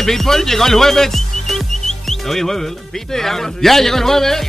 Right, people. Llegó el jueves. Hoy es jueves, ¿verdad? Ya llegó el jueves.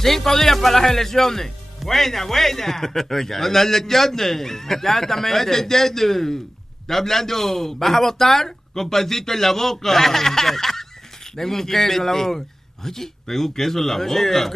Cinco días para las elecciones. Buena, buena. Las lecciones. Exactamente. Está hablando ¿Vas a votar? con pancito en la boca. Tengo un queso en la boca. Oye. Tengo un queso en la boca.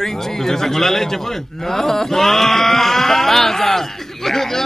¿Se sacó la leche, pues? No. ¿Qué pasa?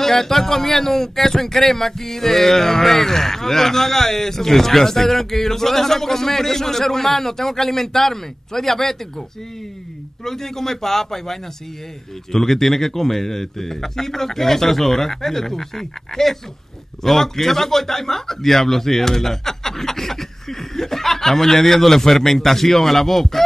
Que estoy comiendo un queso en crema aquí de Ah, Convego. No, pues no haga eso. Disgusting. Estoy tranquilo, pero Nosotros déjame comer, yo soy un ser después. humano, tengo que alimentarme. Soy diabético. Sí. Tú lo que tienes que comer papa y vaina así, eh. Tú lo que tienes que comer este, Sí, pero en queso. otras horas. Vete you tú, sí. Queso. Se, Oh, va, queso. se va a cortar más. Diablo, sí, es verdad. Estamos añadiéndole fermentación a la boca.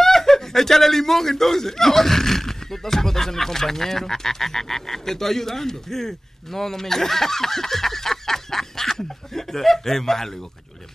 Échale limón entonces. Tú estás supuesto a ser mi compañero. Te estoy ayudando. No, no me ayudes. Es malo, Boca Chula.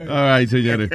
All right, señores.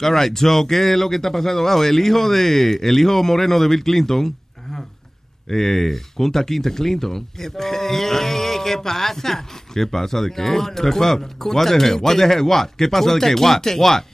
All right, so, ¿qué es lo que está pasando? Ah, el hijo de, el hijo moreno de Bill Clinton, eh, Kunta Quinte Clinton. Ey, ey, ey, ¿Qué pasa? ¿Qué pasa? ¿De qué? No, no, The fuck? Kunta What the hell? What the hell? What? ¿Qué pasa de Kunta qué? What? What?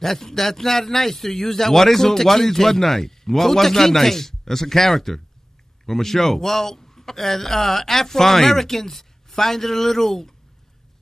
That's that's not nice to use that What word. is Kunta what is Kinte. what night? What was not nice? That's a character from a show. Well, uh, uh, Afro Americans find it a little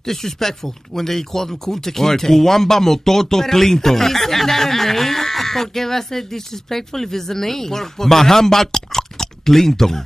disrespectful when they call them Kunta O el Kinte. Cuamba Mototo Pero, Clinton. Isn't that a name? ¿Por qué va a ser disrespectful if it's a name? Por- porque- Mahamba Clinton.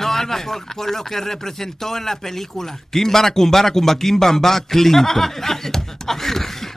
no, Alma, por, por lo que representó en la película. Kimbara Kumbara Kumba Kimbamba Clinton.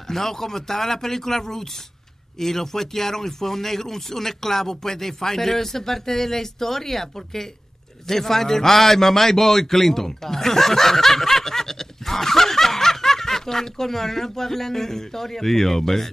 No, como estaba en la película Roots y lo fuetearon y fue un negro, un, un esclavo, pues they find Pero it. eso es parte de la historia, porque... They find it. Ay, mamá y boy Clinton. Todo el colmo, ahora no puede hablar ni de historia. Sí, hombre.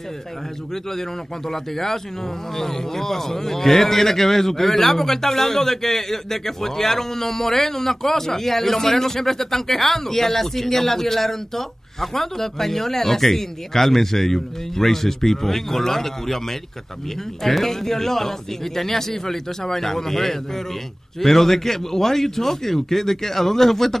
A Jesucristo le dieron unos cuantos latigazos y no. no, no- ¿Qué pasó? ¿Qué tiene que ver Es Jesucristo? verdad, porque él está hablando de que, de que fuetearon unos morenos, una cosa. Y Y, los morenos siempre se están quejando. Y a las indias la violaron todo. ¿A cuánto? Los españoles a las Ok, indias. cálmense, you racist people. Y Colón descubrió América también. El que violó a las Y indias. tenía sífilis, toda esa vaina. También, pero, también. Pero de qué? Why are you talking? ¿Qué, de qué? ¿A dónde se fue esta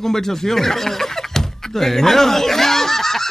conversación?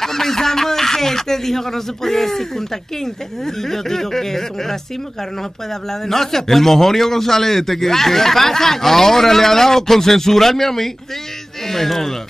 Comenzamos de que este dijo que no se podía decir Punta Quinte. Y yo digo que es un racismo, que ahora no se puede hablar de No nada. se puede. El mojonio González este que, que pasa? Ahora le ha dado con censurarme a mí. No me joda.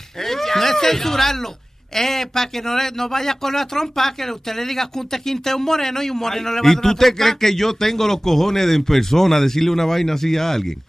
No es censurarlo. Eh, para que no, le, no vaya con la trompa, que usted le diga Kunta Quinte es un moreno y un moreno le va a ¿Y dar tú te trompa. crees que yo tengo los cojones de en persona decirle una vaina así a alguien?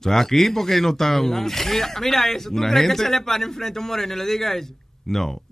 O sea, aquí porque no está... Mira, mira eso. ¿Tú Una crees gente- que se le para enfrente a un moreno y le diga eso? No.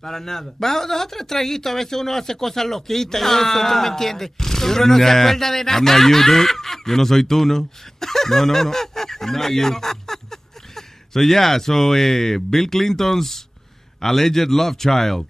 Para nada. Bajo dos o tres traguitos, a veces uno hace cosas loquitas y Ah. eso, ¿tú me entiendes? Y uno no se Nah, acuerda de nada. I'm not you, dude. Yo no soy tú, ¿no? No, no, no. I'm not you. So, yeah, so, eh, Bill Clinton's alleged love child.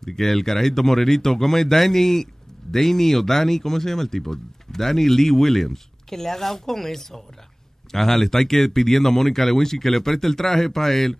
De que el carajito morenito, ¿cómo es? Danny, Danny o Danny, ¿cómo se llama el tipo? Danny Lee Williams. Que le ha dado con eso ahora. Ajá, le está que pidiendo a Mónica Lewinsky que le preste el traje para él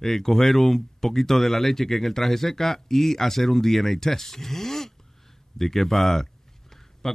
eh, coger un poquito de la leche que en el traje seca y hacer un DNA test. De que para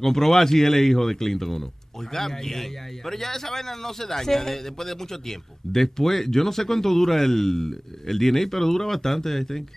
comprobar si él es hijo de Clinton o no. Oiga, Ay, ay, bien. ay, ay, ay. Pero ya esa vaina no se daña Sí. de- después de mucho tiempo. Después, yo no sé cuánto dura el, el DNA, pero dura bastante, I think.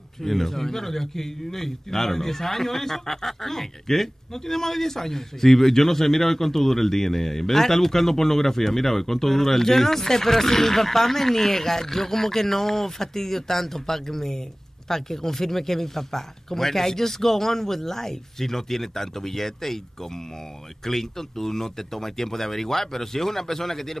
You know. Sí, pero de aquí, ¿tiene más don't de know. 10 años eso? No, ¿Qué? no tiene más de 10 años. Sí. Sí, yo no sé, mira a ver cuánto dura el DNA. En vez de Ah. estar buscando pornografía, mira a ver cuánto dura el Yo DNA. no sé, pero si mi papá me niega, yo como que no fastidio tanto para que me para que confirme que es mi papá. Como Bueno, que I just go on with life. Si no tiene tanto billete y como Clinton, tú no te tomas el tiempo de averiguar. Pero si es una persona que tiene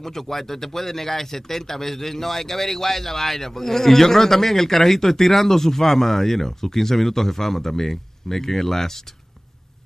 mucho cuarto, te puede negar 70 veces. Entonces, no, hay que averiguar esa vaina. Porque... Y yo creo que también el carajito estirando su fama, you know, sus 15 minutos de fama también. Making it last.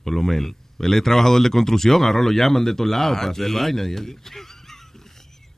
Por lo menos. Él es trabajador de construcción, ahora lo llaman de todos lados Ah, para hacer vaina.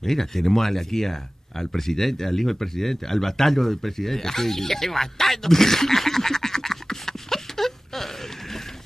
Mira, tenemos al- aquí a- al presidente, al hijo del presidente, al batallo del presidente. sí. Ay, bastardo.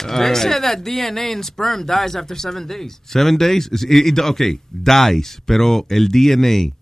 All They right. say that DNA in sperm dies after seven days. Seven days. Ok, dies, pero el DNA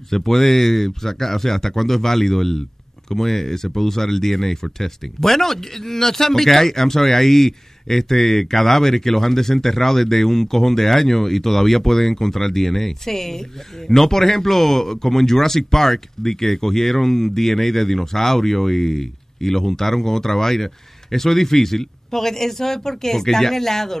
se puede sacar, o sea, ¿hasta cuándo es válido el, cómo es- se puede usar el DNA for testing? Bueno, no se han Porque visto. hay, I'm sorry, hay este cadáveres que los han desenterrado desde un cojón de años y todavía pueden encontrar DNA. Sí. No, por ejemplo, como en Jurassic Park, de que cogieron DNA de dinosaurio y, y lo juntaron con otra vaina. Eso es difícil. Porque eso es porque, Porque están ya- helados,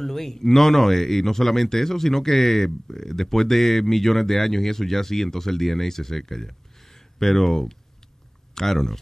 Luis. No, no, eh, y no solamente eso, sino que eh, después de millones de años y eso ya sí, entonces el DNA se seca ya. Pero, I don't know.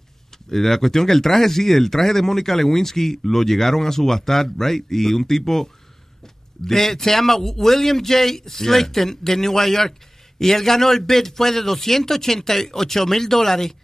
Eh, La cuestión que el traje sí, el traje de Mónica Lewinsky lo llegaron a subastar, right? Y un tipo... de- Eh, se llama William J. Slickton de New York y él ganó el bid fue de 288 mil dólares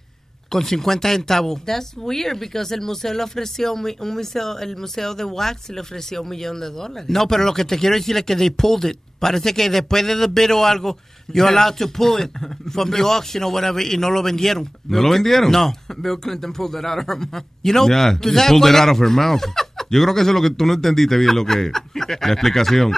con 50 centavos. That's weird, because el museo le ofreció, un, museo, el museo de Wax le ofreció un millón de dólares. No, pero lo que te quiero decir es que they pulled it. Parece que después de the bid o algo, you're allowed to pull it from the auction or whatever y no lo vendieron. ¿No lo vendieron? No. Bill Clinton pulled it out of her mouth. You know, ¿tú he pulled it out of her mouth. Yo creo que eso es lo que tú no entendiste bien, lo que la explicación.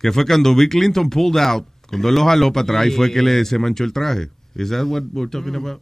Que fue cuando Bill Clinton pulled out, cuando él lo jaló para atrás, y fue que le, se manchó el traje. ¿Is that what we're talking about?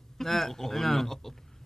Uh, no.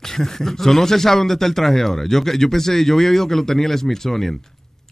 So, no se sabe dónde está el traje ahora. Yo, yo pensé, yo había oído que lo tenía el Smithsonian.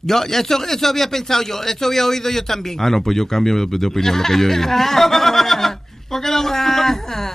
Yo, eso, eso había pensado yo, eso había oído yo también. Ah, no, pues yo cambio de, de opinión lo que yo he oído. Porque la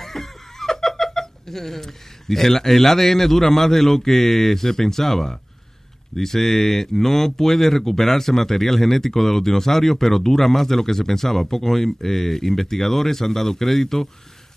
Dice, el, el ADN dura más de lo que se pensaba. Dice, no puede recuperarse material genético de los dinosaurios, pero dura más de lo que se pensaba. Pocos eh, investigadores han dado crédito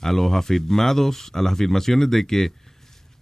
a los afirmados, a las afirmaciones de que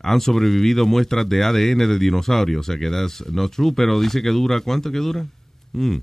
han sobrevivido muestras de ADN de dinosaurios. O sea que that's not true, pero dice que dura, ¿cuánto que dura? Mm.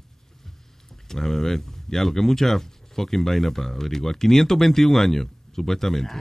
Déjame ver. Ya, lo que mucha fucking vaina para averiguar. 521 años, supuestamente.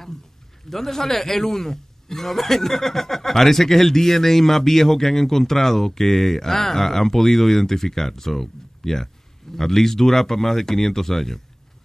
¿Dónde sale el uno? No, no. Parece que es el DNA más viejo que han encontrado que a- Ah. a- han podido identificar. So, yeah. At least dura para más de 500 años.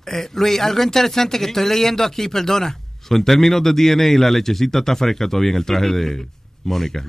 Eh, Luis, algo interesante que estoy leyendo aquí, perdona. So, en términos de DNA, la lechecita está fresca todavía en el traje de Mónica.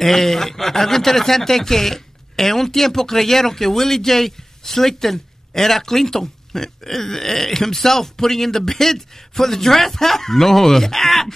Eh, algo interesante es que en un tiempo creyeron que Willie J. Slickton era Clinton. eh, eh, himself putting in the bid for the dress. No joda. Yeah.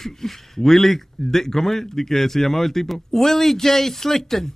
Willie, de- ¿cómo es? ¿De que se llamaba el tipo? Willie J. Slickton.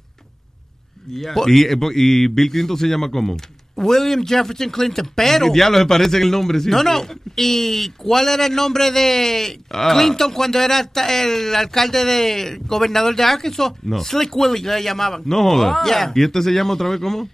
Yeah. Y, eh, y Bill Clinton se llama cómo? William Jefferson Clinton. Pero. Ya lo parece el nombre, sí. No, no. ¿Y cuál era el nombre de Ah. Clinton cuando era el alcalde de gobernador de Arkansas? No. Slick Willie le llamaban. No joda. Yeah. ¿Y este se llama otra vez cómo?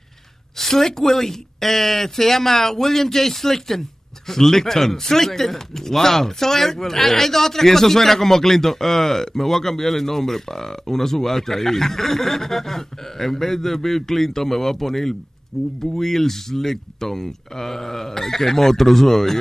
Slick Willie. eh, se llama William J. Slickton. Slickton. Slickton. Wow. So, so, eh, hay, hay dos otras Y eso cositas. suena como Clinton. "Ah, me voy a cambiar el nombre para una subasta ahí. en vez de Bill Clinton me voy a poner Will Slickton. Ah, qué monstruo soy.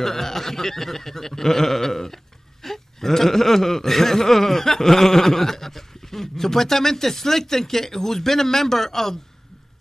Supuestamente Slickton, que, who's been a member of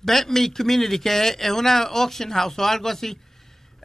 Bet Me Community, que es una auction house o algo así,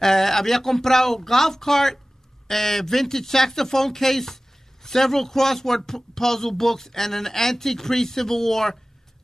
eh, había comprado golf cart, eh, vintage saxophone case, several crossword puzzle books, and an antique pre-Civil War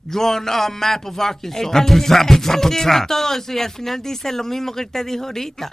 drawn uh, map of Arkansas. está leyendo- él está leyendo todo eso y al final dice lo mismo que él te dijo ahorita,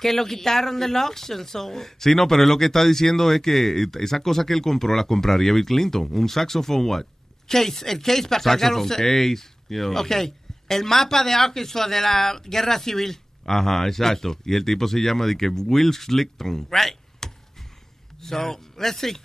que lo quitaron del auction. So, Sí, no, pero él lo que está diciendo es que esas cosas que él compró las compraría Bill Clinton. Un saxophone what? Case, el case para cargar un... Case. you know. Ok, el mapa de Arkansas de la guerra civil. Ajá, exacto. Y el tipo se llama de que Will Slickton. Right. So, let's see.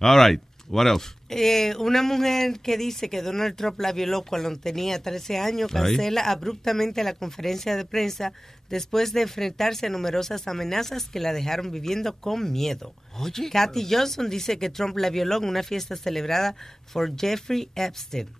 All right. What else? Eh, una mujer que dice que Donald Trump la violó cuando tenía 13 años cancela abruptamente la conferencia de prensa después de enfrentarse a numerosas amenazas que la dejaron viviendo con miedo. Oye. Kathy Johnson dice que Trump la violó en una fiesta celebrada por Jeffrey Epstein.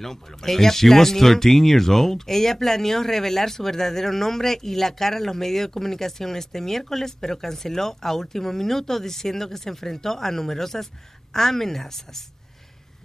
Pues lo Ella she was planeó- 13 years old. Ella planeó revelar su verdadero nombre y la cara a los medios de comunicación este miércoles, pero canceló a último minuto diciendo que se enfrentó a numerosas amenazas.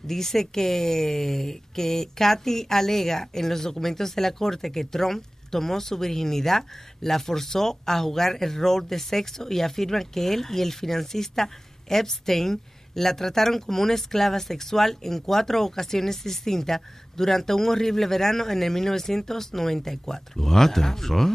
Dice que, que Katy alega en los documentos de la corte que Trump tomó su virginidad, la forzó a jugar el rol de sexo y afirma que él y el financista Epstein la trataron como una esclava sexual en cuatro ocasiones distintas durante un horrible verano en el 1994. What the fuck?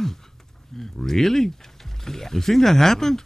Really? You think that happened?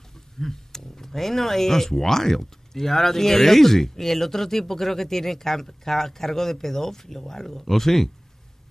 Bueno, eh, That's wild. Y ahora y, el Crazy. otro, y el otro tipo creo que tiene cargo de pedófilo o algo. Oh, sí.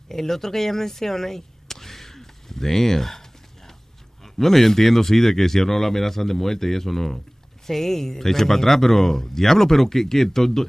El otro que ella menciona ahí. Damn. Bueno, yo entiendo, sí, de que si a uno lo amenazan de muerte y eso no Sí. se eche para atrás, pero diablo, pero que, que todo-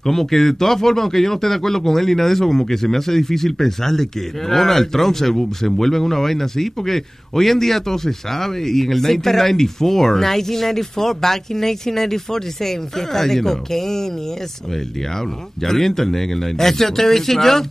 como que de todas formas, aunque yo no esté de acuerdo con él ni nada de eso, como que se me hace difícil pensar de que Claro, Donald sí. Trump se, se envuelve en una vaina así, porque hoy en día todo se sabe y en el Sí, pero 1994, 1994, back in 1994, dice en fiestas Ah, de you know. cocaine y eso. el diablo. Ya había internet en el 94. Eso te voy a decir yo.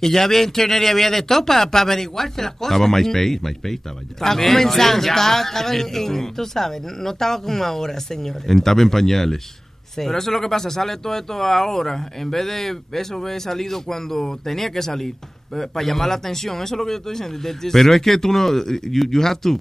Que ya había internet y había de todo para averiguarse las cosas. Estaba MySpace, MySpace estaba ya. Estaba También, comenzando, ya. estaba, estaba en, en- tú sabes, no estaba como ahora, señores. Estaba en pañales. Sí. Pero eso es lo que pasa, sale todo esto ahora, en vez de eso haber salido cuando tenía que salir, eh, para llamar la atención, eso es lo que yo estoy diciendo. Pero es que tú no, you, you have to,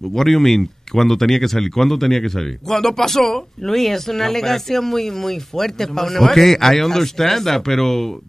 what do you mean? Cuando tenía que salir, ¿cuándo tenía que salir? Cuando pasó, Luis, es una No, alegación muy muy fuerte para una Ok, I understand that, pero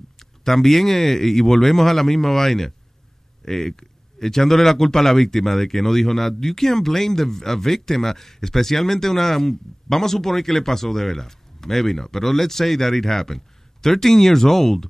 también, eh, y volvemos a la misma vaina, eh, echándole la culpa a la víctima de que no dijo nada. You can't blame the a victim, especialmente una, vamos a suponer que le pasó de verdad. Maybe not, pero let's say that it happened. 13 years old,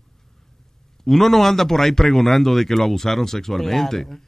uno no anda por ahí pregonando de que lo abusaron sexualmente. Claro.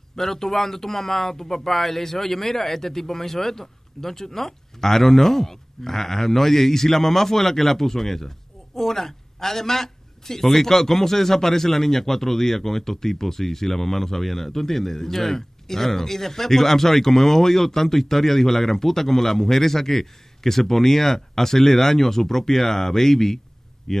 pero tú vas donde tu mamá o tu papá y le dices, oye, mira, este tipo me hizo esto. Don't you- no, I don't know. I, I have no idea. Y si la mamá fue la que la puso en esa. Una. Además, sí, Porque supo- ¿cómo se desaparece la niña cuatro días con estos tipos si, si la mamá no sabía nada? ¿Tú entiendes? Yeah. like, Y de- después por- I'm sorry, como hemos oído tanto historia, dijo la gran puta, como la mujer esa que, que se ponía a hacerle daño a su propia baby, you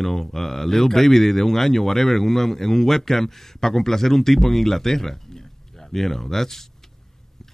know, a little baby de, de un año, whatever, en, una- en un webcam, para complacer un tipo en Inglaterra. You know, that's,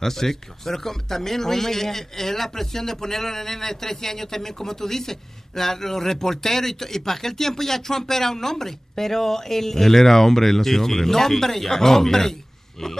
that's sick. Pero como- también, Oh Luis, my es, la presión de ponerlo a una nena de 13 años también, como tú dices. La- los reporteros y, y para aquel tiempo ya Trump era un hombre. Pero el, Él era hombre, él no Sí, hombre. ¿no? No. Nombre, ya. Oh, nombre.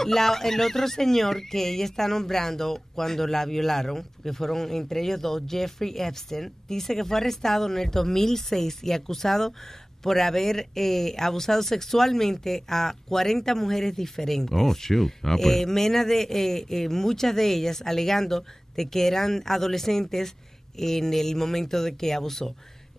La- el otro señor que ella está nombrando cuando la violaron, que fueron entre ellos dos, Jeffrey Epstein, dice que fue arrestado en el 2006 y acusado por haber eh, abusado sexualmente a 40 mujeres diferentes. Oh, shoot. Ah, pues. Eh, mena de, eh, eh, muchas de ellas alegando de que eran adolescentes en el momento de que abusó.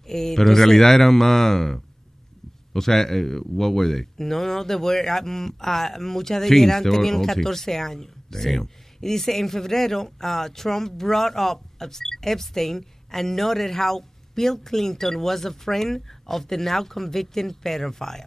Pero en realidad eran más... O sea, what were they? No, no, de were- ah, muchas de ellas eran- they tenían all 14 años. sí. Y dice, en febrero, ah, Trump brought up Epstein and noted how Bill Clinton was a friend of the now convicted pedophile.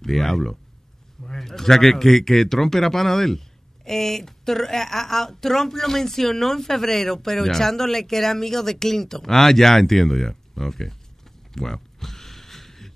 Diablo. O sea, que, que, que Trump era pana de él. Eh, Tr- eh, Trump lo mencionó en febrero, pero Ya. echándole que era amigo de Clinton. Ah, ya, entiendo, ya. Ok. Wow.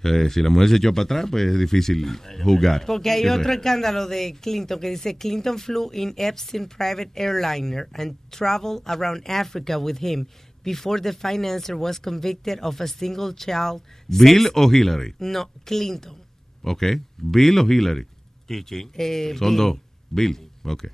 Eh, si la mujer se echó para atrás, pues es difícil jugar. Porque hay otro pues. escándalo de Clinton que dice Clinton flew in Epstein private airliner and traveled around Africa with him before the financier was convicted of a single child. ¿Bill o Hillary? No, Clinton. Ok. ¿Bill o Hillary? Sí, sí. Eh, Son Bill. dos. Bill. Ok.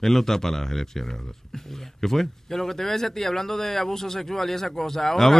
Él no está para las elecciones. ¿Qué fue? que lo que te voy a decir a ti, hablando de abuso sexual y esa cosa, Ah, ahora...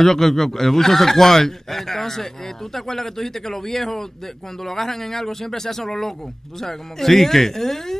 abuso sexual. Entonces, eh, ¿tú te acuerdas que tú dijiste que los viejos, de- cuando lo agarran en algo, siempre se hacen los locos? Tú sabes, como que... Sí, que,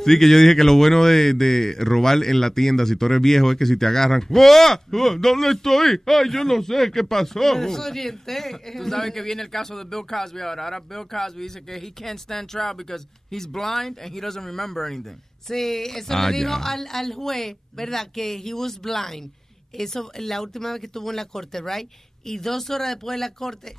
sí, que yo dije que lo bueno de, de robar en la tienda, si tú eres viejo, es que si te agarran, ¡Ah! ¡Ah! ¿dónde estoy? Ay, yo no sé qué pasó. Tú sabes que viene el caso de Bill Cosby ahora. Ahora Bill Cosby dice que he can't stand trial because he's blind and he doesn't remember anything. Sí, eso Ah, le dijo al juez, ¿verdad? Que he was blind. Eso la última vez que estuvo en la corte, right? y dos horas después de la corte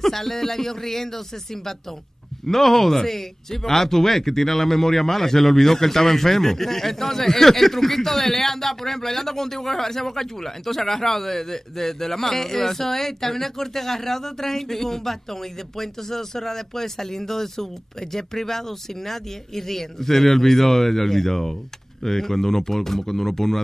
sale del avión riéndose sin batón. No joda. Sí. Sí, porque- Ah, tú ves que tiene la memoria mala. Se le olvidó que él estaba enfermo. Entonces, el, el truquito de le anda, por ejemplo, él anda contigo que parece boca chula. Entonces, agarrado de, de, de, de la mano. Eh, eso es, también una corte agarrado a otra gente con un bastón y después entonces dos horas después saliendo de su jet privado sin nadie y riendo. Se le olvidó, se le olvidó. Eh, cuando uno pone, como cuando uno pone una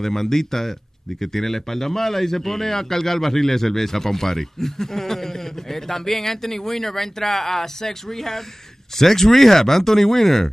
demandita de que tiene la espalda mala y se pone a cargar barriles de cerveza para un party. Eh, también Anthony Weiner va a entrar a Sex Rehab. Sex Rehab, Anthony Weiner.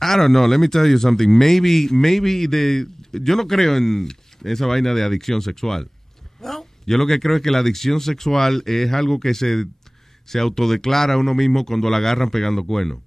I don't know, let me tell you something. Maybe, maybe de, yo no creo en esa vaina de adicción sexual. No. Yo lo que creo es que la adicción sexual es algo que se, se autodeclara a uno mismo cuando la agarran pegando cuernos.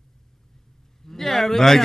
Yeah, Luis, Like,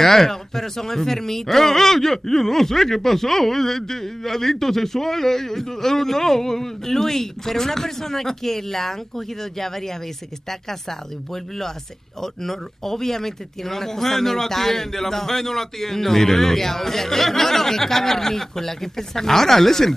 pero, son enfermitos. Ah, ah, yo, yo no sé qué pasó, eh, adicto sexual, I don't know. Luis, pero una persona que la han cogido ya varias veces, que está casado y vuelve y lo hace, o- no, obviamente tiene La una cosa mujer no lo mental. atiende, la mujer no lo atiende. No, no, no, que es cavernícola, que pensamiento Ahora, listen,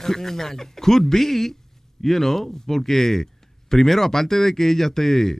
could be, you know, porque primero, aparte de que ella esté,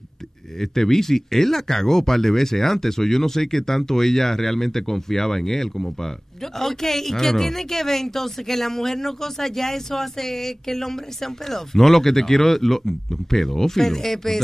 esté busy, él la cagó un par de veces antes, o yo no sé qué tanto ella realmente confiaba en él como para... Ok, ¿y I qué know. tiene que ver entonces que la mujer no cosa ya eso hace que el hombre sea un pedófilo? No, lo que te quiero, lo- un pedófilo. Per- eh, pe-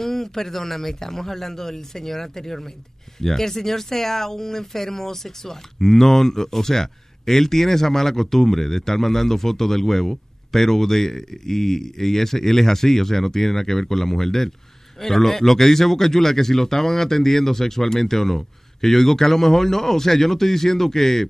un, perdóname, estamos hablando del señor anteriormente. Que el señor sea un enfermo sexual. No, no, o sea, él tiene esa mala costumbre de estar mandando fotos del huevo, pero de y, y ese, él es así, o sea, no tiene nada que ver con la mujer de él. Pero lo, eh. lo que dice Boca Chula es que si lo estaban atendiendo sexualmente o no, que yo digo que a lo mejor no, o sea, yo no estoy diciendo que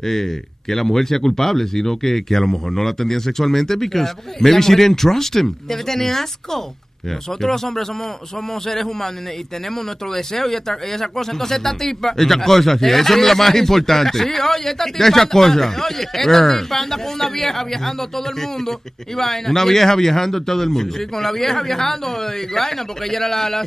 eh, que la mujer sea culpable, sino que, que a lo mejor no la atendían sexualmente because Claro, porque maybe she didn't trust him. Debe tener asco. Yeah. Nosotros los hombres somos, somos seres humanos y, y tenemos nuestro deseo y, esta, y esa cosa. Entonces esta tipa... Esta cosa, sí, eso es lo más importante. Sí, oye, esta tipa... Esa anda- cosa. Oye, esta tipa anda con una vieja viajando todo el mundo y vaina. Una vieja viajando todo el mundo. Sí, con la vieja viajando y vaina, porque ella era la, la O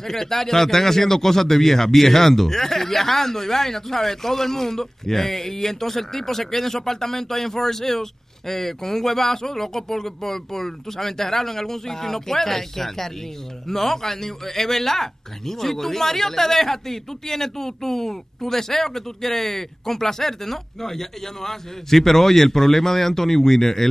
secretaria. sea, de que- están haciendo cosas de vieja, viajando. Sí, viajando y vaina, tú sabes, todo el mundo. Yeah. Eh, y entonces el tipo se queda en su apartamento ahí en Forest Hills eh, con un huevazo, loco por, por, por, tú sabes, enterrarlo en algún sitio y no qué puede. ca- qué carnívoro. No, carní- es verdad. Carnívoro, si tu marido ¿qué te deja a ti, tú tienes tu, tu, tu deseo que tú quieres complacerte, ¿no? No, ella, ella no hace eso. Sí, pero oye, el problema de Anthony Winner es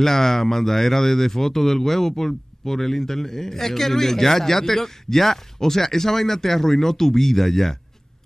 la mandadera de, de fotos del huevo por, por el internet. Eh, Es ya- que, Luis- ya, ya, te, Yo- ya, o sea, esa vaina te arruinó tu vida ya.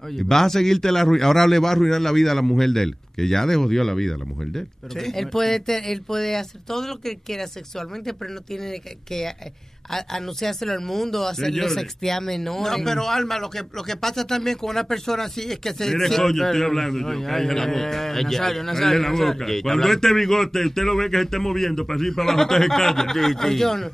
Oye, Vas a seguirte la arru- ahora le va a arruinar la vida a la mujer de él, que ya le jodió la vida a la mujer de él. Él puede, él puede hacer todo lo que quiera sexualmente, pero no tiene que, que, eh, a- anunciárselo al mundo, hacerlo sextear menores. No, pero Alma, lo que, lo que pasa también con una persona así es que se... Mire, se- coño, estoy hablando yo. Oye, la boca. Nazario, Nazario, la Cuando este bigote usted lo ve que se esté moviendo para arriba y para abajo, usted se calla. Sí, sí. Yo no.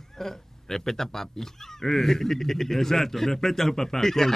Respeta papi. Eh, exacto, respeta a su papá, coño.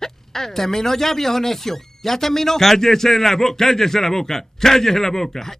Está. Terminó ya, viejo necio. Ya terminó. Cállese la boca, cállese la boca, cállese la boca.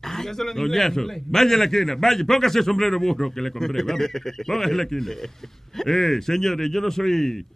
Inglés. vaya a la esquina, vaya, póngase el sombrero burro que le compré, vamos, póngase en la esquina. Eh, señores, yo no soy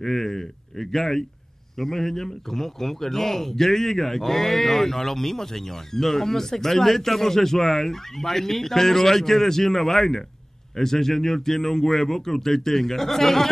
eh, eh, gay, ¿cómo se llama? ¿Cómo, cómo que no? Gay. Gay y gay. Oh, no, no es lo mismo, señor. No, Homosexual, vainita homosexual, Vainita pero hay que decir una vaina. Ese señor tiene un huevo que usted tenga. Señor,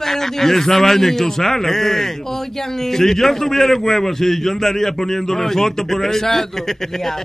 pero Dios Y esa vaina en tu sala. Eh. Oigan Si yo tuviera un huevo así, yo andaría poniéndole Oye, fotos por ahí. Exacto.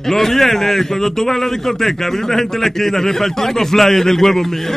Lo viernes, cuando tú vas a la discoteca, habría una gente en la esquina repartiendo flyers del huevo mío.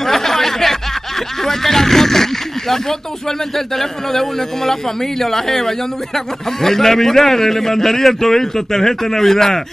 Tú es que la foto, la foto usualmente del teléfono de uno es como la familia o la jeva. Yo anduviera con la foto. En Navidad le mandaría el todito tarjeta de Navidad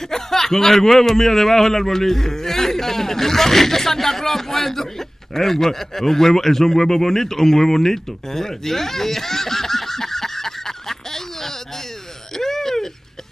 con el huevo mío debajo del arbolito. Un poquito de Santa Claus puesto. Es un, hue- un huevo, es un huevo bonito, un huevo bonito. Sí, sí.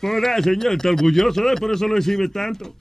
Por ahí, señor, está orgulloso, ¿eh? por eso lo exhibe tanto.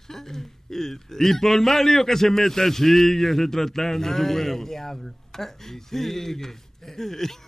Y por más lío que se meta, sigue retratando su huevo. Diablo.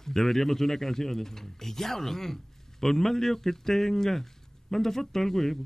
Deberíamos hacer una canción. eso. El diablo. Por más lío que tenga, manda foto al huevo.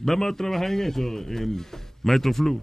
Vamos a trabajar en eso, en Maestro Flu.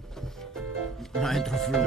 Maestro Flu.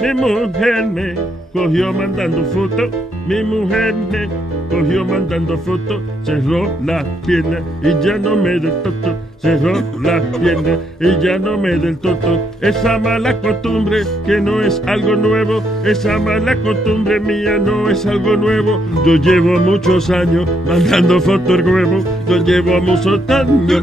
Mi mujer me cogió mandando fotos Mi mujer me cogió mandando fotos, cerró la pierna y ya no me del toto. Cerró la pierna y ya no me del toto. Esa mala costumbre que no es algo nuevo, esa mala costumbre mía no es algo nuevo. Yo llevo muchos años mandando fotos al huevo, yo llevo muchos años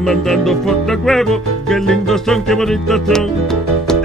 mandando fotos al huevo. Qué lindos son, qué bonitas son.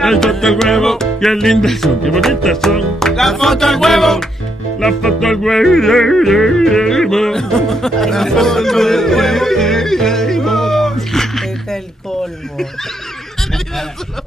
Ay, foto al huevo, qué lindas son, qué bonitas son. La foto al huevo. La foto al huevo. La foto al huevo. Este es el colmo.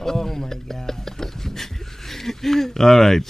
Oh my God. All right.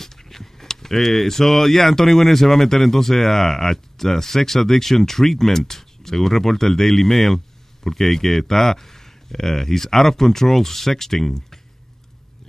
Eh, so, yeah, Anthony Winner se va a meter entonces a, a- a Sex Addiction Treatment, según reporta el Daily Mail, porque que está, eh, he's out of control sexting.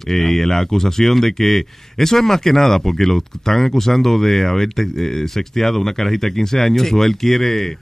Eh, y la acusación de que, eso es más que nada, porque lo están acusando de haber te- eh, sexteado a una carajita de 15 años, Sí. o él quiere,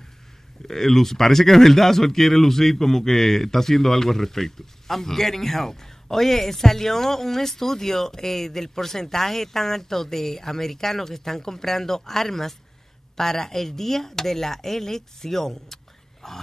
eh, luz- parece que es verdad, o él quiere lucir como que está haciendo algo al respecto. I'm getting help. Oye, salió un estudio eh, del porcentaje tan alto de americanos que están comprando armas para el día de la elección.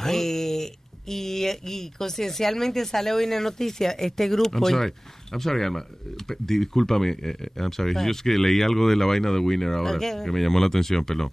Eh, y, y conciencialmente sale hoy una noticia, este grupo... I'm sorry, I'm sorry, Alma. Eh, Discúlpame, eh, eh, I'm sorry. Yo es que leí algo de la vaina de Winner ahora que me llamó la atención, perdón.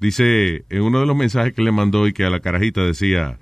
Dice, en uno de los mensajes que le mandó y que a la carajita decía,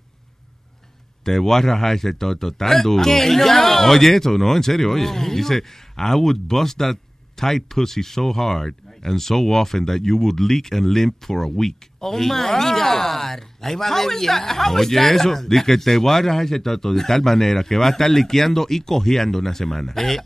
te voy a rajar ese toto tan duro. ¿Qué? No. Oye, esto, no, en serio, oye. Dice, I would bust that tight pussy so hard and so often that you would leak and limp for a week. Oh my God. Ahí va How de bien. Oye, eso, dice que te voy a rajar ese toto de tal manera que va a estar liqueando y cojeando una semana. Eh,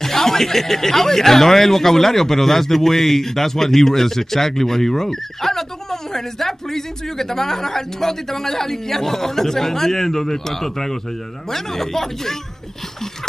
no es el vocabulario, pero that's the way, that's what he, that's exactly what he wrote. Alma, tú como mujer, ¿es that pleasing to you que te van a rajar todo y te van a dejar liqueando una semana? Dependiendo de cuántos tragos se haya dado. Bueno, Oye,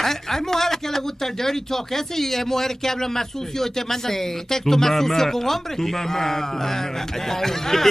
hay, hay mujeres que les gusta el dirty talk ese y hay mujeres que hablan más sucio y te mandan Sí. textos más mamá, sucios con hombres. tu mamá, tu mamá.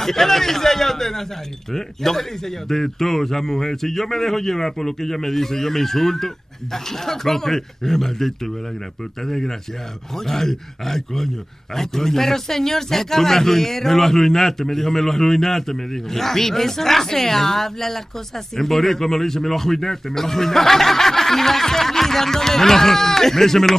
¿Qué le dice ella a usted, Nazario? ¿Eh? ¿Qué le dice ella a usted? De toda esa mujer. Si yo me dejo llevar por lo que ella me dice, yo me insulto. Porque, eh, maldito, la gran puta, desgraciado. Ay, ay, coño, ay, coño. Pero señor, sea caballero. me lo arruinaste, me dijo, me lo arruinaste, me dijo. Eso no se habla, las cosas así. En boricua me lo dice, me lo arruinaste, me lo arruinaste. Y va a seguir dándole Me, lo, me dice, me lo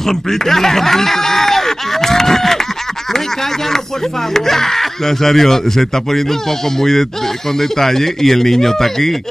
rompiste, me lo rompiste. Luis, cállalo, por favor. Nazario se está poniendo un poco muy de- de- con detalle y el niño está aquí.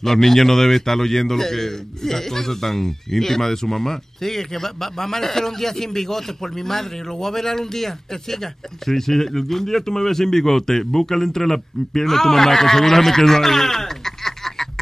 Los niños no deben estar oyendo lo que esas cosas tan íntimas de su mamá. Sí, es que va, va- va a amanecer un día sin bigote por mi madre. Lo voy a velar un día. Que siga. Sí, sí, algún día tú me ves sin bigote, búscale entre la pierna de tu mamá, que seguro me quedó ahí.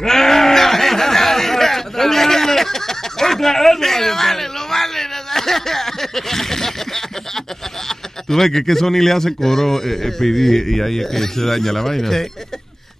Otra, otra, otra. lo vale. Tú ves que, que Sony le hace coro eh, eh, PD, y ahí es que se daña la vaina. Sí.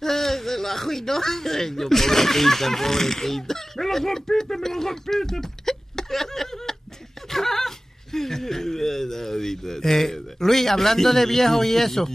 Se lo arruinó. Yo, pobrecita, pobrecita. Me lo rompiste, me lo rompiste. Eh, Luis, hablando de viejo y eso,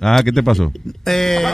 Ah, ¿qué te pasó? eh,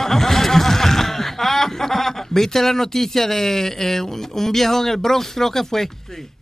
¿viste la noticia de eh, un, un viejo en el Bronx, creo que fue,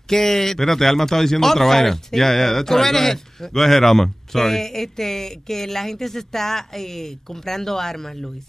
que Espérate, Alma estaba diciendo Oh, otra vaina. Sí. Yeah, yeah, that's Go right. Go ahead. ahead. Go ahead, Alma. Sorry. que, este, que la gente se está eh, comprando armas, Luis,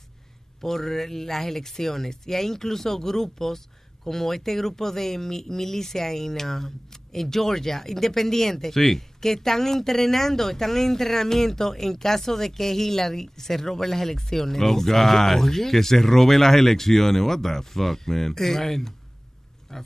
por las elecciones. Y hay incluso grupos, como este grupo de mi- milicia en, ah, en Georgia, independiente, Sí. que están entrenando, están en entrenamiento en caso de que Hillary se robe las elecciones. Oh, God. Que se robe las elecciones. What the fuck, man. eh, Bueno.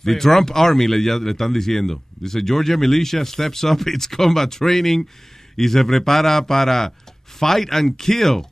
The. Trump Army le, ya le están diciendo. Dice, Georgia militia steps up its combat training y se prepara para fight and kill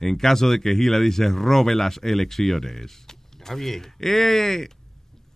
en caso de que Hillary se robe las elecciones. Está bien. Eh,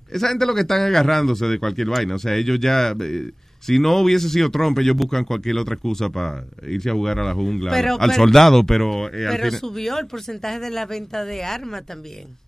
esa gente lo que están agarrándose de cualquier vaina. O sea, ellos ya... eh, si no hubiese sido Trump, ellos buscan cualquier otra excusa para irse a jugar a la jungla, Pero- al pero- soldado, pero... eh, al Pero final- subió el porcentaje de la venta de armas también.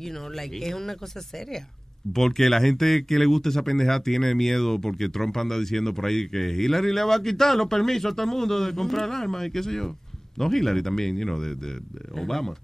You know, like, es una cosa seria. Porque la gente que le gusta esa pendejada tiene miedo porque Trump anda diciendo por ahí que Hillary le va a quitar los permisos a todo el mundo de comprar armas y qué sé yo. No Hillary también, you know, de, de- de Obama.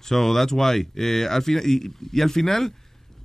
So that's why. Eh, al final, y, y al final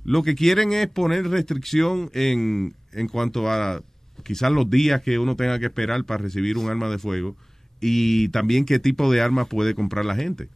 lo que quieren es poner restricción en, en cuanto a quizás los días que uno tenga que esperar para recibir un arma de fuego y también qué tipo de armas puede comprar la gente.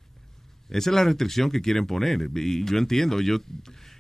Esa es la restricción que quieren poner. Y yo entiendo, yo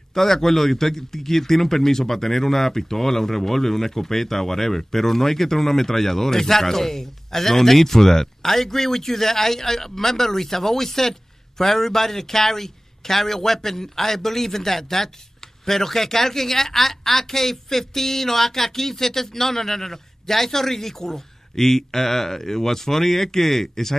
está de acuerdo de que usted tiene un permiso para tener una pistola, un revólver, una escopeta, whatever, pero no hay que tener una ametralladora Exacto. en su casa. that- No that- need for that. I agree with you that I, I remember, Luis. I've always said for everybody to carry carry a weapon. I believe in that. That's pero que carguen A- A- AK-15 o AK-15. entonces- No, no, no, no, no. Ya eso es ridículo. Y uh, what's funny es que esa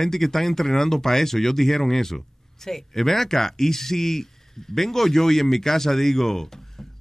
gente que están entrenando para eso, ellos dijeron eso. Sí. Eh, ven acá, y si vengo yo y en mi casa digo,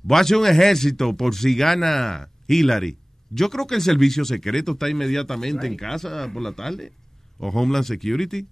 voy a hacer un ejército por si gana Hillary, yo creo que el servicio secreto está inmediatamente en casa por la tarde, o Homeland Security.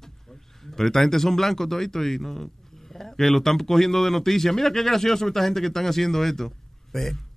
Pero esta gente son blancos toditos y no... Que lo están cogiendo de noticia. Mira qué gracioso esta gente que están haciendo esto.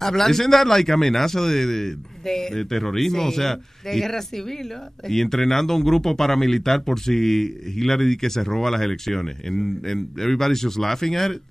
Hablando, Isn't that like amenaza de, de- De, de terrorismo? O sí, sea, de y- guerra civil, ¿no? Y entrenando a un grupo paramilitar por si Hillary que se roba las elecciones. And, and everybody's just laughing at it.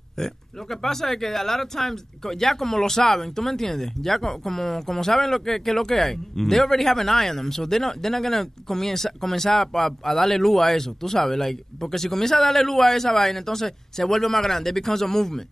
Lo que pasa es que a lot of times, ya como lo saben, ¿tú me entiendes? Ya co- como, como saben lo que, que lo que hay, they already have an eye on them, so they're not, they're not gonna comienza, comenzar a, a darle luz a eso, tú sabes, like, porque si comienza a darle luz a esa vaina, entonces se vuelve más grande, it becomes a movement.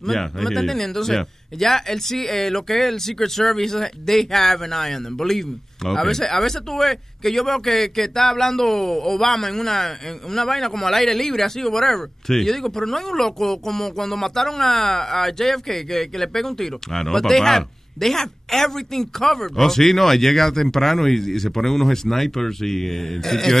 ¿Tú ¿Me, Yeah, me you. entendiendo? Entonces, Yeah. ya el sí, eh, lo que es el Secret Service, they have an eye on them, believe me. A veces, a veces tú ves que yo veo que, que está hablando Obama en una, en una vaina como al aire libre, así o whatever. Sí. Y yo digo, pero no hay un loco como cuando mataron a, a JFK que, que le pega un tiro. Ah, no, But they papá. have, they have everything covered, bro. Oh, sí, no, ahí llega temprano y, y se ponen unos snipers y eh, el sitio ese-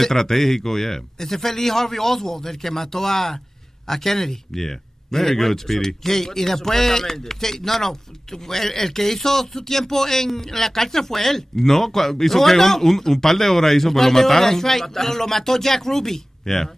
estratégico, yeah, ese fue Lee Harvey Oswald, el que mató a, a Kennedy. yeah. Very good, Speedy. Sí, y después, sí, no, no, el, el que hizo su tiempo en la cárcel fue él. No, hizo No, que no. un, un- un par de horas hizo, pero lo Par de mataron. horas, right, Lo, lo mató Jack Ruby. Yeah.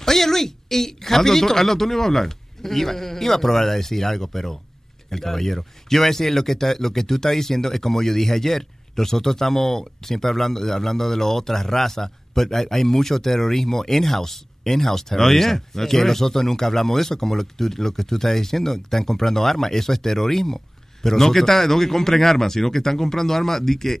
Oye, Luis, y Aldo, rapidito. tú, Aldo, tú no ibas a hablar. Iba, iba a probar a decir algo, pero el caballero. Yo voy a decir lo que, está- lo que tú estás diciendo es como yo dije ayer. Nosotros estamos siempre hablando, hablando de las otras razas, pero hay, hay mucho terrorismo in-house. In-house terrorismo. Oh, yeah, that's que right. nosotros nunca hablamos de eso, como lo que, tú, lo que tú estás diciendo. Están comprando armas. Eso es terrorismo. Pero No que, está- no que compren armas, sino que están comprando armas di que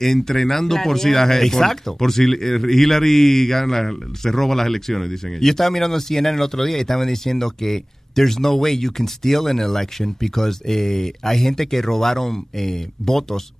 entrenando por si, las, por- Exacto. por, si eh, Hillary gana, se roba las elecciones, dicen ellos. Yo estaba mirando CNN el otro día y estaban diciendo que there's no way you can steal an election because eh, hay gente que robaron eh, votos,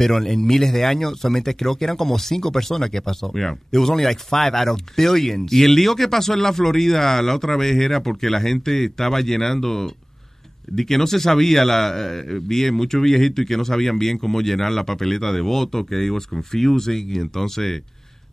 pero en, miles de años solamente creo que eran como cinco personas que pasó. Yeah. It was only like five out of billions. Y el lío que pasó en la Florida la otra vez era porque la gente estaba llenando, de que no se sabía, la, eh, bien, muchos viejitos y que no sabían bien cómo llenar la papeleta de voto, que it was confusing y entonces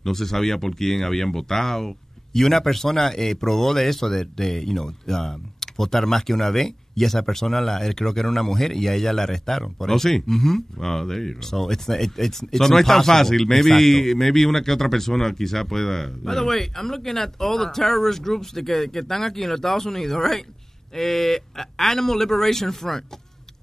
no se sabía por quién habían votado. Y una persona eh, probó de eso, de, de you know, uh, votar más que una vez, y esa persona, la, él creo que era una mujer, y a ella la arrestaron. Por ¿Oh, eso. sí? Ujú. Ah, there you go. So, it's, it- it's, it's So, no es tan fácil. Maybe, Exacto. maybe una que otra persona quizá pueda. By the way, I'm looking at all the terrorist groups que, que están aquí en los Estados Unidos, right? Eh, Animal Liberation Front.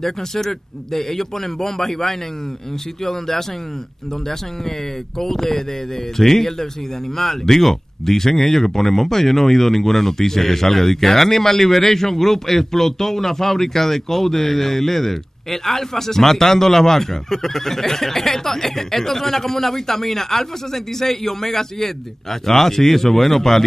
They're considered, de, ellos ponen bombas y vaina en, en sitios donde hacen donde hacen eh, cold de, de, de, de ¿Sí? piel de, sí, de animales. Digo, dicen ellos que ponen bomba. Yo no he oído ninguna noticia que salga de que Animal Liberation Group explotó una fábrica de code de, de leather, El alfa 66. matando las vacas. esto, esto suena como una vitamina. Alfa 66 y omega 7. Ah, sí, eso es bueno para el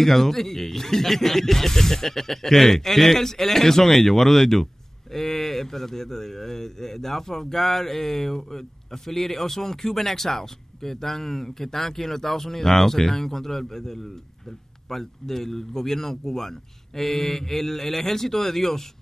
hígado. Sí. ¿Qué? El- el ¿Qué, qué son ellos? What do they do? Eh, espérate, ya te digo. Eh, eh, the Alpha of God, eh, eh, affiliated, o son Cuban exiles que están, que están aquí en los Estados Unidos. Ah, entonces ok. están en contra del, del, del, del gobierno cubano. Eh, el, el ejército de Dios.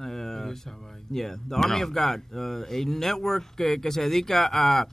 eh, yeah, the Army No. of God. uh, a network que, que se dedica a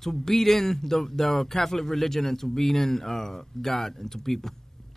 to beating the, the Catholic religion and to beating uh, God and to people.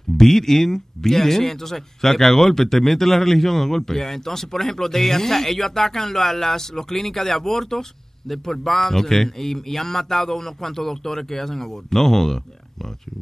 Beat in, beat Yeah, in. sí, entonces, o sea, eh, que a golpe, te mete la religión a golpe. Yeah, entonces, por ejemplo, they ata- ellos atacan la- las los clínicas de abortos, de put bombs, Ok. and- y, y han matado a unos cuantos doctores que hacen abortos. No joda. Ah, chico.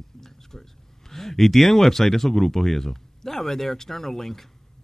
Y tienen website esos grupos y eso. Déjame ver their external link.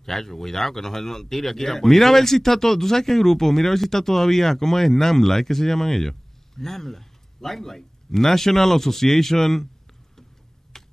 Chacho, cuidado que no se nos tire aquí la Mira a ver si está todo. ¿Tú sabes qué grupo? Mira a ver si está todavía. ¿Cómo es? NAMLA, ¿es que se llaman ellos? NAMLA. Limelight. National Association.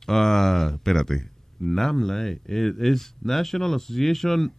Ah, espérate. NAMLA eh, es, es National Association.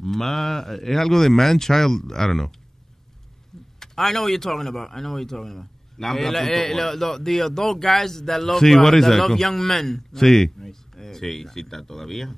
Ma, es algo de Man Child. I don't know. I know what you're talking about. I know what you're talking about. Eh, lo- lo- the adult guys that love, Sí, uh, what is that that? love young men. Sí. Sí, sí está todavía.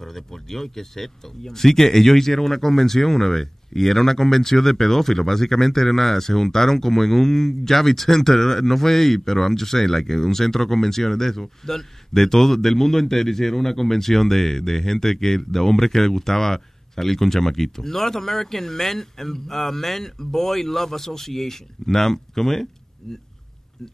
Pero de por Dios, ¿y ¿qué es esto? Sí, que ellos hicieron una convención una vez. Y era una convención de pedófilos. Básicamente era una, se juntaron como en un Javits Center. No fue ahí, pero I'm just saying, like, un centro de convenciones de eso. Don- De todo, del mundo entero hicieron una convención de, de gente que, de hombres que les gustaba salir con chamaquitos. North American Men and uh, Men Boy Love Association. Nam, ¿Cómo es?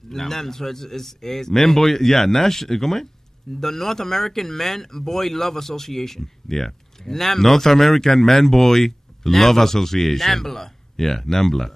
NAM, so it's, it's, it's- Men Boy, yeah, Nash, ¿cómo es? The North American Men Boy Love Association. Yeah. NAMBLA. North American Man Boy Love. Association. NAMBLA. Yeah, NAMBLA.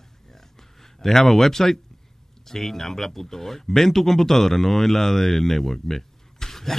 They have a website. Sí, nambla.org. Ve en tu computadora, no en la del network. Ve. Por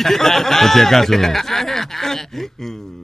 si acaso.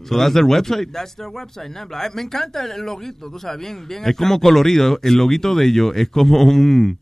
So that's their website. That's their website, NAMBLA. Me encanta el loguito, tú sabes, bien, bien. Es como colorido. El loguito de ellos es como un.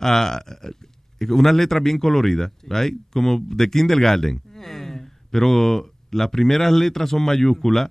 ah, unas letras bien coloridas, right? Como de Kindergarten. Pero las primeras letras son mayúsculas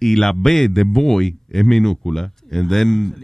y la B de boy es minúscula. And then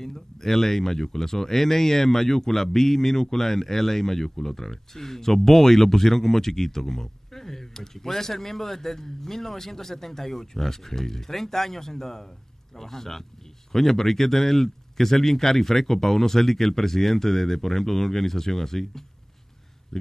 LA mayúscula. So N en mayúscula, B minúscula en LA mayúscula otra vez. Sí. So boy lo pusieron como chiquito, como. Puede ser miembro desde 1978. That's crazy. 30 años en trabajando. Coño, pero hay que tener que ser bien cari fresco para uno ser de que el presidente de, de, por ejemplo, de una organización así.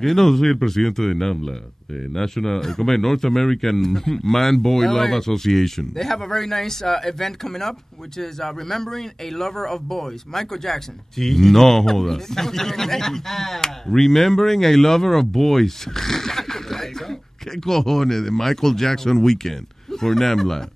Que no soy el presidente de NAMLA, de National, ¿cómo es? North American Man Boy No, Love. Association. They have a very nice uh, event coming up, which is uh, remembering a lover of boys, Michael Jackson. No joda. Remembering a lover of boys. ¿Qué cojones de Michael Jackson Weekend for NAMLA?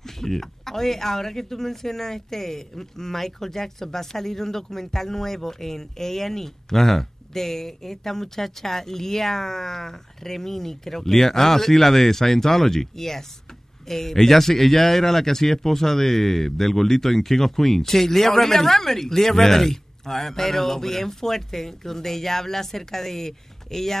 Shit. Oye, ahora que tú mencionas este Michael Jackson, va a salir un documental nuevo en A&E Ajá. De esta muchacha Lia Remini, creo que. Lia- ah, sí, la de Scientology. Yes. Eh, Ella, sí- ella era la que hacía esposa de, del gordito en King of Queens. Sí, Leah Oh, Yeah. Remedy. Ay, pero bien fuerte, donde ella habla acerca de ella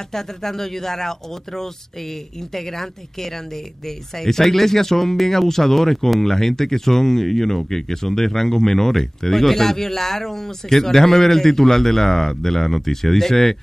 está tratando de ayudar a otros eh, integrantes que eran de, de esa Esa iglesia son bien abusadores con la gente que son, you know, que, que son de rangos menores. Te digo, porque la te- violaron que- déjame ver el titular de la, de la noticia. Dice,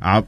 "A-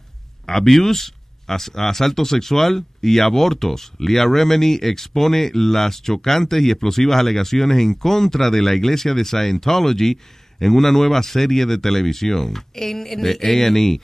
abuse, as- asalto sexual y abortos. Leah Remini expone las chocantes y explosivas alegaciones en contra de la iglesia de Scientology en una nueva serie de televisión. En, en de A&E.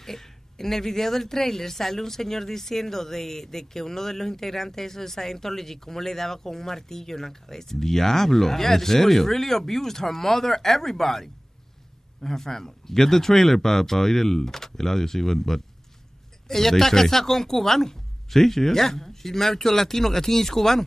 En el video del trailer sale un señor diciendo de, de que uno de los integrantes de eso de Scientology cómo le daba con un martillo en la cabeza. Diablo, Yeah, en she serio. was really abused her mother, everybody her family. Get the trailer para oír el, el audio, sí, what- what- Ella está say. casada con un cubano. Sí, sí, es. Yeah, she's married to a Latino. I think he's cubano.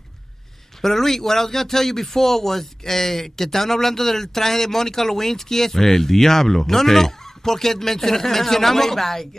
Pero Luis, what I was going to tell you before was eh, que estaban hablando del traje de Mónica Lewinsky eso. El diablo. No, ok. no, no. Porque menciona- mencionamos,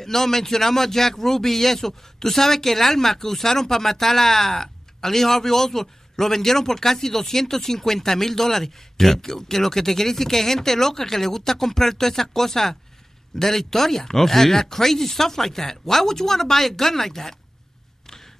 no, mencionamos a Jack Ruby y eso. Tú sabes que el arma que usaron para matar a, a Lee Harvey Oswald lo vendieron por casi 250 mil dólares. Que, Yeah. que- que lo que te quiere decir que hay gente loca que le gusta comprar todas esas cosas de la historia. Oh, sí. Uh, that crazy stuff like that. Why would you want to buy a gun like that?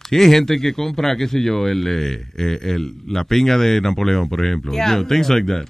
Sí, hay gente que compra, qué sé yo, el, eh, eh, el, la pinga de Napoleón, por ejemplo. Yeah. You know, things like that.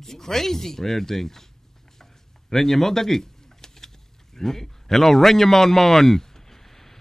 It's crazy. Rare things. Reñemón está aquí. Hello, Reñemón Mon.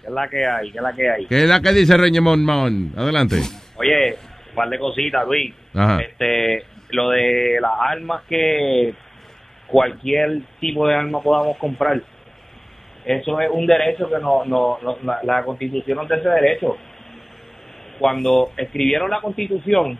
¿Qué es la que hay? ¿Qué es la que hay? ¿Qué es la que dice Reñemón Mon? Adelante. Oye, un par de cositas, Luis. Ajá. Este, lo de las armas que cualquier tipo de arma podamos comprar. Eso es un derecho que no, no, no- la, la constitución nos da ese derecho. Cuando escribieron la constitución,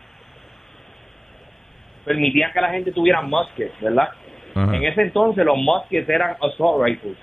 permitían que la gente tuviera muskets, ¿verdad? Ajá. En ese entonces los muskets eran assault rifles,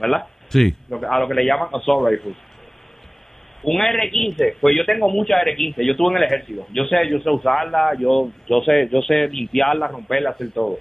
¿verdad? Sí. lo a lo que le llaman assault rifles. Un R15, pues yo tengo muchas R15, yo estuve en el ejército, yo sé, yo sé usarla, yo, yo sé, yo sé limpiarla, romperla, hacer todo.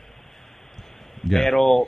Pero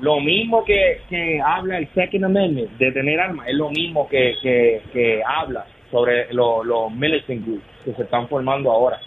lo mismo que, que habla el Second Amendment de tener armas, es lo mismo que, que, que habla sobre lo- los militant groups que se están formando ahora.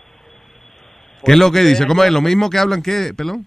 ¿Qué es lo que dice? ¿Cómo es? ¿Lo mismo que hablan qué, pelón?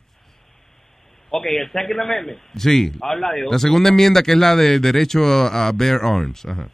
Ok, el Second Amendment Sí. habla de La segunda enmienda que es la de derecho a, a bear arms. Ajá.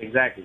Exactly.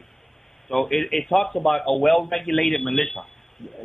So it, it talks about a well-regulated militia.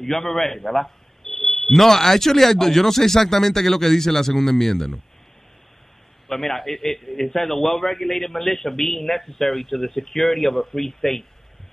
You ever read it, ¿verdad? No, actually, I- yo no sé exactamente qué es lo que dice la segunda enmienda, ¿no? Pues mira, it, it, it says a well-regulated militia being necessary to the security of a free state.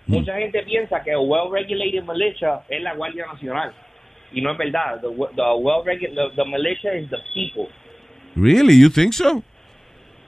Mucha gente piensa que a well-regulated militia es la Guardia Nacional. Y no es verdad. The, the well-regulated, the, the militia is the people. Really? You think so?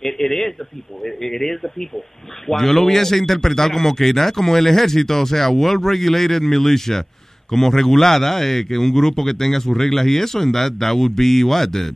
It, it is the people. It, it is the people. Yo Cuando- lo hubiese interpretado como que nada, como el ejército, o sea, well regulated militia, como regulada, eh, que un grupo que tenga sus reglas y eso, and that, that would be what, the,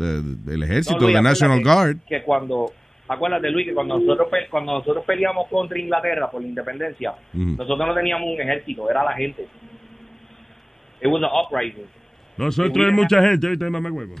el No, ejército, Luis, the National Guard. Que cuando, acuérdate Luis, que cuando nosotros, cuando nosotros peleamos contra Inglaterra por la independencia, Ujú. nosotros no teníamos un ejército, era la gente. It was an uprising. Nosotros hay mucha gente, ¿viste, mamá huevo?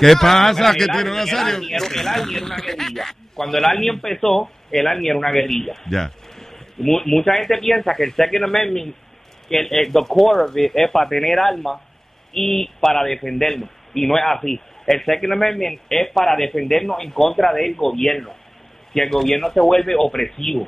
¿Qué pasa? ¿Qué tiene Nazario? El Army era una guerrilla. Cuando el Army empezó, el Army era una guerrilla. Ya. Mu- mucha gente piensa que el Second Amendment, que el, el- the core of it es para tener armas y para defendernos. Y no es así. El Second Amendment es para defendernos en contra del gobierno. Si el gobierno se vuelve opresivo.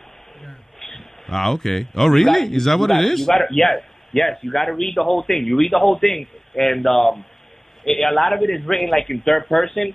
Ah, okay. Oh, really? Is that what it is? You gotta, yes, yes. You got to read the whole thing. You read the whole thing, and um, it- a lot of it is written like in third person.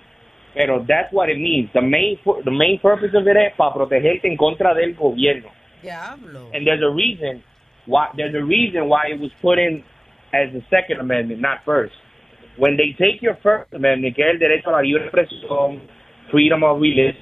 Pero that's what it means. The main pu- the main purpose of it is es para protegerte en contra del gobierno. Diablo. And there's a reason why there's a reason why it was put in as the Second Amendment, not first. When they take your First Amendment, que es el derecho a la libre expresión, freedom of religion,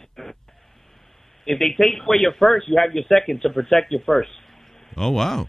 if they take away your first, you have your second to protect your first. Oh, wow.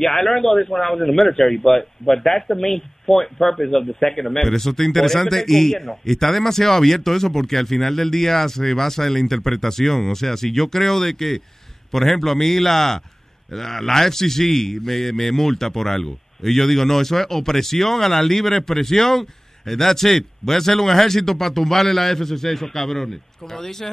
Yeah, I learned all this when I was in the military, but but that's the main point purpose of the Second Amendment. Pero eso está interesante y gobierno. está demasiado abierto eso porque al final del día se basa en la interpretación. O sea, si yo creo de que, por ejemplo, a mí la, la, la FCC me, me multa por algo y yo digo, no, eso es opresión a la libre expresión, eh, that's it. Voy a hacer un ejército para tumbarle la FCC a esos cabrones. Como dice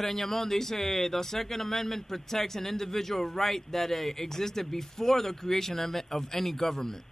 Reñamón, dice, the Second Amendment protects an individual right that uh, existed before the creation of, any government.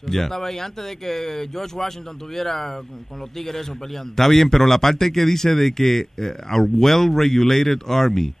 So, Yeah. estaba ahí antes de que George Washington tuviera con, los tigres esos peleando. Está bien, pero la parte que dice de que eh, a well-regulated army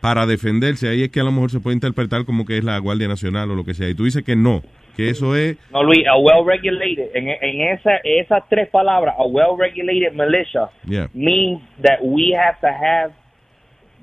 para defenderse, ahí es que a lo mejor se puede interpretar como que es la Guardia Nacional o lo que sea. Y tú dices que no, que eso es... No, Luis, a well-regulated, en, en esa, esas tres palabras, a well-regulated militia Yeah. means that we have to have,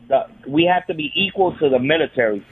the, we have to be equal to the military.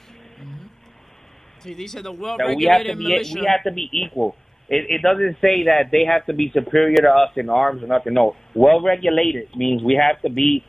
Sí, dice the That we have to well-regulated be, militia. we have to be equal. It, it doesn't say that they have to be superior to us in arms or nothing. No, well-regulated means we have to be,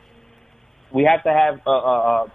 we have to have, uh, uh, uh,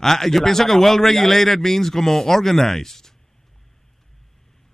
Ah, yo pienso que well-regulated means como organized.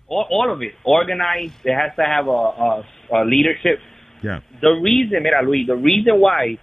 All, all of it organized. It has to have a, a, a leadership. Yeah. The reason, mira, Luis, the reason why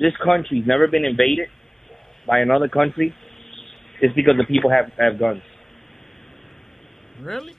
this country's never been invaded by another country is because the people have, have guns. Really?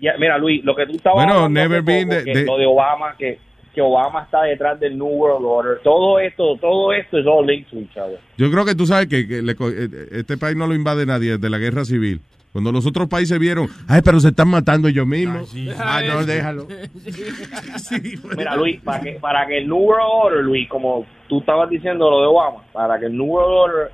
Ya, mira, Luis, lo que tú estabas Bueno, hablando never been poco, the- que the- lo de Obama, que, que Obama está detrás del New World Order, todo esto, todo esto es all linked to each other. Yo creo que tú sabes que, que le co- eh, este país no lo invade nadie desde la guerra civil. Cuando los otros países vieron, ay, pero se están matando ellos mismos. Ah, no, déjalo. Mira, Luis, para que, para que el New World Order, Luis, como tú estabas diciendo lo de Obama, para que el New World Order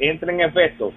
entre en efecto,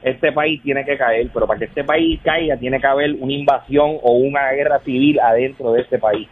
este país tiene que caer, pero para que este país caiga tiene que haber una invasión o una guerra civil adentro de este país.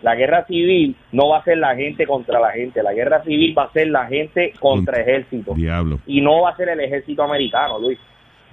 La guerra civil no va a ser la gente contra la gente, la guerra civil va a ser la gente contra ejército. Diablo. Y no va a ser el ejército americano, Luis.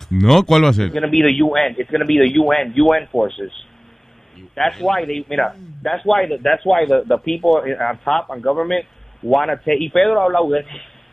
No, ¿cuál va a ser? It's going to be the UN. It's going to be the UN, UN forces. That's why they, mira, that's why the, that's why the, the people on top on government want to take. Y Pedro ha hablado de.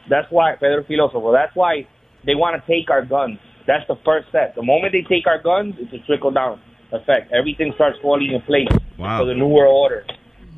That's why Pedro filósofo. That's why they want to take our guns. That's the first step. The moment they take our guns, it's a trickle down effect. Everything starts falling in place Wow. for the new world order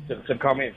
to, to come in.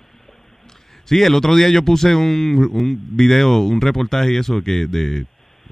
Sí, el otro día yo puse un, un video, un reportaje y eso que de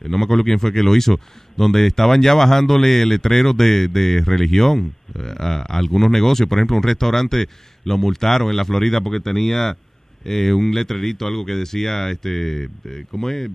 no me acuerdo quién fue que lo hizo, donde estaban ya bajándole letreros de, de religión eh, a, a algunos negocios. Por ejemplo, un restaurante lo multaron en la Florida porque tenía eh, un letrerito, algo que decía, este, eh, ¿cómo es?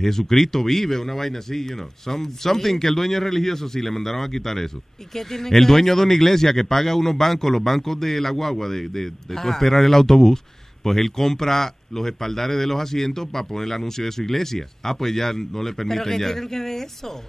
Jesucristo vive, una vaina así, you know. Some- Something que el dueño es religioso, sí, le mandaron a quitar eso. ¿Y qué tiene El dueño de una iglesia que paga unos bancos, los bancos de la guagua, de, de, de esperar el autobús, pues él compra los espaldares de los asientos para poner el anuncio de su iglesia. Ah, pues ya no le ¿Pero permiten qué ya. tienen que ver eso?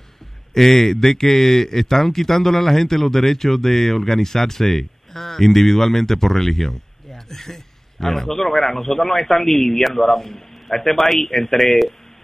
Eh, de que están quitándole a la gente los derechos de organizarse Ah. individualmente por religión. Ya. A Yeah. nosotros, mira, a nosotros nos están dividiendo ahora mismo. A este país entre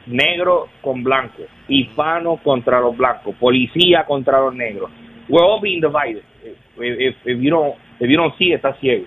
negro con blanco, hispano contra los blancos, policía contra los negros. We're all being divided. If, if, if you don't, if you don't see, it, estás ciego.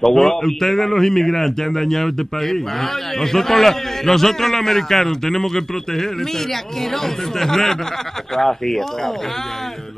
No, ustedes los inmigrantes han dañado este país. Nosotros, la- nosotros los americanos tenemos que proteger asqueroso. este así.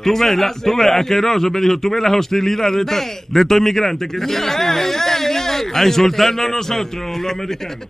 Tú ves, la, tú ves, asqueroso, me dijo, tú ves las hostilidades de, esta- de estos inmigrantes que Mira, tienen ¿dónde está el bigote a insultarnos a nosotros, los americanos.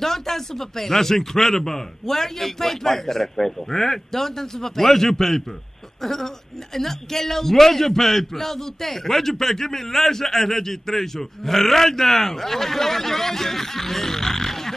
¿Dónde están sus papeles? That's incredible. Where are your papers? ¿Eh? ¿Dónde están sus Where's papeles? your paper? No, que lo de Where's your paper? Lo de usted. Where's your paper? Give me license and registration. Right now.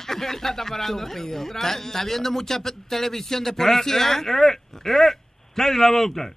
Estúpido. Está, está viendo mucha televisión de Eh, policía. eh, eh, eh. Cállate la boca.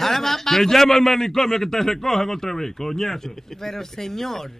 Ahora va, va- Que llama al manicomio que te recojan otra vez, coñazo. Pero señor,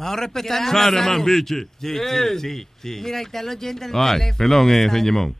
vamos a respetar. Gracias. Sara man, biche. Sí, sí, sí, sí. mira, ahí está el oyente en el Ay, teléfono. perdón, eh, Sara. Feñemón.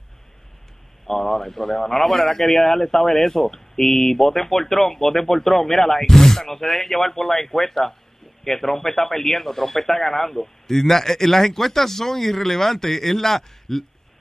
No, no, no hay problema. No, no, pero ahora quería dejarles saber eso. Y voten por Trump, voten por Trump. Mira, las encuestas, no se dejen llevar por las encuestas. Que Trump está perdiendo, Trump está ganando. Y na- eh, las encuestas son irrelevantes. Es la,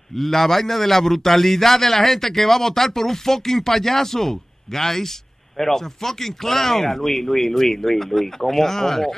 la vaina de la brutalidad de la gente que va a votar por un fucking payaso, guys. Pero, It's a fucking pero mira, clown. Luis, Luis, Luis, Luis, Luis, ¿cómo, cómo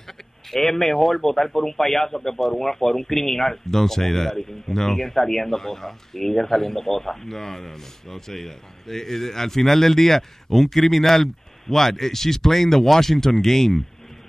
es mejor votar por un payaso que por, una, por un criminal? Don't say that. No. Siguen saliendo cosas, siguen saliendo cosas. No, no, no, don't say that. Eh, eh, al final del día, un criminal, what? Eh, She's playing the Washington game.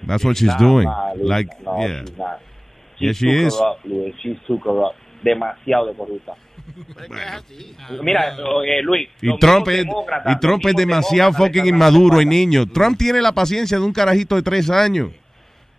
That's what she's Nah, doing. nah, Luis, Like, no, yeah. she's not. Yeah, she too is. corrupt, Luis. She's too corrupt. Demasiado de corrupta. Mira, eh, Luis. Y Trump, es, y Trump es demasiado fucking inmaduro y dando niño. Trump tiene la paciencia de un carajito de tres años.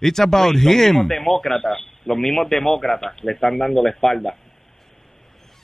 It's about Los him. mismos demócratas, los mismos demócratas le están dando la espalda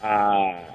a,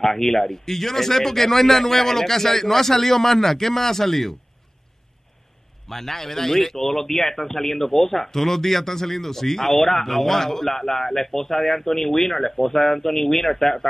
a Hillary. Y yo no El- sé el porque no es nada nuevo el lo que ha salido. No ha salido más nada. ¿Qué más ha salido? Más nada, ¿verdad? Luis, todos los días están saliendo cosas. Todos los días están saliendo, sí. Ahora, ahora la, la, la esposa de Anthony Weiner, la esposa de Anthony Weiner, está,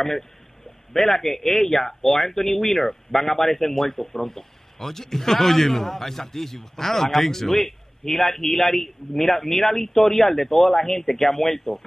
vela que ella o Anthony Weiner van a aparecer muertos pronto. Oye, Óyelo. ay, santísimo. I don't Van a- think so. Luis, Hillary, Hillary, mira, mira el historial de toda la gente que ha muerto.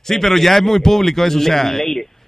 Sí, pero ya es muy público eso. O sea,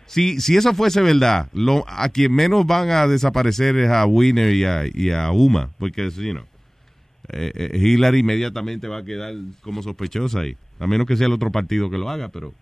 si, si eso fuese verdad, lo, a quien menos van a desaparecer es a Winner y a, y a Uma. Porque, you know, eh, eh, Hillary inmediatamente va a quedar como sospechosa ahí. A menos que sea el otro partido que lo haga, pero...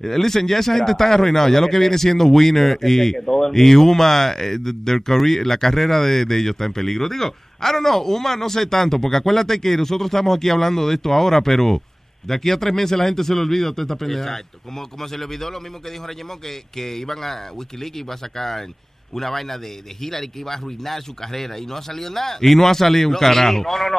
eh, Listen, ya esa gente está arruinada. Ya lo que viene siendo Winner y, Uma, eh, their career- la carrera de, de ellos está en peligro. Digo, I don't know, Uma no sé tanto, porque acuérdate que nosotros estamos aquí hablando de esto ahora, pero de aquí a tres meses la gente se le olvida toda esta pendeja. Exacto. Como, como se le olvidó lo mismo que dijo Rayemón, que, que iban a Wikileaks y iba a sacar una vaina de, de Hillary que iba a arruinar su carrera y no ha salido nada. Y no ha salido un No, carajo. No, no, no,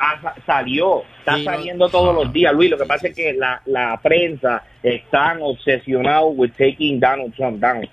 ah, sa- salió, está Sí, no- saliendo todos los días, Luis. Lo que pasa es que la, la prensa están obsesionados with taking Donald Trump down.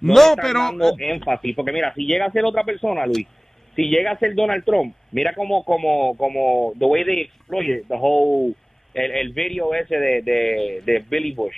No, pero- dando énfasis, porque mira, si llega a ser otra persona, Luis, si llega a ser Donald Trump, mira como, como, como, the way they exploited the whole, el, el video ese de, de, de Billy Bush,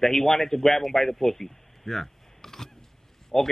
that he wanted to grab him by the pussy. Yeah. Ok,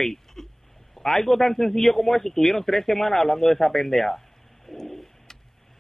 algo tan sencillo como eso, estuvieron tres semanas hablando de esa pendeja.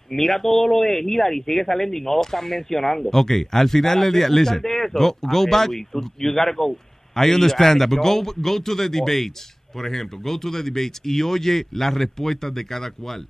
Mira todo lo de Hillary, sigue saliendo y no lo están mencionando. Ok, al final del día, listen, go, go back, you gotta go. I understand that, but go, go to the debates, por ejemplo, go to the debates y oye las respuestas de cada cual.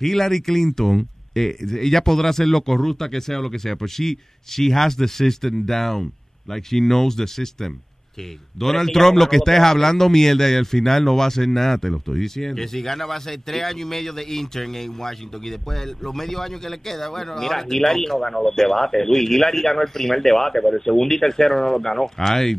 Hillary Clinton, eh, ella podrá ser lo corrupta que sea o lo que sea, pero she, she has the system down, like she knows the system. Sí. Donald Trump lo que está es hablando mierda y al final no va a hacer nada, te lo estoy diciendo. Que si gana va a ser tres años y medio de intern en Washington y después los medios años que le queda, bueno. Mira, Hillary no ganó los debates, Luis. Hillary ganó el primer debate, pero el segundo y tercero no los ganó. Ay,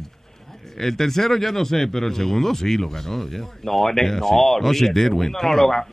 el tercero ya no sé, pero el segundo sí lo ganó. yeah. No, de- Yeah, no, sí. Luis, did win. no lo ganó.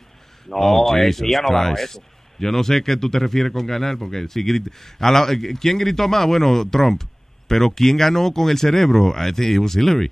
No, Oh, Jesus ella no ganó eso. Yo no sé qué tú te refieres con ganar, porque si grita, a la- eh, ¿quién gritó más? Bueno, Trump. Pero ¿quién ganó con el cerebro? I think it was Hillary.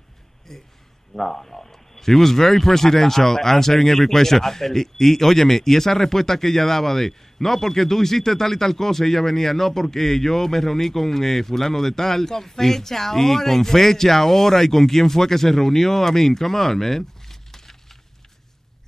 No, no, no. She was very presidential, Hasta- hasta- answering hasta every question. Y, y, óyeme, y esa respuesta que ella daba de, no, porque tú hiciste tal y tal cosa, y ella venía, no, porque yo me reuní con eh, fulano de tal. Con y- fecha, y, hora, con y- fecha, hora, y con quién fue que se reunió. I mean, come on, man.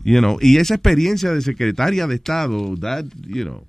You know, y esa experiencia de secretaria de Estado, that, you know,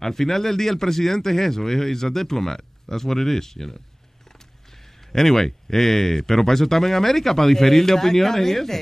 Al final del día, el presidente es eso. Es es a diplomat. That's what it is, you know. Anyway, eh, pero para eso estamos en América, para diferir de opiniones y eso.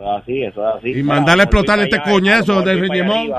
Es así, eso es así. Y mandarle a explotar este allá, coñazo para Reñemón.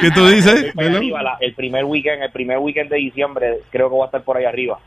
¿Qué tú dices? Arriba, la- el primer weekend, el primer weekend de diciembre, creo que voy a estar por ahí arriba.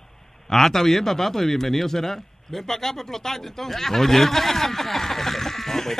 Ah, está bien, papá, pues bienvenido será. Ven para acá para explotarte entonces. Oye, No,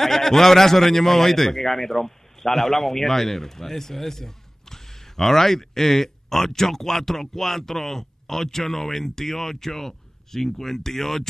allá Un abrazo, Reñemón, que- oíste. que gane Trump. Dale, hablamos, mi bye, negro. bye. Eso, eso. All right, eh,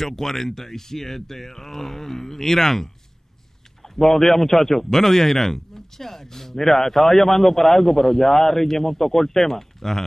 844-898-5847. Um, Irán. Buenos días, muchachos. Buenos días, Irán. Mira, estaba llamando para algo, pero ya Reyemón tocó el tema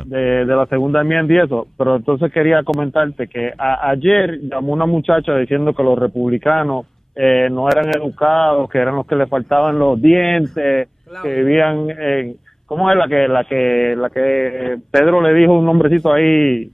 de, de la segunda enmienda y eso. Pero entonces quería comentarte que a- ayer llamó una muchacha diciendo que los republicanos eh, no eran educados, que eran los que le faltaban los dientes, que vivían en... ¿Cómo es la que la que la que Pedro le dijo un nombrecito ahí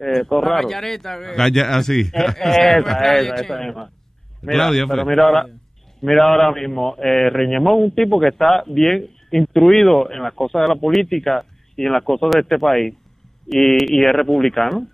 eh, todo La raro? gallareta, que- Calla, así. Eh, esa, esa, esa misma. Mira, Claudia, pero mira ahora, mira ahora mismo, eh, Reñemón es un tipo que está bien instruido en las cosas de la política y en las cosas de este país y, y es republicano.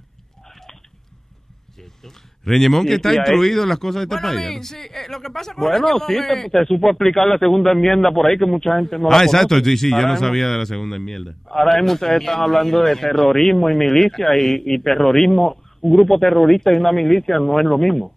Reñemón que está ahí- instruido en las cosas de este Bueno, país. mí, ¿no? sí, eh, lo que pasa con Bueno, sí, te supo explicar la segunda enmienda por ahí que mucha gente no la Ah, exacto, conoce. sí, sí, yo no sabía de la segunda mierda. Ahora mismo ustedes están hablando de terrorismo y milicia y, y terrorismo, un grupo terrorista y una milicia no es lo mismo.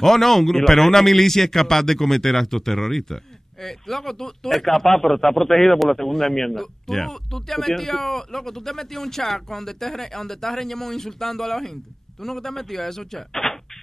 Oh, no, un grupo, pero una milicia es capaz de cometer actos terroristas. eh, loco, tú, tú, Es capaz, pero está protegido por la segunda enmienda. tú, Yeah. tú te has metido, loco, tú te has metido un chat donde, te, donde estás Reñemón insultando a la gente. ¿Tú nunca te has metido a esos chats?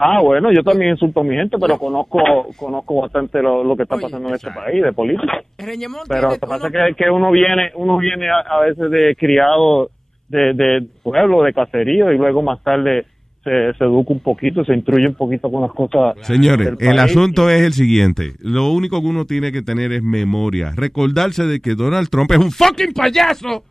Ah, bueno, yo también insulto a mi gente, pero conozco conozco bastante lo, lo que está Oye, pasando en este país de política. Reñemón Pero lo que pasa uno- es que, que uno viene uno viene a, a veces de criado de, de pueblo, de caserío, y luego más tarde se, se educa un poquito, se instruye un poquito con las cosas. Señores, el asunto es el siguiente. Lo único que uno tiene que tener es memoria. Recordarse de que Donald Trump es un fucking payaso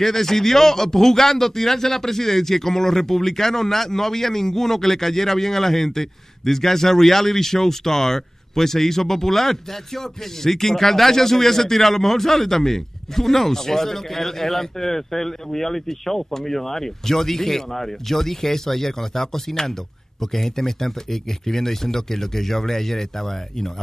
que decidió jugando tirarse la presidencia y como los republicanos no había ninguno que le cayera bien a la gente, this guy's a reality show star, pues se hizo popular. That's your opinion. Si Kim Kardashian se hubiese tirado, a lo mejor sale también. Who knows? Acuérdate que él, él antes de ser reality show fue millonario. Yo dije, Millonario. yo dije eso ayer cuando estaba cocinando, porque gente me está eh, escribiendo diciendo que lo que yo hablé ayer estaba, you know, I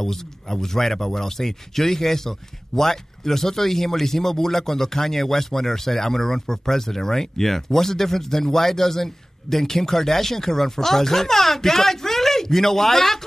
was, I was right about what I was saying. Yo dije eso. Why, nosotros dijimos, le hicimos burla cuando Kanye West wanted to say, I'm going to run for president, right? Yeah. What's the difference? Then why doesn't, then Kim Kardashian could run for Oh, president? come on, Because- guys, really? You know why? Está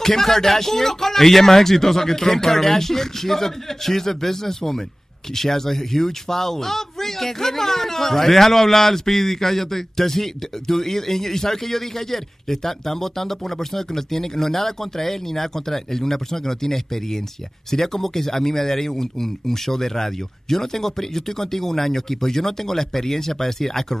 Kim Kardashian. Ella es más exitosa que Kim Trump mismo. Kardashian, she's a, she's a businesswoman. She has a huge following. Oh, really? ¿Qué Come on, Right. Déjalo hablar, Speedy, cállate. Entonces, sí, tú- y, y- y sabes que yo dije ayer, le están, están votando por una persona que no tiene, no nada contra él ni nada contra él, una persona que no tiene experiencia. Sería como que a mí me daría un, un- un show de radio. Yo no tengo, yo estoy contigo un año aquí, pues yo no tengo la experiencia para decir I could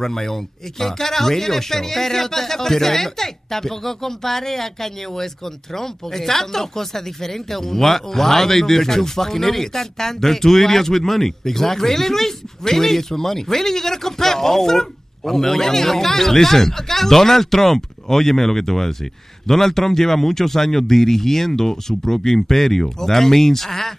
run my own ¿Y quién uh, carajo radio tiene show. experiencia Pero para ser ta- Pero presidente? Tampoco compare a Kanye West con Trump, porque Exacto. son dos cosas diferentes. Uno, What- uno- how they uno- different? They're two fucking idiots. They're two idiots with money. Exactly. Really, Luis? Two Really? idiots with money. Really? You're going to compare No, both of them? A Listen, Donald Trump, óyeme lo que te voy a decir. Donald Trump lleva muchos años dirigiendo su propio imperio. Ok, That means, ajá.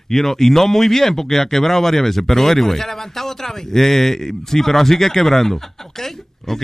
you know, y no muy bien porque ha quebrado varias veces, pero Sí, anyway. se ha levantado otra vez. Eh, sí, pero sigue quebrando. ¿Ok? Ok,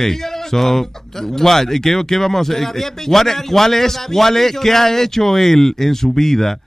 so, what? ¿Y ¿Qué, qué vamos a hacer? Es ¿Cuál es, cuál es, qué ha hecho él en su vida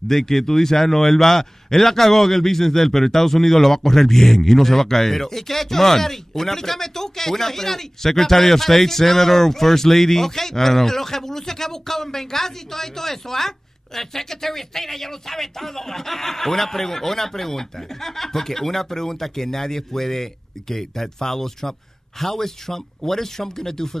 de que tú dices, ah, no, él va, él la cagó en el business de él, pero Estados Unidos lo va a correr bien y no se va a caer. Pero- ¿Y qué ha hecho. Hillary? Una Explícame tú qué ha hecho Hillary. Secretary of State, Senator, First Lady, Ok, I don't pero know. los revoluciones que ha buscado en Benghazi y todo, y todo eso, ¿ah? El Secretary of State ya lo sabe todo. Una, pregu- una pregunta, porque una pregunta que nadie puede, que that follows Trump. How is Trump, what is Trump going to do for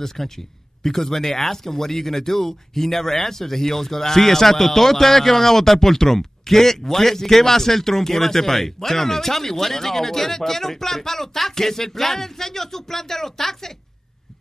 this country? Because when they ask him, what are you going to do? He never answers it. He always goes, Sí, "Ah, exacto. well, Todos ustedes ah." que van a votar por Trump, ¿qué, va a hacer Trump ¿Qué por este país? Bueno, Tell me. lo Tell me, what is he tiene, gonna do? tiene, tiene un plan para los taxes. ¿Qué es el plan? Ya le enseñó su plan de los taxes.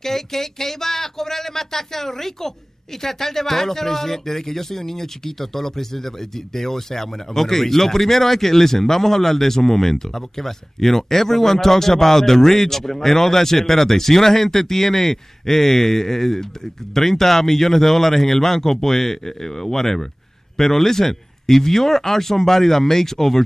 Que, que, que iba a cobrarle más taxes a los ricos y tratar de Todos los a desde que yo soy un niño chiquito, todos los presidentes de, gonna Ok, lo primero es que, listen, vamos a hablar de eso un momento. Vamos, ¿Qué va a hacer? You know, everyone talks about the rich and all that shit. Espérate, si una gente tiene eh, eh, 30 millones de dólares en el banco, pues, eh, eh, whatever. Pero listen, if you are somebody that makes over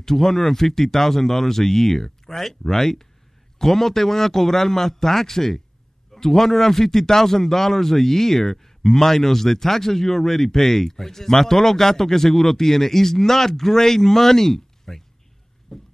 $250,000 a year, Right. right? ¿Cómo te van a cobrar más taxes? $250,000 a year minus the taxes you already pay, más todos los gastos que seguro tiene, is not great money.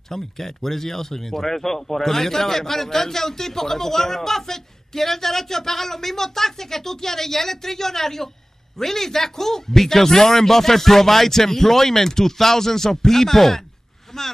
Tell me, Cat, what is he also doing? Por eso, por eso. yo Entonces, pero entonces un tipo por como Warren estaba- Buffett tiene el derecho de pagar los mismos taxes que tú tienes y él es trillonario. Really, is that cool? Because that right? Warren Buffett right? provides employment to thousands of people.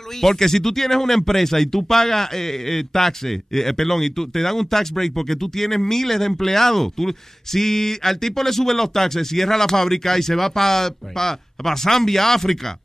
Luis. Porque si tú tienes una empresa y tú pagas eh, eh, taxes, eh, eh, perdón, y tú, te dan un tax break porque tú tienes miles de empleados. Tú- si al tipo le suben los taxes, cierra la fábrica y se va para pa, pa Zambia, África,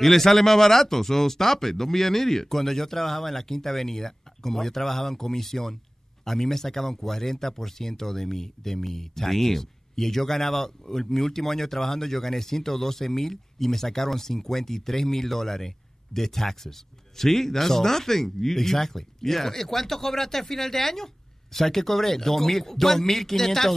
y le que- sale más barato. So stop it, don't be an idiot. Cuando yo trabajaba en la Quinta Avenida, como yo trabajaba en comisión, a mí me sacaban 40% de mi, de mi taxes. Damn. Y yo ganaba, mi último año trabajando, yo gané 112 mil y me sacaron 53 mil dólares de taxes. Sí, that's So, nothing. You- you- exactly. yeah. ¿Y cuánto cobraste al final de año? ¿Sabes qué cobré? Dos mil- ¿Cu- dos cuán- mil de quinientos taxes?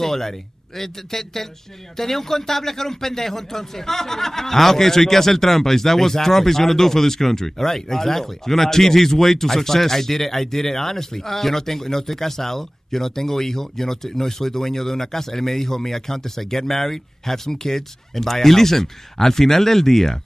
dólares. Eh, te- te- te- tenía un contable que era un pendejo entonces. Ah, ok, so hay que hacer trampa. Is that what Exactly. Trump is going to do for this country? Right, exactly. He's going to cheat his way to I success. I did it, I did it honestly. Ah. yo no tengo, no estoy casado, yo no tengo hijo, yo no, te- no soy dueño de una casa. Él me dijo, mi accountant said, get married, have some kids, and buy a Y house. listen, al final del día,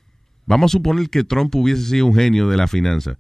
vamos a suponer que Trump hubiese sido un genio de la finanza.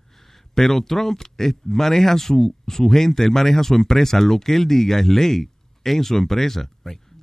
Pero Trump eh, maneja su, su gente, él maneja su empresa. Lo que él diga es ley en su empresa.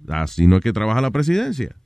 Así no es que trabaja la presidencia.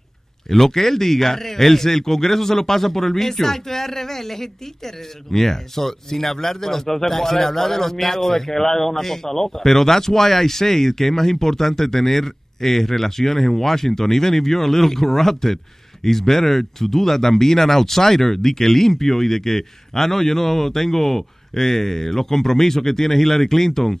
Lo que él diga, el, el Congreso se lo pasa por el bicho. Exacto, es al revés, él es el títere del Yeah. So, sin hablar de Pues los, entonces, ta- ¿cuál sin es- hablar de los de que él haga una cosa loca? Pero that's why I say que es más importante tener eh, relaciones en Washington, even if you're a little corrupted. It's better to do that than being an outsider, de que limpio y de que, ah, no, yo no tengo eh, los compromisos que tiene Hillary Clinton.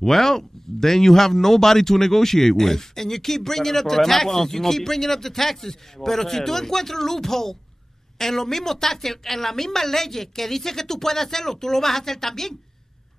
Well, then you have nobody to negotiate with. And you keep bringing Pero up the taxes, you no keep bringing up the taxes. Pero si tú encuentras un loophole en los mismos taxes, en las mismas leyes que dice que tú puedes hacerlo, tú lo vas a hacer también.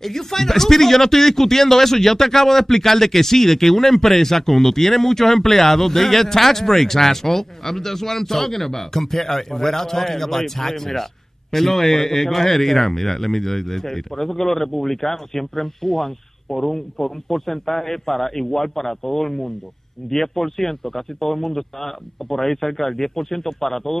Loophole- yo no estoy discutiendo eso. Yo te acabo de explicar de que sí, de que una empresa cuando tiene muchos empleados, they get tax breaks, asshole. I'm- That's what I'm So, talking about. Compare, uh, without eso talking es, about Luis, Luis, taxes. mira. Perdón, por eh, eh, Irán. Mira, let me- let- let- Irán. por eso que los republicanos siempre empujan por un por un porcentaje para igual para todo el mundo. Un 10%, casi todo el mundo está por ahí cerca del 10% para todo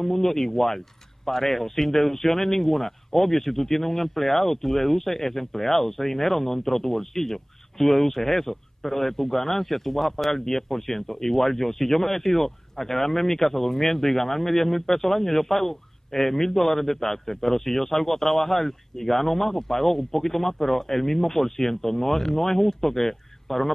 el mundo igual, parejo, sin deducciones ninguna. Obvio, si tú tienes un empleado, tú deduces ese empleado, ese dinero no entró a tu bolsillo, tú deduces eso, pero de tus ganancias tú vas a pagar 10%. Igual yo, si yo me decido a quedarme en mi casa durmiendo y ganarme 10 mil pesos al año, yo pago eh, mil dólares de taxes, pero si yo salgo a trabajar y gano más, pues pago un poquito más, pero el mismo por ciento. No, no es justo que para una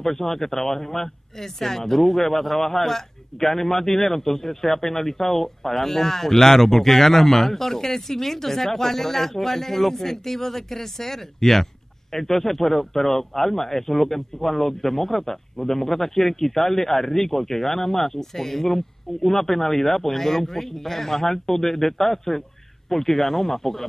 persona que trabaje más, que madrugue, va a trabajar, gane más dinero, entonces sea penalizado pagando un por Claro, porque ganas más. Por crecimiento, o sea, ¿cuál es, la, eso- cuál eso es el que- incentivo de crecer? Yeah. Entonces, pero, pero Alma, eso es lo que empujan los demócratas. Los demócratas quieren quitarle al rico, al que gana más, poniéndole un- una penalidad, poniéndole un porcentaje más alto de, de taxes porque ganó más, porque la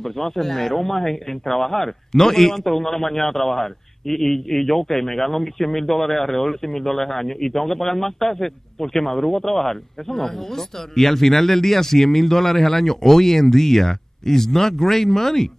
persona se esmeró más en, en trabajar. No, me y- levanto a la una de la mañana a trabajar y, y, y yo, ok, me gano mis 100 mil dólares, alrededor de 100 mil dólares al año y tengo que pagar más taxes porque madrugo a trabajar. Eso no, es justo. Y al final del día, 100 mil dólares al año hoy en día is not great money.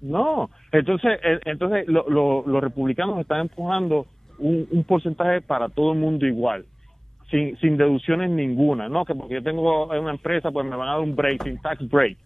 No, entonces, entonces lo- lo- los republicanos están empujando un, un porcentaje para todo el mundo igual, sin, sin deducciones ninguna, no que porque yo tengo una empresa, pues me van a dar un break, sin tax break.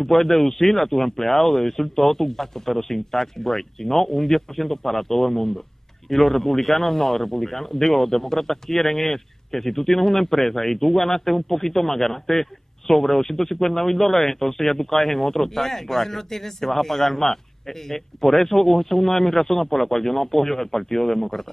Tú puedes deducir a tus empleados, deducir todos tus gastos, pero sin tax break, sino un 10% para todo el mundo. Y los republicanos no, los republicanos, digo, los demócratas quieren es que si tú tienes una empresa y tú ganaste un poquito más, ganaste sobre 250 mil dólares, entonces ya tú caes en otro Yeah, tax eso bracket, no que vas a pagar más. Eh, eh, por eso esa es una de mis razones por la cual yo no apoyo el Partido Demócrata.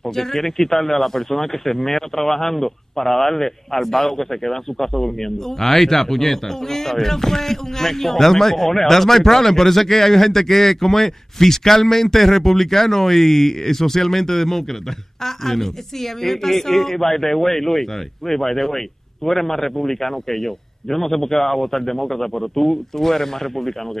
Porque Yo quieren quitarle a la persona que se esmera trabajando para darle al vago que se queda en su casa durmiendo. Ahí está, puñeta. Un ejemplo fue un año. That's my, that's problem. Por eso es que hay gente que, como es, fiscalmente republicano y eh, socialmente demócrata. Ah, You a mí- know. sí, a mí Y, me y- pasó. y- y by the way, Luis, Luis, by the way, tú eres más republicano que yo. Yo no sé por qué vas a votar demócrata, pero tú, tú eres más republicano que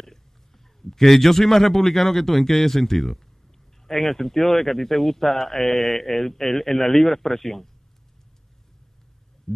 yo. Que yo soy más republicano que tú, ¿en qué sentido? En el sentido de que a ti te gusta eh, el, el- el- la libre expresión.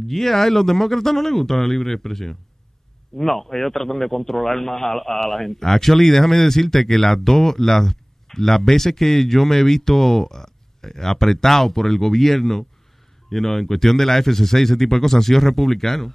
Yeah, a los demócratas no les gusta la libre expresión. No, ellos tratan de controlar más a, a la gente. Actually, déjame decirte que las dos, las, las veces que yo me he visto eh, apretado por el gobierno, you know, en cuestión de la FCC y ese tipo de cosas, han sido republicanos.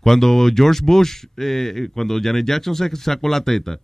Cuando George Bush, eh, cuando Janet Jackson se sacó la teta,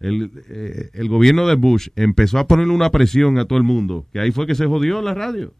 el, eh, el gobierno de Bush empezó a ponerle una presión a todo el mundo, que ahí fue que se jodió la radio.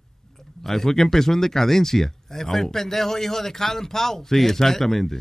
Ahí fue que empezó en decadencia. Ahí fue el pendejo hijo de Colin Powell. Sí, que- exactamente.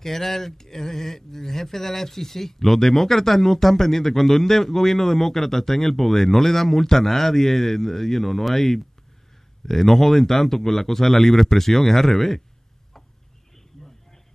Que, era el, el- el jefe de la FCC. Los demócratas no están pendientes. Cuando un de- gobierno demócrata está en el poder, no le dan multa a nadie. eh, you know, no hay. eh, no joden tanto con la cosa de la libre expresión. Es al revés.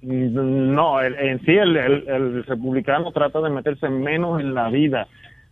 No, el- en sí el, el- el republicano trata de meterse menos en la vida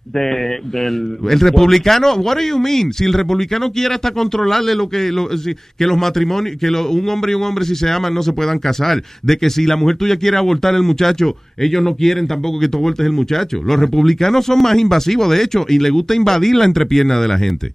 de, del... El republicano, what do you mean? Si el republicano quiere hasta controlarle lo que lo- si- que los matrimonios, que lo- un hombre y un hombre si se aman no se puedan casar, de que si la mujer tuya quiere abortar el muchacho, ellos no quieren tampoco que tú abortes el muchacho. Los republicanos son más invasivos, de hecho, y les gusta invadir la entrepierna de la gente.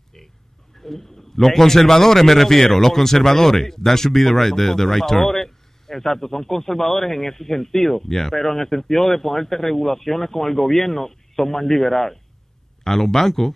Los conservadores me refiero, los conservadores. That should be the right, the, the right term. Exacto, son conservadores en ese sentido, Yeah. pero en el sentido de ponerte regulaciones con el gobierno son más liberales. A los bancos.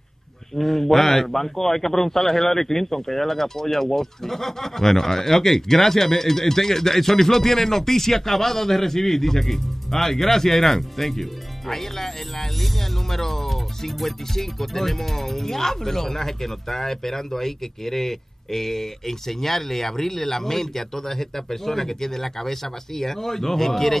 Mm, Bueno, Ay. el banco hay que preguntarle a Hillary Clinton, que ella es la que apoya a Wall Street. Bueno, eh, ok, gracias. Eh, tenga- Sony Flow tiene noticia acabada de recibir, dice aquí. Ay, gracias, Irán. Thank you. Ahí en la, en la línea número 55 tenemos un diablo! personaje que nos está esperando ahí que quiere eh, enseñarle, abrirle la mente a todas estas personas que tienen la cabeza vacía. Oye. No quiere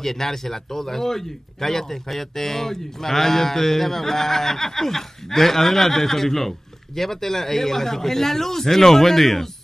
llenársela todas. Oye. Cállate, cállate. Oye. Cállate. De- adelante, Sony Flow. Llévatela ahí en la 55. En la luz. Hello, buen día. luz.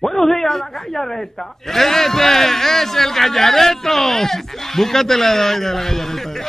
Buenos días, la gallareta. ¡Este es el gallareto! Búscate la vaina de la gallareta.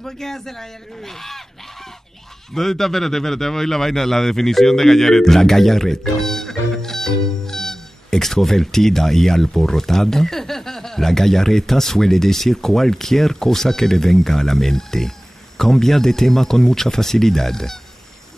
¿Por qué hace la gallareta? ¿Dónde está? Espérate, espérate, vamos a oír la vaina, la definición de gallareta. La gallareta. Extrovertida y alborotada, la gallareta suele decir cualquier cosa que le venga a la mente. Cambia de tema con mucha facilidad.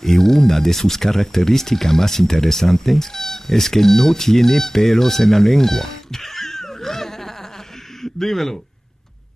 Y una de sus características más interesantes es que no tiene pelos en la lengua. Dímelo.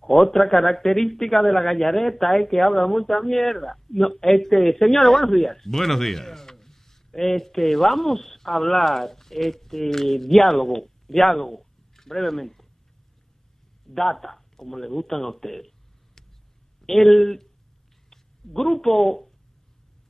Otra característica de la gallareta es que habla mucha mierda. No, este, señores, buenos días. Buenos días. Este, vamos a hablar, este, diálogo, diálogo, brevemente. Data, como les gustan a ustedes. El grupo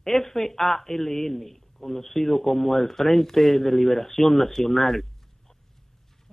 FALN, conocido como el Frente de Liberación Nacional,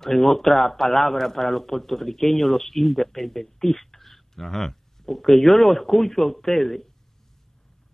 en otra palabra para los puertorriqueños, los independentistas, Ajá. porque yo lo escucho a ustedes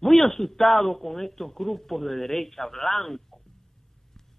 muy asustados con estos grupos de derecha blanco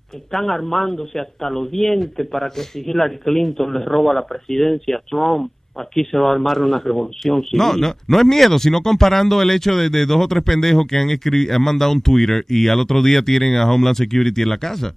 que están armándose hasta los dientes para que si Hillary Clinton les roba la presidencia a Trump, aquí se va a armar una revolución civil. No, no, no es miedo, sino comparando el hecho de, de dos o tres pendejos que han, han mandado un Twitter y al otro día tienen a Homeland Security en la casa.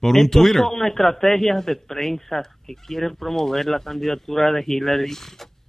Por un Estos Twitter. son estrategias de prensa que quieren promover la candidatura de Hillary,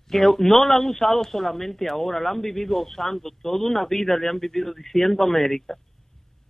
que no la han usado solamente ahora, la han vivido usando toda una vida, le han vivido diciendo a América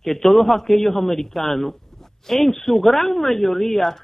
que todos aquellos americanos, en su gran mayoría,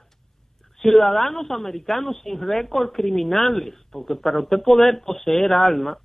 ciudadanos americanos sin récord criminales, porque para usted poder poseer armas,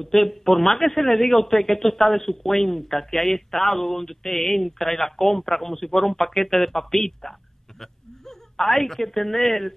usted, por más que se le diga a usted que esto está de su cuenta, que hay estado donde usted entra y la compra como si fuera un paquete de papitas, hay que tener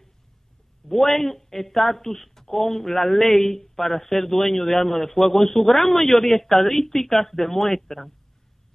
buen estatus con la ley para ser dueño de armas de fuego. En su gran mayoría estadísticas demuestran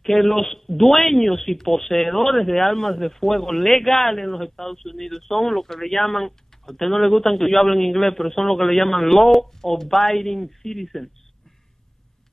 que los dueños y poseedores de armas de fuego legales en los Estados Unidos son lo que le llaman, a usted no le gustan que yo hable en inglés, pero son lo que le llaman law abiding citizens.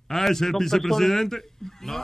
Ah, es el Son vicepresidente. Son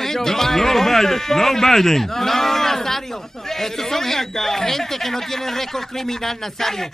gente. No, Biden. No, Biden. No, Nazario. Estos son gente, que no tiene récord criminal, Nazario.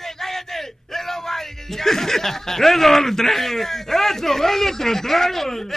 ¡Eso vale tres! ¡Eso vale tres tragos!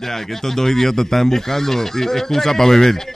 Ya, que estos dos idiotas están buscando excusa para beber.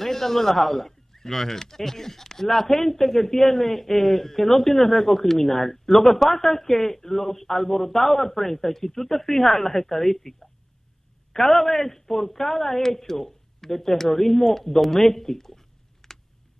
Métanlo en las aulas. Eh, la gente que tiene eh, que no tiene récord criminal lo que pasa es que los alborotados de prensa y si tú te fijas en las estadísticas cada vez por cada hecho de terrorismo doméstico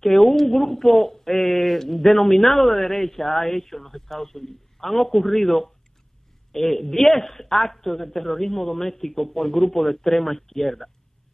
que un grupo eh, denominado de derecha ha hecho en los Estados Unidos. Han ocurrido eh, 10 actos de terrorismo doméstico por grupo de extrema izquierda.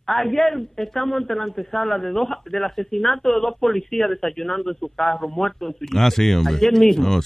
Ayer estamos ante la antesala de dos, del asesinato de dos policías desayunando en su carro, muertos en su. Ah, sí, hombre. Ayer mismo. No.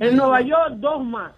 En Nueva York, dos más.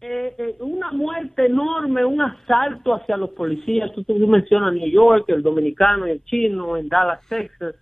Eh, eh, una muerte enorme, un asalto hacia los policías. Tú, tú mencionas New York, el dominicano y el chino, en Dallas, Texas.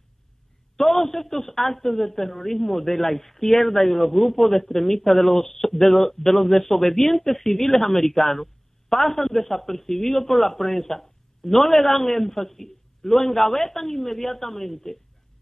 Todos estos actos de terrorismo de la izquierda y de los grupos de extremistas, de los, de los, de los desobedientes civiles americanos, pasan desapercibidos por la prensa, no le dan énfasis, lo engavetan inmediatamente.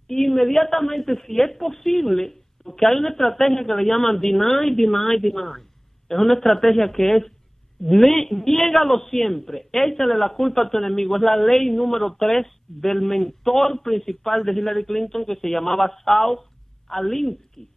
Inmediatamente, si es posible, porque hay una estrategia que le llaman deny, deny, deny. Es una estrategia que es niégalo siempre, échale la culpa a tu enemigo. Es la ley número 3 del mentor principal de Hillary Clinton que se llamaba South Alinsky.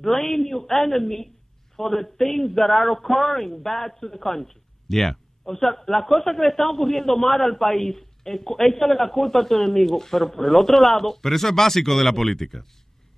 Blame your enemy for the things that are occurring bad to the country. Yeah. O sea, las cosas que le están ocurriendo mal al país, eh, échale la culpa a tu enemigo, pero por el otro lado, Pero eso es básico de la política.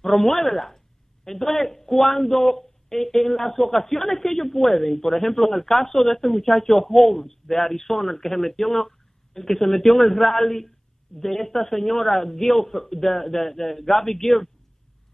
promuévela. Entonces, cuando eh, en las ocasiones que ellos pueden, por ejemplo, en el caso de este muchacho Holmes de Arizona, el que se metió en, el que se metió en el rally de esta señora Guilford, de, de, de Gabby Guilford,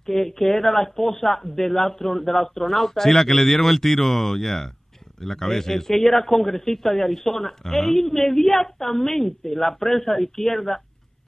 que, que era la esposa del, astro- del astronauta. Sí, la este, que le dieron el tiro, ya, en la cabeza. y eh, que ella era congresista de Arizona. Ajá. E inmediatamente la prensa de izquierda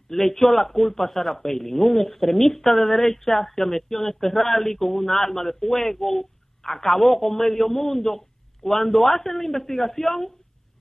le echó la culpa a Sarah Palin. Un extremista de derecha se metió en este rally con una arma de fuego, acabó con medio mundo. Cuando hacen la investigación,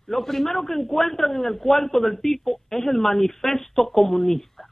lo primero que encuentran en el cuarto del tipo es el manifiesto comunista.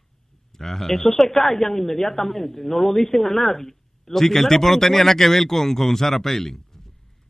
Ajá. Eso se callan inmediatamente, no lo dicen a nadie. Lo Sí, que el tipo no tenía nada que ver con, con Sarah Palin.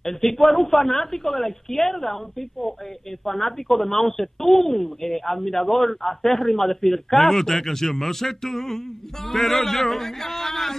El tipo era un fanático de la izquierda, un tipo eh, eh, fanático de Mao Zedong, eh, admirador acérrima de Fidel Me Castro. gusta la canción Mao Zedong, pero yo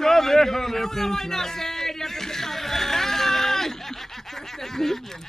no dejo de pensar.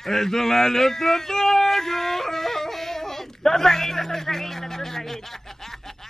Esto vale otro trago.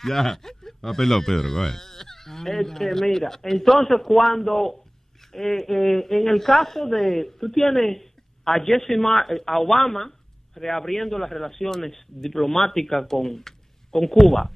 Ya. Ah, perdón, Pedro. go ahead. Este, mira, entonces cuando eh, eh, en el caso de, tú tienes a Jesse Mar, a Obama reabriendo las relaciones diplomáticas con, con Cuba.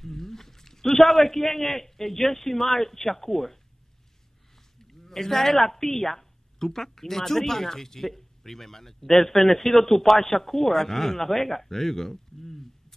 ¿Tú sabes quién es Jesse Mar Shakur? Esa es la tía y De madrina Tupac. Sí, sí. de- del fenecido Tupac Shakur aquí Ah. en Las Vegas. There you go.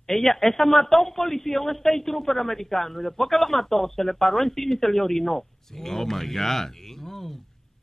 Ella, esa mató a un policía, un state trooper americano, y después que lo mató, se le paró encima y se le orinó. Oh, my God.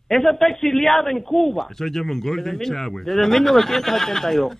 Esa está exiliada en Cuba Eso se llama un Golden desde, mil- Shower. desde 1982.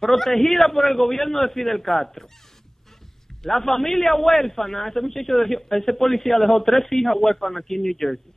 Protegida por el gobierno de Fidel Castro. La familia huérfana, ese muchacho, dejó- ese policía dejó tres hijas huérfanas aquí en New Jersey,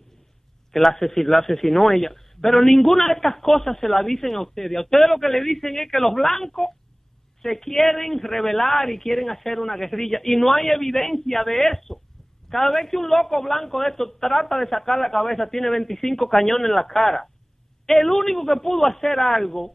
que la, asesi- la asesinó ella. Pero ninguna de estas cosas se la dicen a ustedes. A ustedes lo que le dicen es que los blancos se quieren rebelar y quieren hacer una guerrilla. Y no hay evidencia de eso. Cada vez que un loco blanco de esto trata de sacar la cabeza, tiene 25 cañones en la cara. El único que pudo hacer algo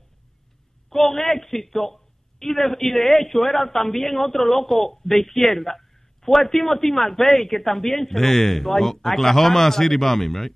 con éxito, y de, y de hecho era también otro loco de izquierda, fue Timothy McVeigh, que también se De lo, lo Oklahoma a la City Bombing, right?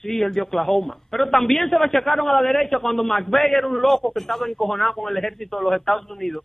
Sí, el de Oklahoma. Pero también se lo achacaron a la derecha cuando McVeigh era un loco que estaba encojonado con el ejército de los Estados Unidos.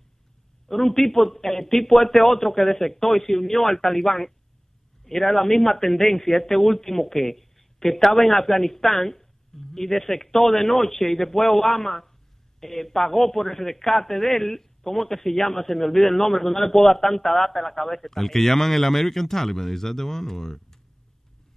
Era un tipo, eh, tipo este otro que defectó y se unió al talibán. Era la misma tendencia, este último que, que estaba en Afganistán y defectó de noche y después Obama eh, pagó por el rescate de él. ¿Cómo es que se llama? Se me olvida el nombre, no le puedo dar tanta data en la cabeza. El que llaman el American Taliban, ¿is that the one? Or?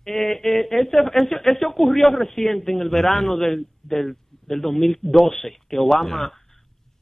Eh, eh, ese, ese, ese ocurrió reciente en el verano del, del, del 2012, que Obama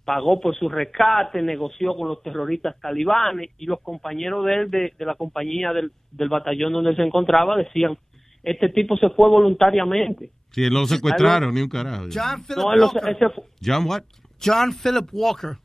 pagó por su rescate, negoció con los terroristas talibanes y los compañeros de él, de, de la compañía del, del batallón donde él se encontraba, decían, este tipo se fue voluntariamente. Sí, lo secuestraron, ni un carajo. John Philip No, Walker. John what? John Philip Walker.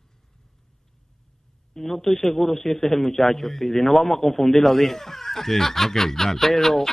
no estoy seguro si ese es el muchacho, Speedy, no vamos a confundir la audiencia. Sí, ok, dale. Pero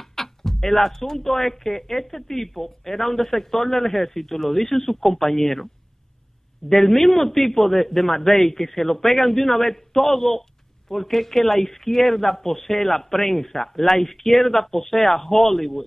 el asunto es que este tipo era un defector del ejército, lo dicen sus compañeros, del mismo tipo de, de que se lo pegan de una vez todo porque es que la izquierda posee la prensa, la izquierda posee a Hollywood,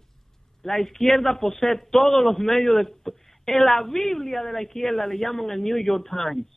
la izquierda posee todos los medios de... En la Biblia de la izquierda le llaman el New York Times.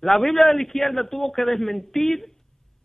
La Biblia de la izquierda tuvo que desmentir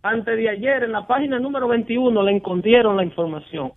antes de ayer, en la página número 21, le escondieron la información.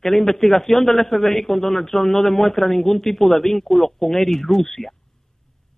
Que la investigación del FBI con Donald Trump no demuestra ningún tipo de vínculo con él y Rusia.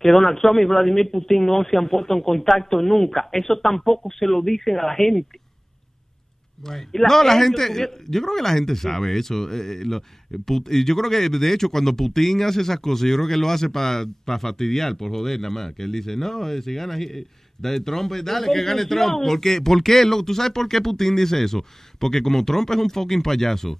Que Donald Trump y Vladimir Putin no se han puesto en contacto nunca. Eso tampoco se lo dicen a la gente. No, la gente, tuvieron- yo creo que la gente sabe eso. eh, eh, lo- eh, Put- yo creo que, de hecho, cuando Putin hace esas cosas, yo creo que lo hace para fastidiar, por joder nada más. Que él dice, no, eh, si gana eh, de Trump, dale, que gane Trump. confusión. Porque, ¿Por qué? Lo- ¿Tú sabes por qué Putin dice eso? Porque como Trump es un fucking payaso,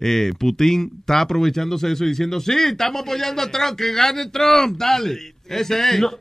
eh, Putin está aprovechándose de eso y diciendo, sí, estamos apoyando a Trump, que gane Trump, dale. Ese es. No,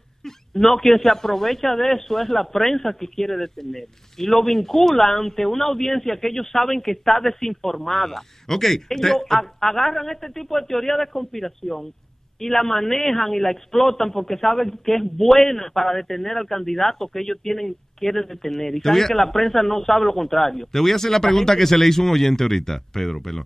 no, quien se aprovecha de eso es la prensa que quiere detener. Y lo vincula ante una audiencia que ellos saben que está desinformada. Ok, Ellos agarran este tipo de teoría de conspiración y la manejan y la explotan porque saben que es buena para detener al candidato que ellos tienen quieren detener. Y saben a- que la prensa no sabe lo contrario. Te voy a hacer la pregunta que se le hizo un oyente ahorita, Pedro Pelón.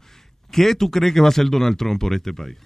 ¿Qué tú crees que va a hacer Donald Trump por este país?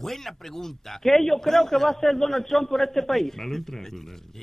Buena pregunta. ¿Qué yo creo que va a hacer Donald Trump por este país?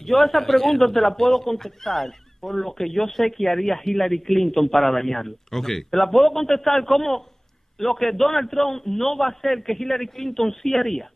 Yo esa pregunta te la puedo contestar por lo que yo sé que haría Hillary Clinton para dañarlo. Ok. Te la puedo contestar como lo que Donald Trump no va a hacer que Hillary Clinton sí haría.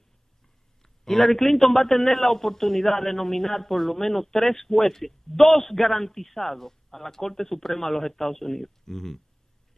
Hillary Clinton va a tener la oportunidad de nominar por lo menos tres jueces, dos garantizados a la Corte Suprema de los Estados Unidos.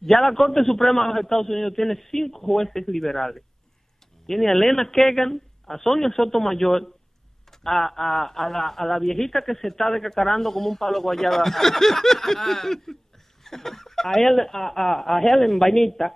Ya la Corte Suprema de los Estados Unidos tiene cinco jueces liberales. Tiene a Elena Kagan, a Sonia Sotomayor, a, a, a, la, a la viejita que se está decacarando como un palo guayaba, a, a, él- a, a- a Helen Vainita,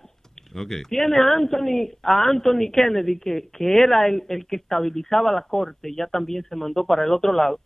Ok. tiene a Anthony, a Anthony Kennedy, que, que era el, el que estabilizaba la corte, ya también se mandó para el otro lado.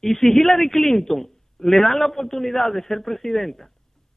Y si Hillary Clinton le dan la oportunidad de ser presidenta,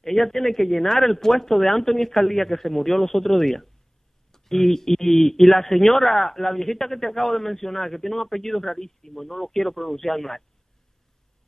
ella tiene que llenar el puesto de Anthony Escalía, que se murió los otros días. Y, y, y la señora, la viejita que te acabo de mencionar, que tiene un apellido rarísimo y no lo quiero pronunciar mal,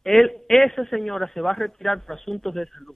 él, esa señora se va a retirar por asuntos de salud.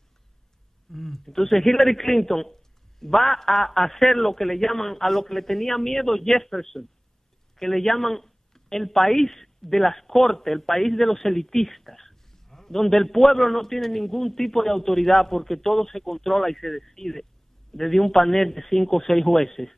Entonces Hillary Clinton va a hacer lo que le llaman, a lo que le tenía miedo Jefferson, que le llaman el país de las cortes, el país de los elitistas, donde el pueblo no tiene ningún tipo de autoridad porque todo se controla y se decide desde un panel de cinco o seis jueces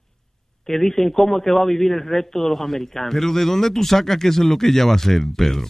que dicen cómo es que va a vivir el resto de los americanos. Pero ¿de dónde tú sacas que eso es lo que ella va a hacer, Pedro?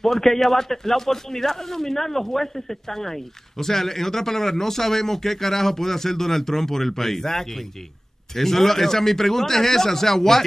Porque ella va a la oportunidad de nominar los jueces están ahí. O sea, en otras palabras, no sabemos qué carajo puede hacer Donald Trump por el país. Exactly. Eso es lo- esa mi pregunta es esa, o sea, what,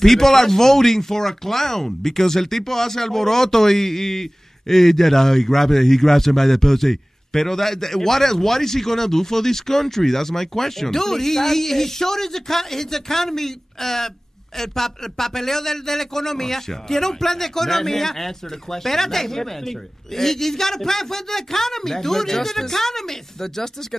people are voting for a clown because el tipo hace alboroto y, y you know, he grabs he grabs him by the pussy. Pero that, that- what else, what is he gonna do for this country? That's my question. Dude, he, he, he showed his, his economy, uh, el, pa- el papeleo de, de la economía. Oh, Tiene un plan de economía. Let him answer the question. Espérate. He, he's got a plan for the economy, Let dude. He's an economist. The Justice que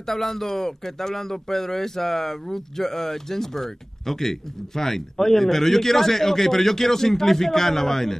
está hablando, que está hablando Pedro es a Ruth uh, Ginsburg. Ok, fine. Óyeme, pero yo quiero, ser- pero yo quiero simplificar la vaina.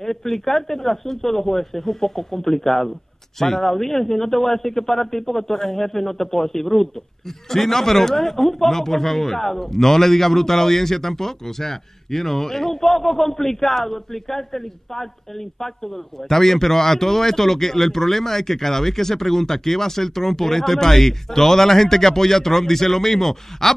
Explicarte el asunto de los jueces es un poco complicado. Sí. Para la audiencia, y no te voy a decir que para ti, porque tú eres el jefe y no te puedo decir bruto. Sí, no, pero, es un poco no, por favor, no le diga bruta a la audiencia tampoco, o sea, you know, Es un poco complicado explicarte el impacto, el impacto del juez. Está bien, pero a todo esto lo que el problema es que cada vez que se pregunta qué va a hacer Trump por este país, decir- toda la gente que apoya a Trump dice lo mismo. Ah,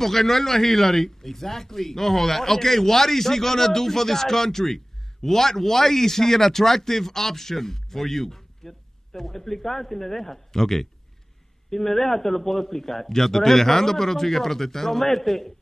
porque no él no es Hillary. Exactly. No joda. Oye, Okay, what is he gonna do for this explicar- country? What why is he an attractive option for you? Yo te voy a explicar si me dejas. Okay. Si me dejas, te lo puedo explicar. Ya te Por estoy ejemplo, dejando, pero Trump sigue pro- protestando. Promete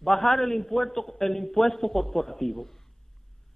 bajar el impuesto, el impuesto corporativo.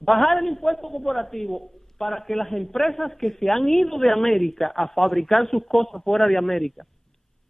Bajar el impuesto corporativo para que las empresas que se han ido de América a fabricar sus cosas fuera de América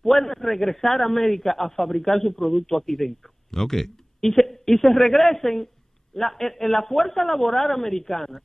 puedan regresar a América a fabricar su producto aquí dentro. Okay. y se, y se regresen la, en la fuerza laboral americana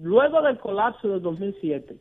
luego del colapso del 2007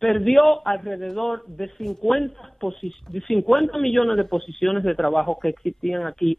perdió alrededor de 50, posi- de 50 millones de posiciones de trabajo que existían aquí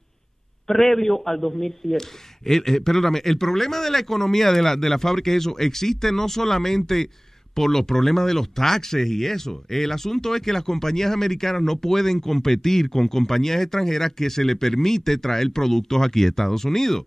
previo al 2007. Eh, eh, perdóname, el problema de la economía de la, de la fábrica es eso, existe no solamente por los problemas de los taxes y eso. El asunto es que las compañías americanas no pueden competir con compañías extranjeras que se le permite traer productos aquí a Estados Unidos.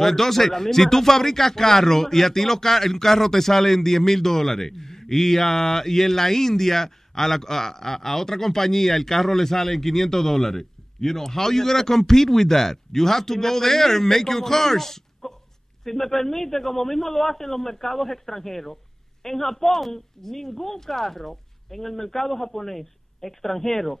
Por- entonces, si tú fabricas carros y a ti los car- un carro te sale en 10 mil dólares y, ah, y en la India a, la- a- a- otra compañía el carro le sale en 500 dólares. You know, how you gonna compete with that? You have to Si go there and make your cars. mismo- si me permite, como mismo lo hacen los mercados extranjeros, en Japón ningún carro en el mercado japonés extranjero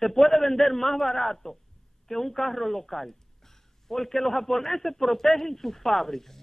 se puede vender más barato que un carro local. Porque los japoneses protegen sus fábricas.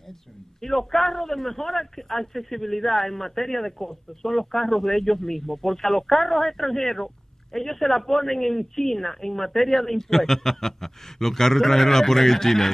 Y los carros de mejor ac- accesibilidad en materia de costos son los carros de ellos mismos. Porque a los carros extranjeros, ellos se la ponen en China en materia de impuestos. Los carros extranjeros la ponen en China.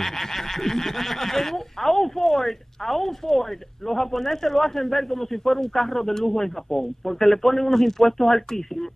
A un Ford, a un Ford, los japoneses lo hacen ver como si fuera un carro de lujo en Japón, porque le ponen unos impuestos altísimos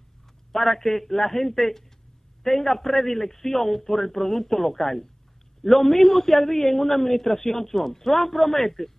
para que la gente tenga predilección por el producto local. Lo mismo se haría en una administración Trump. Trump promete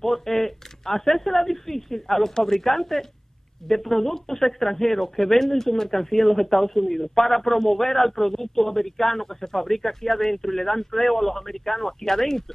por, eh, hacérsela difícil a los fabricantes de productos extranjeros que venden su mercancía en los Estados Unidos para promover al producto americano que se fabrica aquí adentro y le dan empleo a los americanos aquí adentro.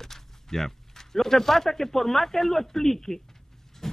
Ya. Lo que pasa es que por más que él lo explique,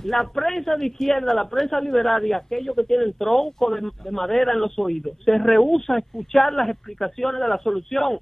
la prensa de izquierda, la prensa liberal y aquellos que tienen tronco de, de madera en los oídos, se rehúsa a escuchar las explicaciones de la solución,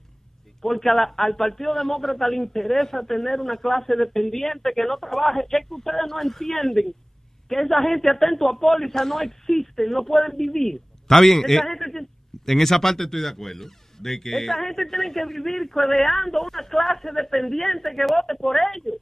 porque la- al Partido Demócrata le interesa tener una clase dependiente que no trabaje. Es que ustedes no entienden que esa gente atento a póliza no existe, no pueden vivir. Está bien, Esa, eh, gente, tiene- en esa parte estoy de acuerdo. De que esa gente tiene que vivir creando una clase dependiente que vote por ellos.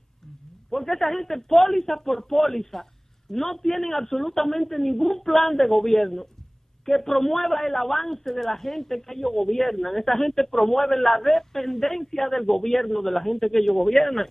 Porque esa gente, póliza por póliza, no tienen absolutamente ningún plan de gobierno que promueva el avance de la gente que ellos gobiernan. Esa gente promueve la dependencia del gobierno de la gente que ellos gobiernan.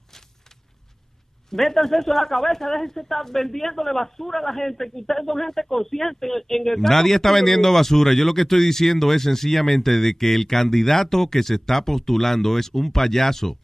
Métanse eso en la cabeza, déjense estar vendiéndole basura a la gente, que ustedes son gente consciente en, el nadie está vendiendo basura. Yo lo que estoy diciendo es sencillamente de que el candidato que se está postulando es un payaso.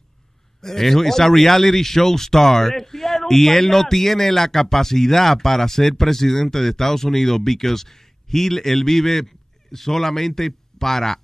Es, a reality show star un y él no tiene la capacidad para ser presidente de Estados Unidos because he- él vive solamente para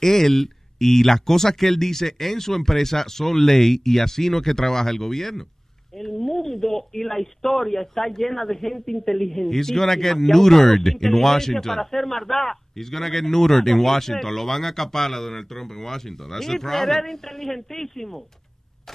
él y las cosas que él dice en su empresa son ley y así no es que trabaja el gobierno. El mundo y la historia está llena de gente inteligente. He's gonna get neutered in Washington. Para hacer maldad. He's gonna get neutered in Washington. Lo van a capar a Donald Trump en Washington. That's the Hitler problem. era inteligentísimo.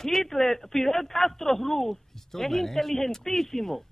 Hitler, Fidel Castro Ruz, es inteligentísimo.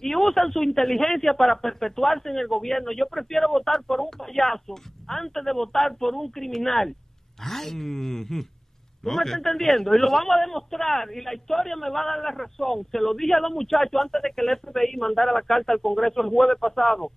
Y usan su inteligencia para perpetuarse en el gobierno. Yo prefiero votar por un payaso antes de votar por un criminal. ¿Tú Ok. me estás entendiendo? Y lo vamos a demostrar. Y la historia me va a dar la razón. Se lo dije a los muchachos antes de que el FBI mandara la carta al Congreso el jueves pasado.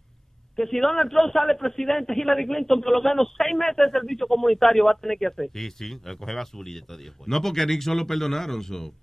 Que si Donald Trump sale presidente, Hillary Clinton por lo menos seis meses de servicio comunitario va a tener que hacer. Sí, sí, el coge basura y todo. Dios. No, porque a Nixon lo perdonaron. so,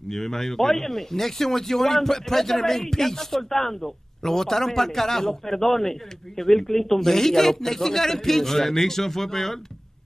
yo me imagino que. no. Óyeme. Nixon was the only pre- el president impeached. Lo votaron pa'l papeles carajo. Los perdones que Bill Clinton Yeah, did. los Nixon got impeached. Nixon fue peor.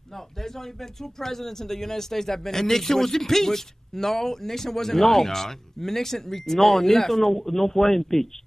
No, there's only been two presidents in the United States that have been And impeached, Nixon was impeached. which- no, Nixon wasn't No. impeached. Nixon re- No, eh, Nixon no, no fue impeached.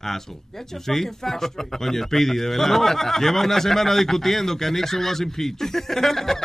Asshole. Get your fucking straight. Coño, Speedy, de verdad. No. Lleva una semana discutiendo que a Nixon was impeached.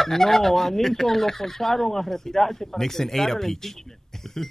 No, a Nixon lo forzaron a retirarse para Nixon ate a el peach.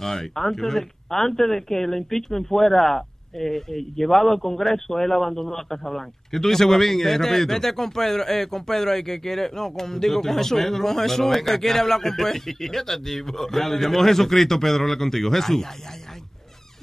right. Antes de, antes de que el impeachment fuera eh, eh, llevado al Congreso, él abandonó la Casa Blanca. ¿Qué tú dices, huevín? Eh, Vete, con Pedro, eh, con Pedro ahí que quiere, no, con, digo con Jesús, Pedro, con Jesús que quiere hablar con Pedro. Este tipo. Ya, le llamó Jesucristo, Pedro, habla contigo. Jesús.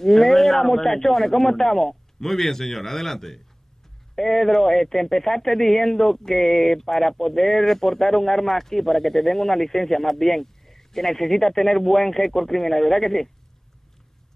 Mira, muchachones, ¿cómo estamos? Muy bien, señor. Adelante. Pedro, este, empezaste diciendo que para poder reportar un arma aquí, para que te den una licencia más bien, que necesitas tener buen récord criminal, ¿verdad que sí?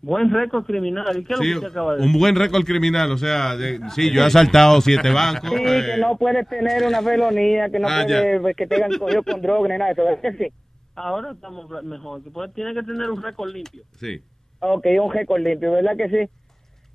Buen récord criminal. ¿Y qué es Sí, lo que usted acaba de un decir? buen récord criminal. O sea, de- sí, yo he asaltado siete bancos. Sí, eh, que no puedes tener una felonía, que no Ah, puedes, que te hayan cogido con droga ni nada de eso, ¿verdad que sí? Ahora estamos mejor. que puede- tiene que tener un récord limpio. Sí. Ok, un récord limpio, ¿verdad que sí?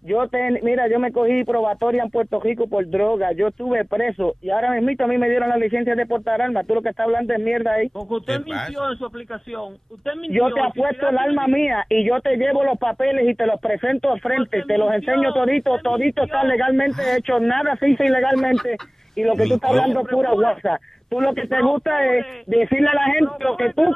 Yo te, mira, yo me cogí probatoria en Puerto Rico por droga, yo estuve preso y ahora mismo a mí me dieron la licencia de portar armas. Tú lo que estás hablando es mierda ahí. Porque usted mintió en su aplicación. Usted mintió. Yo te apuesto el alma mía y yo te llevo los papeles y te los presento al frente, te los enseño todito, todito está legalmente hecho, nada se hizo ilegalmente y lo que tú estás hablando es pura guasa. Tú lo que te gusta es decirle a la gente lo que tú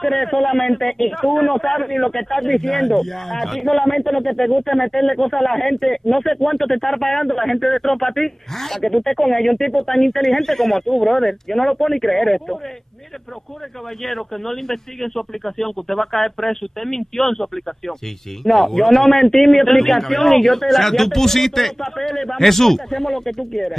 crees solamente y tú no sabes ni lo que estás diciendo. A ti solamente lo que te gusta es meterle cosas a la gente. No sé cuánto te está pagando la gente de tropa a ti para que tú estés con ellos. Un tipo tan inteligente como tú, brother. Yo no lo puedo ni creer esto. Procure, mire, procure, caballero, que no le investiguen su aplicación, que usted va a caer preso. Usted mintió en su aplicación. Sí, sí. No, yo no mentí en mi aplicación y yo te la O sea, tú pusiste- papeles, Jesús. hacemos lo que tú quieras.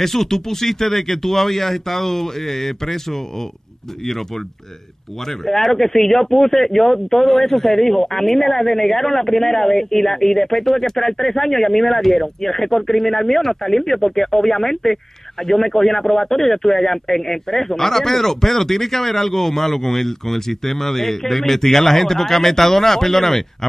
Jesús, tú pusiste de que tú habías estado eh, preso o, you know, por eh, whatever. Claro que sí, yo puse, yo todo eso se dijo. A mí me la denegaron la primera vez y la y después tuve que esperar tres años y a mí me la dieron. Y el récord criminal mío no está limpio porque obviamente yo me cogí en la probatoria y yo estuve allá en, en preso. ¿me Ahora, entiendes? Pedro, Pedro, tiene que haber algo malo con el con el sistema de, Es que de investigar a la gente, porque a Metadona, oye, perdóname, a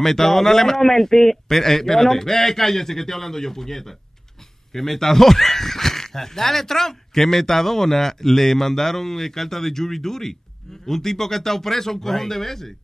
Metadona No, le yo ma- no mentí. Pe- eh, Yo espérate, no- Eh, cállense que estoy hablando yo, puñeta. Que Metadona, Dale, Trump. que Metadona le mandaron eh, carta de jury duty. Un tipo que ha estado preso un cojón de veces.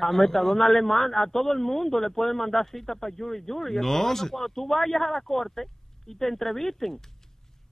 A Metadona le manda, a todo el mundo le pueden mandar cita para jury duty. No, se- cuando tú vayas a la corte y te entrevisten.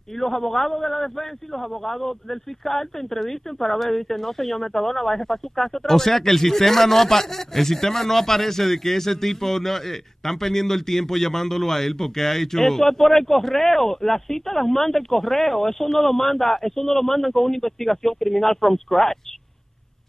Y los abogados de la defensa y los abogados del fiscal te entrevisten para ver, dicen, no, señor Metadona, vaya para su casa otra O vez. sea que el sistema no apa- el sistema no aparece de que ese tipo no, eh, están perdiendo el tiempo llamándolo a él porque ha hecho Eso es por el correo. Las citas las manda el correo. Eso no lo manda, eso no lo mandan con una investigación criminal from scratch.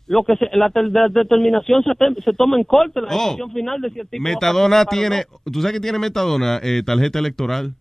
Lo que se- la, la determinación se, tem- se toma en corte, la Oh. decisión final de si el tipo Metadona o tiene, tú sabes que tiene Metadona eh, tarjeta electoral.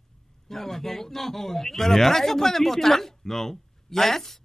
Pero Ya. presos pueden votar. No. Yes.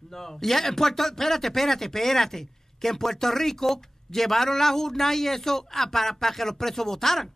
No. en Puerto, espérate, espérate, espérate. Que en Puerto Rico llevaron las urnas y eso a- para, para que los presos votaran.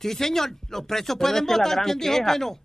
Sí, señor. Los presos Pero pueden votar. ¿Quién dijo queja. que no?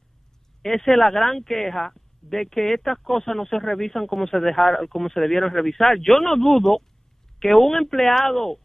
Esa es la gran queja de que estas cosas no se revisan como se dejaron, como se debieron revisar. Yo no dudo que un empleado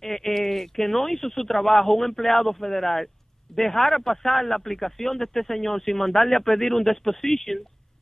eh, eh, que no hizo su trabajo, un empleado federal, dejara pasar la aplicación de este señor sin mandarle a pedir un disposition,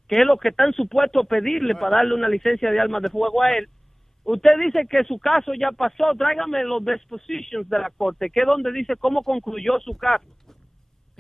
que es lo que están supuestos a pedirle para darle una licencia de armas de fuego a él. Usted dice que su caso ya pasó, tráigame los dispositions de la corte, que es donde dice cómo concluyó su caso,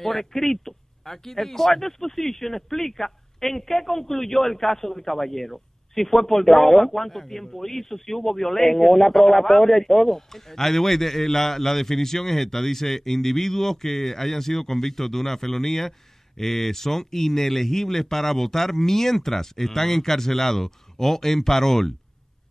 por escrito. Aquí El dice- court disposition explica en qué concluyó el caso del caballero. Si fue por Claro. droga, cuánto tiempo hizo, si hubo violencia. En una probatoria y todo. By the way, de- eh, la, la definición es esta. Dice, individuos que hayan sido convictos de una felonía eh, son inelegibles para votar mientras están encarcelados o en parol.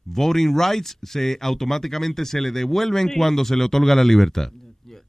Voting rights se automáticamente se le devuelven cuando se le otorga la libertad.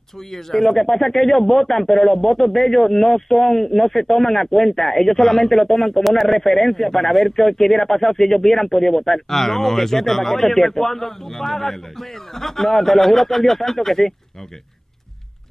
Sí, lo que pasa es que ellos votan, pero los votos de ellos no son, no se toman a cuenta. Ellos solamente lo toman como una referencia para ver qué, qué hubiera pasado si ellos hubieran podido votar. Ah, no, que eso está mal. cierto. Cuando tú pagas tu pena, No, te lo juro por Dios santo que sí.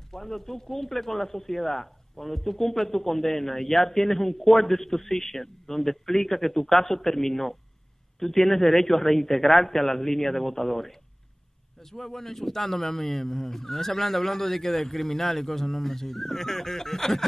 cuando tú cumples con la sociedad, cuando tú cumples tu condena y ya tienes un court disposition donde explica que tu caso terminó, tú tienes derecho a reintegrarte a las líneas de votadores. Eso es bueno insultándome a mí. eh, mejor. No es hablando, hablando de que de criminal y cosas, no me sirve.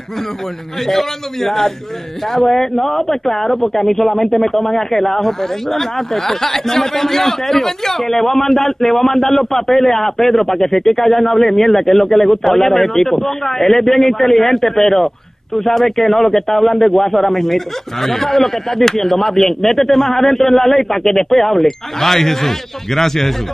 no es bueno en Eh, eso. la- está bueno. No, pues claro, porque a mí solamente me toman a relajo, pero eso es nada. Ay, no me tomen ofendió, en se serio. Que le voy a mandar, le voy a mandar los papeles a Pedro para que se quede callado y no hable mierda, que es lo que le gusta Óyeme, hablar a ese tipo. Él es bien inteligente, pero tú sabes que no, lo que está hablando es guaso ahora mismo. No bien. sabes lo que estás diciendo, más bien. Métete más adentro en la ley para que después hable. Bye, Jesús. Gracias, Jesús.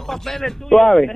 Suave.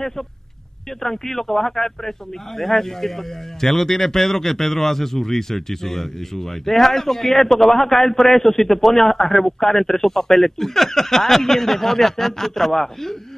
Tranquilo que vas a caer preso, mijo. Deja eso quieto. Si algo tiene Pedro, que Pedro hace su research y su, y su vaina. Deja eso quieto, que vas a caer preso si te pones a, a rebuscar entre esos papeles tuyos. Alguien dejó de hacer tu trabajo.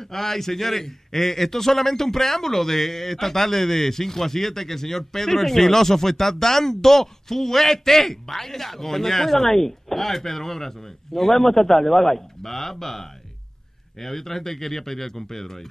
Ay, señores, eh, esto es solamente un preámbulo de esta tarde de 5 a 7 que el señor Pedro, Sí, el señor. filósofo, está dando fuete. Me Coñazo. ahí. Ay, Pedro, un abrazo. man. Nos vemos esta tarde. Bye, bye. Bye, bye. Eh, había otra gente que quería pelear con Pedro ahí.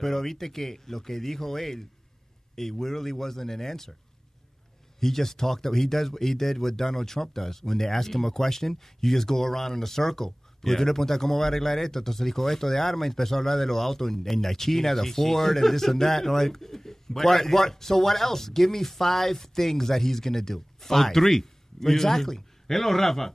Pero viste que lo que dijo él, it really wasn't an answer. He just talked. He does. He did what Donald Trump does. When they ask him a question, you just go around in a circle. Porque Yeah. tú le preguntas cómo va a arreglar esto, entonces dijo esto de armas y empezó a hablar de los autos en, en la China, Sí, de sí, sí. Ford, and this and that. No, like, What, what, so what else? Give me five things that he's going to do. Oh, Five. three. Exactly. Hello, Rafa.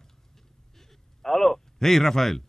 Aló. Hey, Rafael.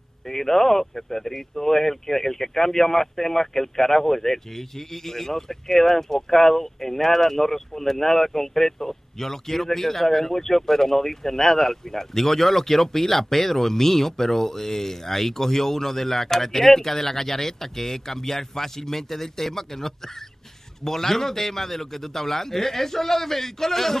Sí, no, que Pedrito es el que el que cambia más temas que el carajo es él. Sí, sí, y, Porque no se queda enfocado en nada, no responde nada concreto. Yo lo quiero Dice que pila, sabe pero- mucho, pero no dice nada al final. Digo yo, lo quiero pila, Pedro, es mío, pero eh, ahí cogió uno de las características de la gallareta, que es cambiar fácilmente del tema, que no... Volar Yo no- un tema de lo que tú estás hablando. Eh, eso es la ¿Cuál es la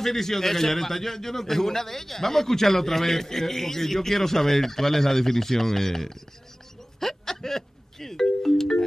definición de gallareta? es Yo, yo no es tengo- una de ellas. Vamos a escucharla otra vez, eh, porque yo quiero saber cuál es la definición. eh.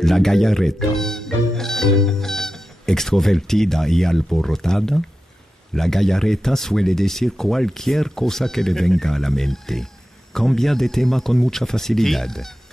La gallareta. Extrovertida y alborotada, la gallareta suele decir cualquier cosa que le venga a la mente. Cambia de tema con mucha facilidad.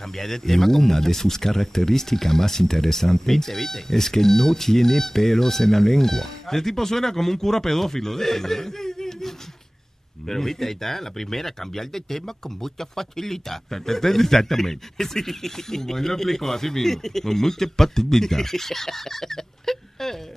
Cambiar de Y tema. una de sus características más interesantes Viste, viste. es que no tiene pelos en la lengua. Ese tipo suena como un cura pedófilo. ¿eh? Pero viste, ahí está, la primera, cambiar de tema con mucha facilidad. Exactamente. Como él lo explicó así mismo. Con mucha patita.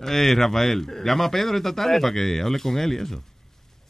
Hey, Rafael, llama a Pedro esta tarde para que hable con él y eso.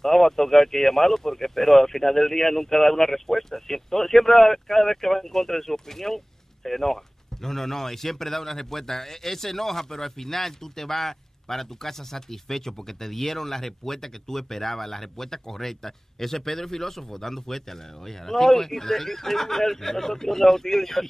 Vamos a tocar que llamarlo porque pero al final del día nunca da una respuesta. Siempre, siempre cada vez que va en contra de su opinión se enoja. No, no, no, y siempre da una respuesta. E- Él se enoja, pero al final tú te vas para tu casa satisfecho porque te dieron la respuesta que tú esperabas, la respuesta correcta. Eso es Pedro el filósofo, dando fuerte a la... Oye, No, y, y nosotros la audiencia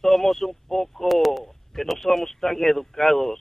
somos un poco, que no somos tan educados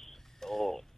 o no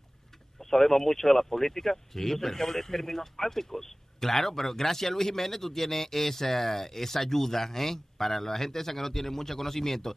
sabemos mucho de la política. Sí, Entonces pero- que hablar de términos básicos. Claro, pero gracias a Luis Jiménez tú tienes esa, esa ayuda, ¿eh? Para la gente esa que no tiene mucho conocimiento,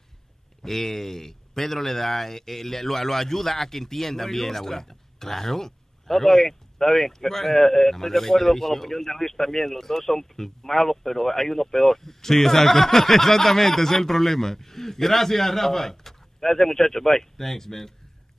eh, Pedro le da, eh, eh, le- lo, lo ayuda a que entienda bien la vuelta. Claro. No, está bien, está bien. Eh, eh, estoy de acuerdo con la opinión de Luis también. Los dos son malos, pero hay uno peor. Sí, exacto. Exactamente, ese es el problema. Gracias, Rafa. Gracias, muchachos. Bye. Thanks, man.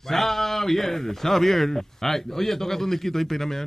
Xavier, Xavier. Ay, oye, tócate un disquito ahí, pírame.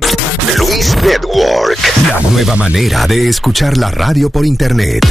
Luis Network. La nueva manera de escuchar la radio por internet.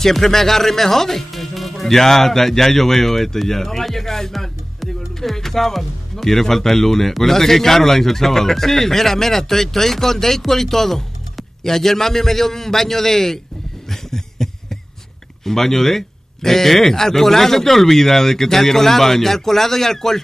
Siempre me agarra y me jode. Ya, ya yo veo este ya. No va a llegar el martes, digo el lunes. El sábado. No, Quiere faltar el lunes. Acuérdate No, que. Caroline el sábado. Mira, mira, estoy, estoy con Dayquil y todo. Y ayer mami me dio un baño de... ¿Un baño de? ¿De Eh, qué? ¿Por qué alcoholado. se te olvida de que te de dieron un baño? de alcoholado y alcohol.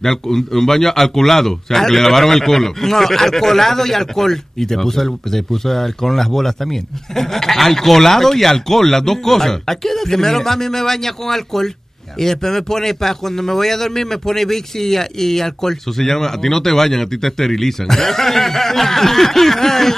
De un, baño alcoholado. O sea, que le lavaron el culo. No, alcoholado y alcohol. Y te puso, el, te puso alcohol en las bolas también. Alcoholado y alcohol, las dos cosas. Primero mami me baña con alcohol. Y después me pone, para cuando me voy a dormir, me pone Vicks y, y alcohol. Eso se llama, a ti no te bañan, a ti te esterilizan. Ay,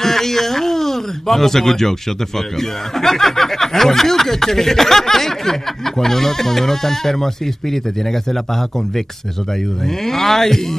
María. Uh. That was a good joke, shut the fuck up. I don't feel good today. Thank you. Cuando uno, cuando uno está enfermo así, Spirit, te tiene que hacer la paja con Vicks. Eso te ayuda. ¿eh? Ay.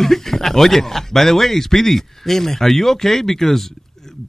Oye, by the way, Speedy, Dime. are you okay? Because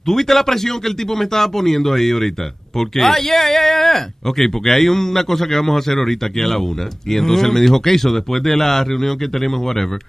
¿tú viste la presión que el tipo me estaba poniendo ahí ahorita? Porque Ah, yeah, yeah, yeah. Ok, porque hay una cosa que vamos a hacer ahorita aquí a la una. Y entonces él me dijo, ok, so después de la reunión que tenemos, whatever,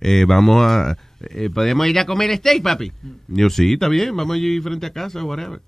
eh, vamos a... eh, ¿Podemos ir a comer steak, papi? Y yo, sí, está bien, vamos a ir frente a casa, whatever.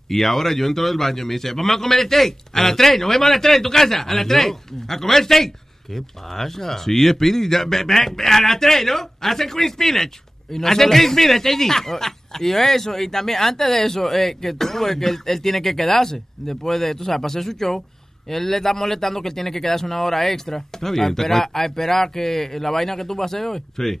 Y ahora yo entro del baño y me dice, vamos a comer steak. A las tres, nos vemos a las tres en tu casa, a las tres. A comer steak. ¿Qué pasa? Sí, Speedy, ya, ve- ve- ve a las tres, ¿no? Hacen cream spinach. Y no Hacen solo- cream spinach, sí. Y eso, y también antes de eso, eh, que tú ves que él, él tiene que quedarse. Después de, tú sabes, para hacer su show, él le está molestando que él tiene que quedarse una hora extra. Está bien, A te esperar, a esperar que la vaina que tú vas a hacer hoy. Sí.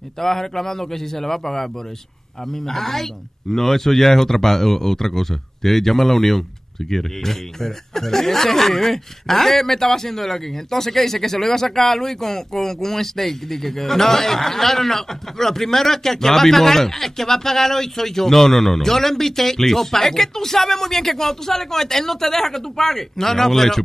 Estaba reclamando que si se le va a pagar por eso. A mí me está preguntando. No, eso ya es otra pa- o- otra cosa. Te llama a la unión, si quieres. Ese es, ¿eh? ¿Qué me estaba haciendo él aquí? Entonces, ¿qué dice? Que se lo iba a sacar a Luis con, con, con un steak. Dije que, No, eh, no, no, no. Lo primero es que el que, No, va, a pagar, el que va a pagar hoy soy yo. No, no, no, no. Yo lo invité, Please. yo pago. Es que tú sabes muy bien que cuando tú sales con este, él no te deja que tú pagues. No, Ya, no, pero-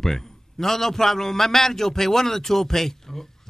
pay. No, no problem. My manager will pay. One of the two will pay.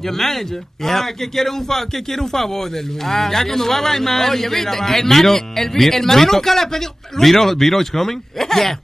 Your manager. Ah, que quiere un, fa- que quiere un favor de Luis. Ah, ya sí, cuando va a manager, Oye, viste, el Viro, el- Vi- el Nunca le he pedido. Viro, Viro is coming? Yeah.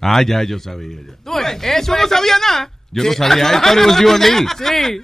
Ah, ya, yo sabía. Ya. Tú ¿Tú eso no sabías nada? Yo no sabía. I thought it was you and me. Sí.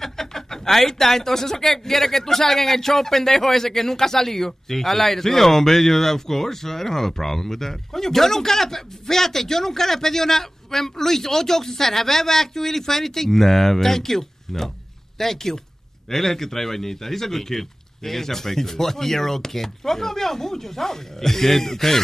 Ahí está. Entonces, eso que quiere que tú salgas en el show pendejo ese que nunca ha salido al aire. Sí, todavía. hombre, yo, of course. I don't have a problem with that. Yo nunca le, pe- fíjate, yo nunca le he pedido nada. Um, Luis, all jokes aside, have I ever asked you really for anything? Never. Thank you. No. Thank you. Él es el que trae vainita. He's a good kid. En ese aspecto. Four-year-old kid. Tú has cambiado mucho, ¿sabes? ¿Qué? ¿Qué?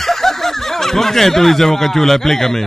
¿Por qué tú dices Boca Chula? Explícame.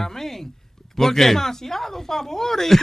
¿Por Porque qué? demasiado favores.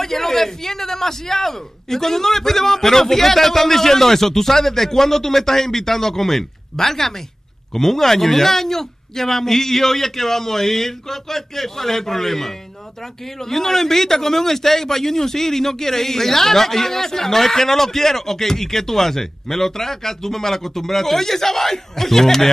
Oye, lo defiende demasiado. Y cuando no le pide, vamos a Pero ¿por qué te están diciendo eso? ¿Tú sabes desde cuándo tú me estás invitando a comer? Válgame. Como un año Como un ya. año llevamos. Y, y hoy es que vamos a ir. ¿Cuál, cuál- qué- cuál es el problema? No, tranquilo. Y uno lo invita a comer un steak para Union City y no quiere ir. No, y- no, es que no lo quiero. Ok, ¿y qué tú haces? Me lo traes acá, tú me malacostumbraste. Oye, esa vaina. Tú me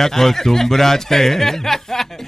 acostumbraste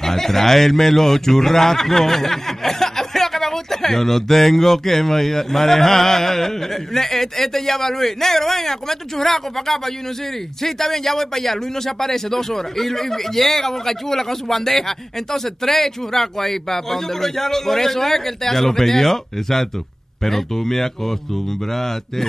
a traerme los churrascos. Lo que me gusta Yo no tengo que ma- manejar. Ne- Este, este llama a Luis. Negro, venga, comete un churraco para acá, para Union City. Sí, está bien, ya voy para allá. Luis no se aparece dos horas. Y, y llega Boca Chula con su bandeja. Entonces, tres churrascos ahí para Coño, donde lo- Por lo- eso es que él te hace Ya lo que te pidió, exacto. Pero tú me acostumbraste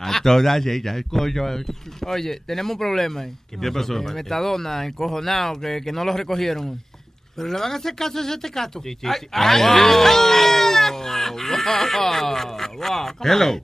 a todas ellas cosas. hace. Oye, tenemos un problema ahí. ¿Qué pasó? En Metadona, encojonado, que, que no lo recogieron. Pero le van a hacer caso a ese tecato. Sí, sí, sí. Hello.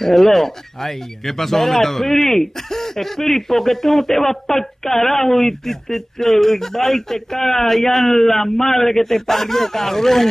Hello. Ay, ¿Qué pasó, Mira, Metadona? Spirit, Spirit, ¿por qué tú no te vas para el carajo y te, te, te, vas y te cagas allá en la madre que te parió, cabrón?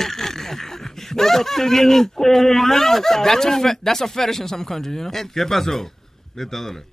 Yo estoy bien encojonado, That's a, cabrón. fe- that's a fetish in some countries, you know? ¿Qué pasó? Metadona.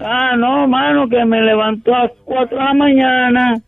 Ah, no, mano, que me levantó a las 4 de la mañana,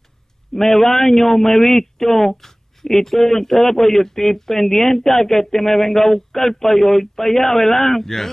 me baño, me visto y todo. Entonces, pues yo estoy pendiente a que este me venga a buscar para yo ir para allá, ¿verdad? Ya.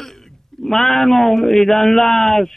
Mano, y dan las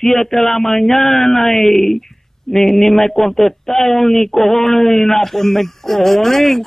7 de la mañana y ni, ni me contestaron, ni cojones, ni nada. Pues me cojones.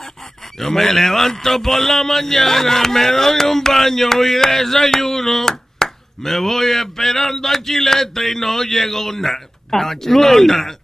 Yo me levanto por la mañana, me doy un baño y desayuno. Me voy esperando a Chilete y no llegó nada. Ah, No, no, Luis.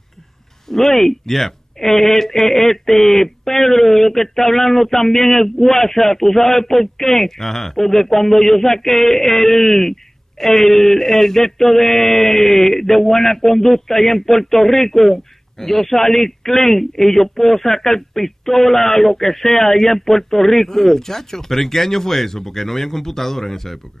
Luis, Yeah. eh, eh, este Pedro, lo que está hablando también es WhatsApp. ¿Tú sabes por qué? Ajá. Porque cuando yo saqué el el, el de esto de, de buena conducta allá en Puerto Rico, yo salí clean y yo puedo sacar pistola o lo que sea allá en Puerto Rico. Muchacho. ¿Pero en qué año fue eso? Porque no habían computadora en esa época.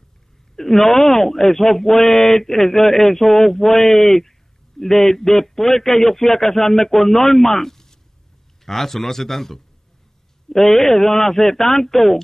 No, eso fue, eso, eso fue de, después que yo fui a casarme con Norma. Ah, eso no hace tanto. Eh, eso no hace tanto.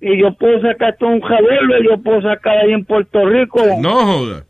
Y yo puedo sacar todo un revólver, yo puedo sacar ahí en Puerto Rico. No joda.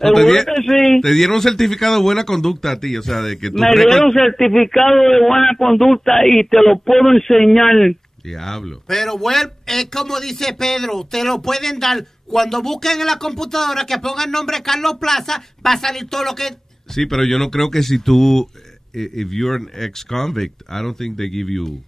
Te, di- que sí. te dieron un certificado de buena conducta a ti, o sea, de que tú... Me dieron certificado de buena conducta y te lo puedo enseñar. Diablo. Pero bueno, es como dice Pedro, te lo pueden dar. Cuando busquen en la computadora que pongan nombre Carlos Plaza, va a salir todo lo que... Sí, pero yo no creo que si tú... eh, If you're an ex-convict, I don't think they give you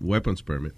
weapons permit.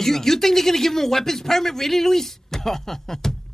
You, you think they're going to give him a weapons permit, really, Luis?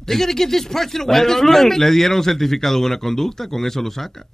they're going to give this person a weapons permit? le dieron un certificado de buena conducta, con eso lo saca.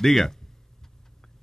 Diga.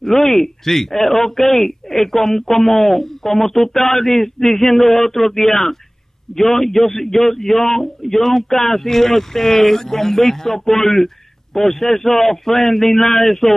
Luis, Sí. eh, ok, eh, como, como, como tú estabas di- diciendo el otro día, yo, yo, yo, yo, yo nunca he sido este convicto por, por sexo ofende y nada de eso.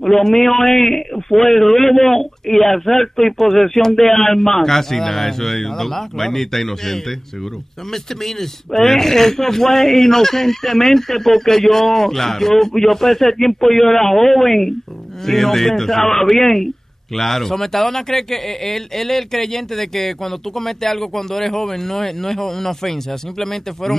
Lo mío es, fue robo y asalto y posesión de armas. Casi nada, eso es nada do- más, claro. vainita inocente, seguro. Son misdemeanors. Eh, eso fue inocentemente porque yo, Claro. yo, yo para ese tiempo yo era joven Sí, y no pensaba sí. bien. Claro. So, Metadona cree que eh, él, él es el creyente de que cuando tú cometes algo cuando eres joven no es, no es una ofensa, simplemente fueron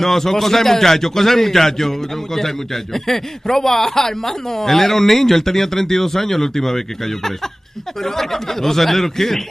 No, son cosas de muchachos, cosas de Sí. muchachos, son cosas de muchachos. Roba armas, no. Él era un niño, él tenía 32 años la última vez que cayó preso. Was a little kid.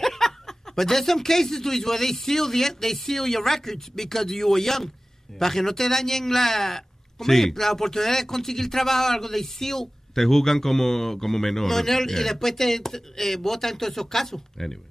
But there's some cases, Luis, where they seal, the, they seal your records because you were young. Para que no te dañen la, ¿cómo Sí. es? la oportunidad de conseguir trabajo o algo. They seal Te juzgan como, como menor. no, no, y después te, eh, votan todos esos casos. Anyway.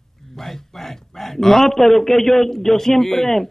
No, pero que yo yo siempre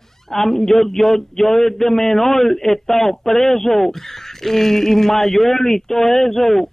yo yo yo desde menor he estado preso y, y mayor y todo eso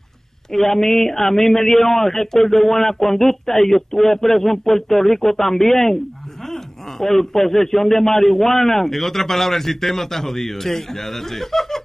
y a mí a mí me dieron el récord de buena conducta y yo estuve preso en Puerto Rico también por posesión de marihuana. En otras palabras, el sistema está jodido. eh. Sí. Ya, that's it.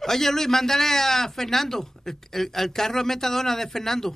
Oye, Luis, mándale a Fernando, el, el- al carro de metadona de Fernando.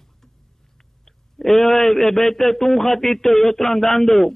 Eh, eh, vete tú un ratito y otro andando.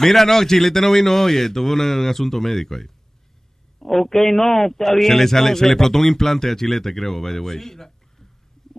Mira, no, Chilete no vino hoy, eh, tuvo un, un asunto médico ahí. Ok, no, está bien. Se le, sale, se entonces. le explotó un implante a Chilete, creo, by the way.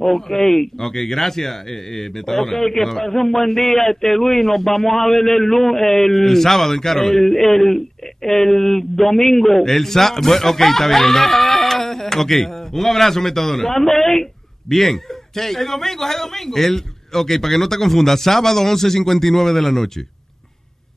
Ok. Ok, gracias, eh, eh, Metadona. Ok, que pase un buen día, este Luis. Nos vamos a ver el lu- el, El sábado en Caroline. El, el, el domingo. El sa bueno, ok, está bien. no. Ok, un abrazo, Metadona. ¿Cuándo es? Bien. El domingo, es el domingo. El, ok, para que no te confundas, sábado 11.59 de la noche.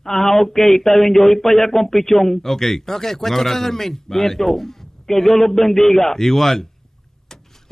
Ajá, ok, está bien. Yo voy para allá con Pichón. Ok. Ok, cuéntate. Nieto, que Dios los bendiga. Igual.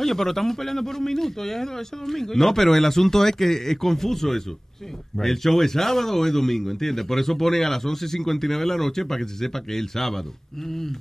Oye, pero estamos peleando por un minuto, ya es ese domingo. No, pero el asunto es que es confuso eso. Sí. ¿El show es sábado o es domingo? ¿Entiendes? Por eso ponen a las 11.59 de la noche para que se sepa que es el sábado. Mm.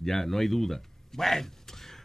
Ya, no hay duda. Bueno.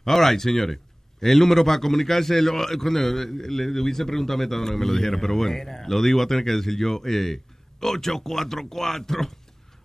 All right, señores. El número para comunicarse, lo, cuando, le, le hubiese preguntado a Metadona que me lo dijera, pero bueno, lo digo, a tener que decir yo. Eh, 844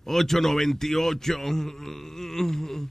898 mm,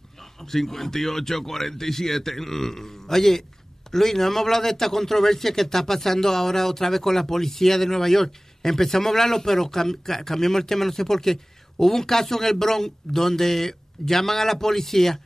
5847 mm. Oye, Luis, no hemos hablado de esta controversia que está pasando ahora otra vez con la policía de Nueva York. Empezamos a hablarlo, pero cam- ca- cambiamos el tema, no sé por qué. Hubo un caso en el Bronx donde llaman a la policía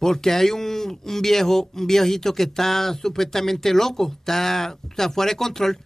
porque hay un, un viejo, un viejito que está supuestamente loco, está, está fuera de control.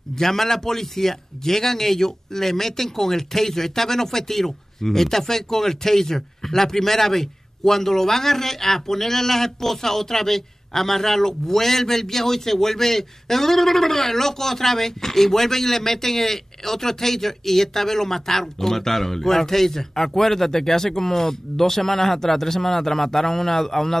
Llaman a la policía, llegan ellos, le meten con el taser. Esta vez no fue tiro, esta fue con el taser. La primera vez. Cuando lo van a, re- a ponerle a las esposas otra vez, amarrarlo, vuelve el viejo y se vuelve loco otra vez. Y vuelven y le meten eh, otro taser y esta vez lo mataron. Lo mataron. el- con el taser. Acuérdate que hace como dos semanas atrás, tres semanas atrás, mataron una, a una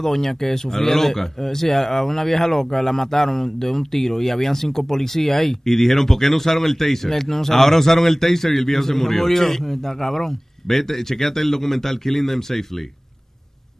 doña que sufría. la de- loca? eh, sí, a, a una vieja loca, la mataron de un tiro y habían cinco policías ahí. Y dijeron, ¿por qué no usaron el taser? Le- no usaron- Ahora usaron el taser y el viejo se murió. Está cabrón. Vete, chequeate el documental Killing Them Safely.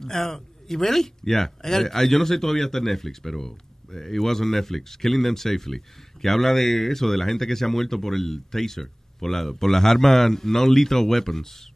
Uh, ¿Y really? Ya. I got- Eh, yo no sé todavía está en Netflix, pero eh, it was on Netflix. Killing Them Safely. Que habla de eso, de la gente que se ha muerto por el taser. Por, la, por las armas non-lethal weapons.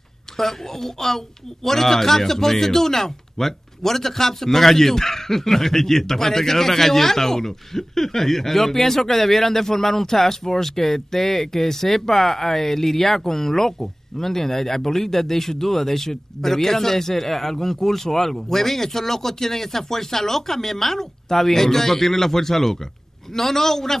But, uh, uh, what is Ah, the cop Dios supposed to do now? What? What is the cop supposed Una to galleta. do? una galleta. Para Parece que una galleta algo. uno. Yo pienso que debieran de formar un task force que te, que sepa eh, lidiar con un loco. ¿No me entiendes? I, I believe that they should do that. They should, Pero debieran eso- de hacer eh, algún curso o algo. Huevín, esos locos tienen esa fuerza loca, mi hermano. Está bien. Los locos tienen la fuerza loca. No, no, una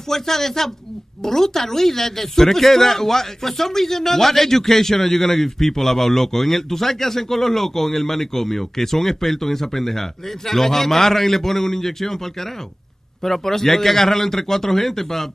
fuerza de esa bruta, Luis, de, de Pero super es que da- strong. what- For some reason, no, What they- education are you gonna give people about locos? En el, ¿Tú sabes qué hacen con los locos en el manicomio? Que son expertos en esa pendejada. Los amarran y le ponen una inyección para el carajo. Pero por eso Y hay que digo, agarrarlo entre cuatro gente para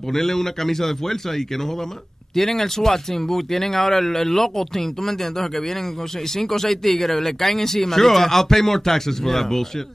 ponerle una camisa de fuerza y que no joda más. Tienen el SWAT team, bu- tienen ahora el, el loco team, ¿tú me entiendes? Entonces que vienen cinco o seis tigres, le caen encima. Sure, Dice- I'll pay more taxes for Yeah. that bullshit.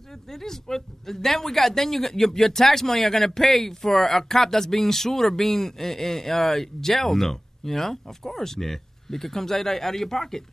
Then we got then you your, your tax money are gonna pay for a cop that's being sued or being uh, uh, jailed. No. you know, of course, Yeah. because it comes out out of your pocket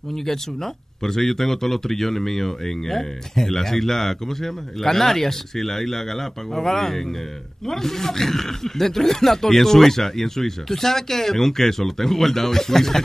when you get sued, no? Por eso yo tengo todos los trillones míos en, eh, en las islas, ¿cómo se llama? En la Canarias. Galá- sí, la isla Galápagos. Ah, y, en, eh, Dentro de una tortuga. y en Suiza, y en Suiza. Tú sabes que... En un queso, lo tengo guardado en Suiza.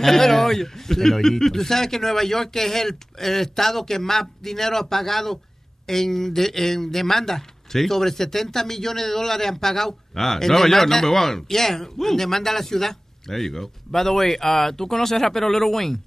Pero. Tú sabes que Nueva York es el, el estado que más dinero ha pagado en, de- en demanda. Sí. Sobre 70 millones de dólares han pagado. Ah, en Nueva York, number one. Yeah, en demanda a la ciudad. There you go. By the way, uh, ¿tú conoces rapero Little Wayne?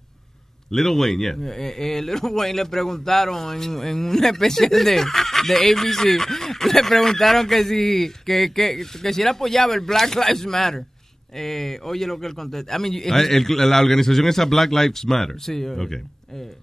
Little Wayne, yeah. Eh, eh, Little Wayne le preguntaron en, en una especial de, de ABC, le preguntaron que si, que, que, que si él apoyaba el Black Lives Matter. Eh, oye lo que él contesta. I mean, Ah, el- la organización esa Black Lives Matter. Sí, eh, Ok. eh,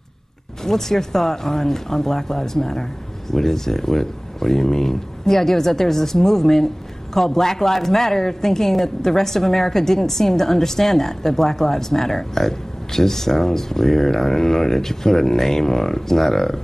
What's your thought on, on Black Lives Matter? What is it? What What do you mean? The idea is that there's this movement called Black Lives Matter, thinking that the rest of America didn't seem to understand that, that Black Lives Matter. It just sounds weird. I don't know that you put a name on. It's not a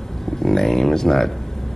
name. It's not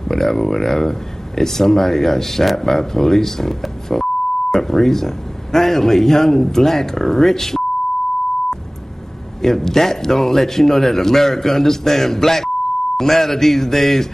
whatever, whatever. It's somebody got shot by police for up reason. I am a young, black, rich. If that don't let you know that America understand black matter these days,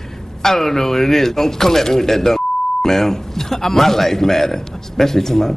I don't know what it is. Don't come at me with that dumb man. My life matter, especially to my.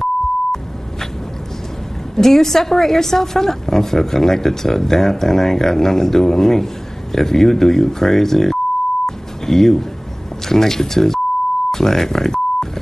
Do you separate yourself from it? I don't feel connected to a damn thing that ain't got nothing to do with me. If you do, you crazy. You connected to this flag right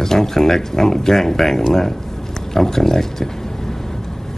As I'm connected. I'm a gangbanger, man. I'm connected.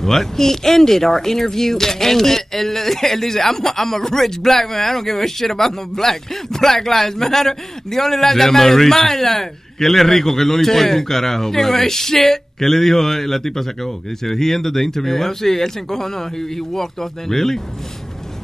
What? He ended our interview angry. Él, él- él dice, I'm, a- I'm a rich black man. I don't give a shit about no black. Black lives matter. The only life Se that llama matters is my life. Que él es rico, que no le importa un carajo. Give a brother. shit. ¿Qué le dijo eh, la tipa se acabó? Que dice, he ended the interview. Eh, sí, él se encojonó. He, he walked off the interview. Really?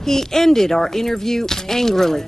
He ended our interview angrily.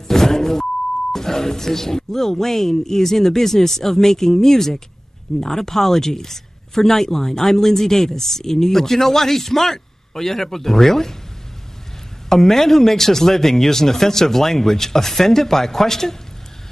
Lil Wayne is in the business of making music, not apologies. For Nightline, I'm Lindsay Davis in New York. But you know what? He's smart. Oye, el reportero. Really? A man who makes his living using offensive language offended by a question?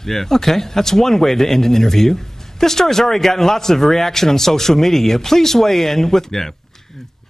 Yeah. Okay, that's one way to end an interview. This story's already gotten lots of reaction on social media. Please weigh in with. Yeah.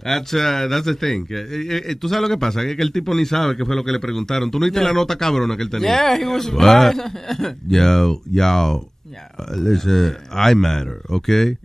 That's, uh, that's the thing. Que, eh, eh, Tú sabes lo que pasa, que, que el tipo ni sabe qué fue lo que le preguntaron. Tú no viste Yeah. la nota cabrona que él tenía. Yeah, he was What? surprised. Yo, y'all. Uh, listen, I matter, okay?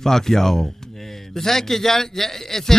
Fuck y'all. Tú sabes que ya, ya ese,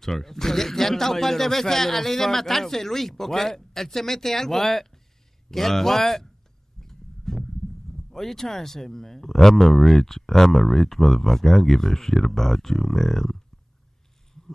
Sorry. ya, ya ha estado un par de veces Fat little a ley de matarse. Luis, porque What? él se mete algo. What? Que él What? What? What you trying to say, man? I'm a rich, I'm a rich motherfucker. I don't give a shit about you, man.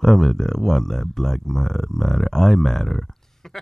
I mean, that one that black ma- matter. I matter.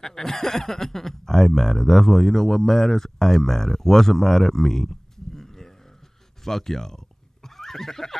I matter. That's what you know. What matters? I matter. Wasn't matter me. Fuck y'all.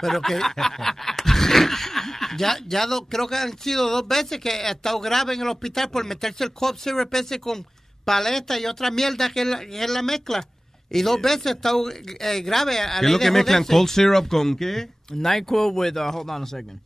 Pero que ya, ya do- creo que han sido dos veces que ha estado grave en el hospital por meterse el cough syrup ese con paleta y otra mierda que es la, que es la mezcla. Y dos veces estado eh, grave. a ¿Qué es lo que mezclan cold syrup con qué? NyQuil with, uh, hold on a second.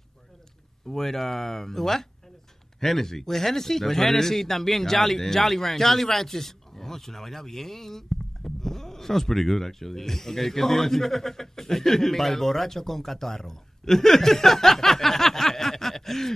With, um... What? Hennessy. With Hennessy? With Hennessy también, God Jolly, damn. Jolly Ranchers. Jolly Ranchers. Oh, es una vaina bien. Sounds pretty good, actually. Okay, ¿qué decir? Para el borracho con catarro.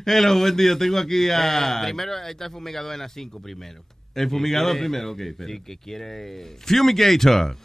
Hello, buen día. Tengo aquí a... Eh, primero, ahí está el fumigador en las 5 primero. El fumigador quiere- primero, ok, espera. Sí, que quiere... Fumigator.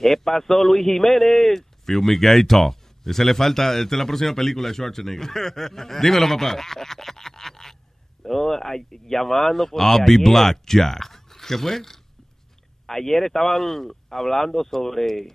¿Qué pasó, Luis Jiménez? Fumigator. Ese le falta... Esta es la próxima película de Schwarzenegger. Dímelo, papá. No, ay- llamando porque I'll be ayer, black, Jack. ¿Qué fue? ayer estaban hablando sobre...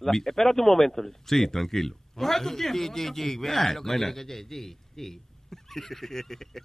la- espérate un momento, Luis. Sí, tranquilo. Coge tu tiempo. Sí, sí, sí.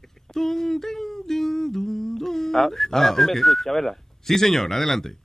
Ah, no. Ah, tú me ¿verdad? Sí, señor, adelante.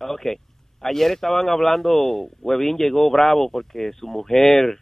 Ah, Ok. Ayer estaban hablando, Huevín llegó bravo porque su mujer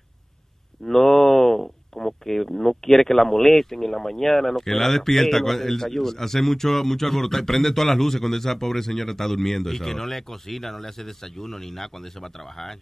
no, como que no quiere que la molesten en la mañana. No Que quiere la café, despierta, no cuando quiere él hace mucho, mucho alboroto, prende todas las luces cuando esa pobre señora está durmiendo. Y esa que hora. no le cocina, no le hace desayuno ni nada cuando se va a trabajar.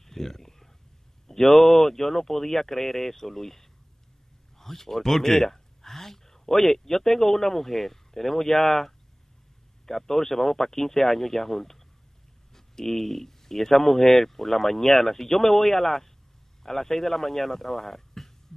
Yo, yo no podía creer eso, Luis. Porque ¿Por qué? mira, oye, yo tengo una mujer, tenemos ya 14, vamos para 15 años ya juntos. Y, y esa mujer por la mañana, si yo me voy a las a las 6 de la mañana a trabajar,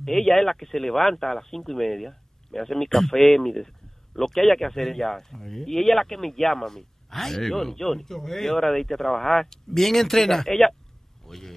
ella es la que se levanta a las cinco y media, me hace mi café, mi des- lo que haya que hacer ella hace. Y ella es la que me llama a mí. Ay, Johnny, Johnny, es hora de irte a trabajar. Bien entrenada. Ella,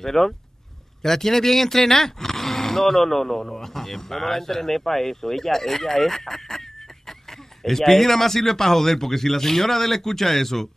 perdón. ¿Que la tiene bien entrenada? No, no, no, no, no. Yo no la entrené para eso. Ella, ella es. ella Speedy es- nada más sirve para joder, porque si la señora de él escucha eso,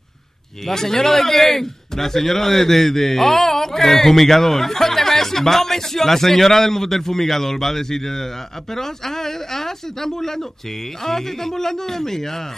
¿La señora de quién? la señora de, de- de- Oh, ok. del fumigador, Yo te iba a decir, no menciones la señora del, del fumigador va a decir, eh, ah, pero ah, ah, se están burlando. Sí, Ah, sí. se están burlando de mí. Ah.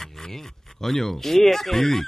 Coño. Sí, es que- Speedy.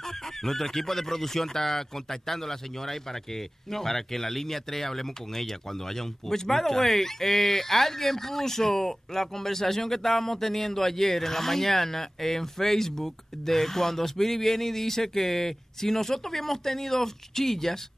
Nuestro equipo de producción está contactando a la señora ahí para que No. para que en la línea 3 hablemos con ella cuando haya un Which, by the way, eh, alguien puso la conversación que estábamos teniendo ayer en la mañana en Facebook de cuando Speedy viene y dice que si nosotros hubiéramos tenido chillas,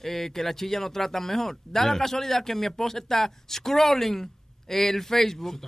eh, que las chillas nos tratan mejor. Da la casualidad que mi esposa está scrolling el Facebook.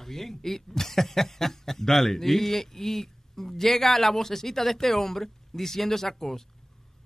Y, Dale. ¿y? y, y llega la vocecita de este hombre diciendo esa cosa.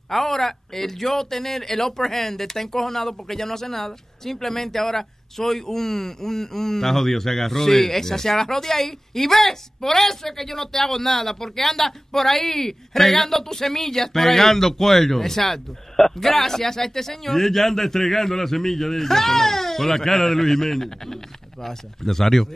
ahora el yo tener el upper hand de estar encojonado porque ella no hace nada, simplemente ahora soy un... un, un- Está jodido, se agarró sí, de- esa, de- se agarró de ahí. Y ves, por eso es que yo no te hago nada, porque anda por ahí regando tus semillas. por ahí. Pegando cuello. Exacto. Gracias a este señor. Y ella anda estregando la semilla de ella con la, con la cara de Luis Jiménez. ¿Qué pasa? Nazario.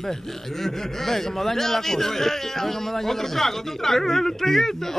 Ve cómo daña la cosa. Ve cómo daña Otro la trago, cosa. otro trago.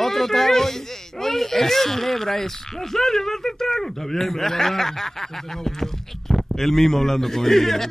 Otro trago. Oye, él celebra eso. Nazario, otro trago. Está bien, me va a dar. Él mismo hablando con él.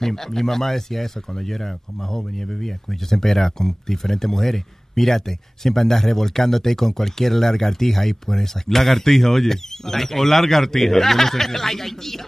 Mi, mi mamá decía eso cuando yo era más joven y bebía. Cuando yo siempre era con diferentes mujeres. Mírate, siempre andas revolcándote con cualquier lagartija ahí por esas. Lagartija, oye. O largartija. Yo no sé qué.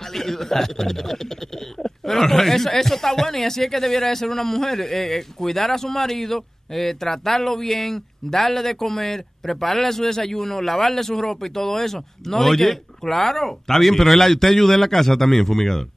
Pero eso, eso está bueno y así es que debiera de ser una mujer. eh, eh, cuidar a su marido, eh, tratarlo bien, darle de comer, prepararle su desayuno, lavarle su ropa y todo eso. No de Oye. que- claro. Está bien, pero él, usted ayuda en la casa también, fumigador.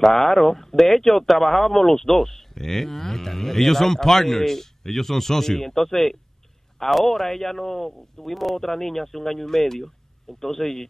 Claro. De hecho, trabajábamos los dos. ¿Eh? Ellos son Hace- partners. Ellos son socios. Sí, entonces, ahora ella no, tuvimos otra niña hace un año y medio, entonces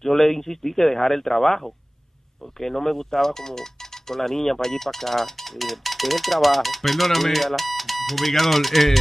yo le insistí que dejara el trabajo, porque no me gustaba como con la niña para allí para acá. Le dije, deja el trabajo. Perdóname, fumigador. Eh,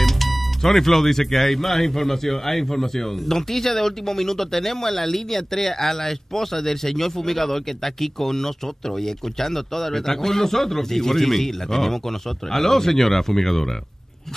Sony Flow dice que hay más información. Hay información. Noticia de último minuto. Tenemos en la línea 3 a la esposa del señor fumigador que está aquí con nosotros y escuchando toda nuestra ¿Está con nosotros? Sí, sí, sí, la Oh. tenemos con nosotros. Aló, señora fumigadora.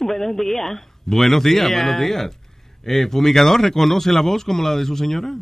Buenos días. Buenos días, Yeah. buenos días. Eh, fumigador, ¿reconoce la voz como la de su señora?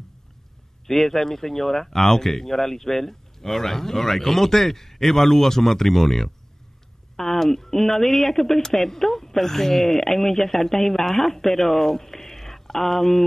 Sí, esa es mi señora. Ah, ok. señora Lisbel. All right, all right. ¿Cómo usted evalúa su matrimonio? Am, no diría que perfecto, porque hay muchas altas y bajas, pero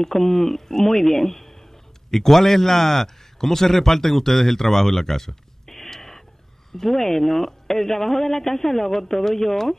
con- muy bien. ¿Y cuál es la... ¿Cómo se reparten ustedes el trabajo en la casa? Bueno, el trabajo de la casa lo hago todo yo.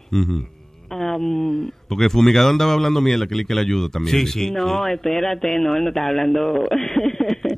Am, Porque el fumigador andaba hablando mierda, que le que le ayuda también. no, espérate, no, él no está hablando.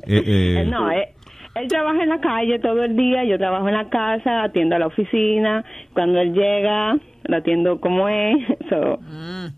Eh, eh, no, él, él trabaja en la calle todo el día, yo trabajo en la casa, atiendo a la oficina. Cuando él llega, lo atiendo como es. So,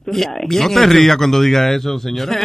tú sabes. no te rías cuando diga eso, señora.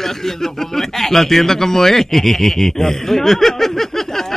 Lo entiendo como es. La atienda como es. Hay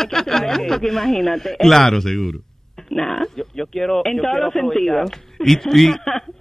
que hacer eso, porque imagínate. claro, seguro. Nada. Yo, yo quiero. En yo todos quiero los sentidos. Y, y,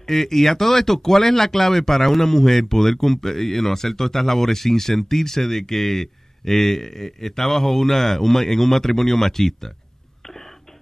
eh, y a todo esto, ¿cuál es la clave para una mujer poder cum- eh, you know, hacer todas estas labores sin sentirse de que eh, eh, está bajo una, un en un matrimonio machista?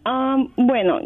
Um, bueno,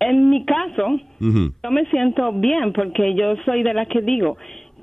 en mi caso, yo me siento bien porque yo soy de las que digo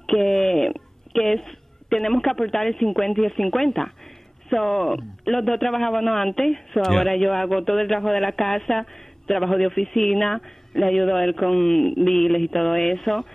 que, que es, tenemos que aportar el 50 y el 50. So, los dos trabajábamos antes, so Yeah. ahora yo hago todo el trabajo de la casa, trabajo de oficina, le ayudo a él con biles y todo eso,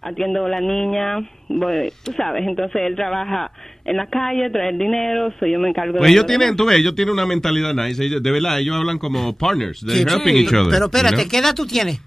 atiendo a la niña, voy, tú sabes, entonces él trabaja en la calle, trae el dinero, so yo me encargo Pues de ellos lo tienen, tú ves, ellos tienen una mentalidad nice. ellos- de verdad, ellos hablan como partners. They're Sí, helping sí, each other. Pero you espérate, know? ¿qué edad tú tienes?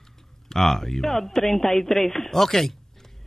Ah, you- Yo, 33. Ok.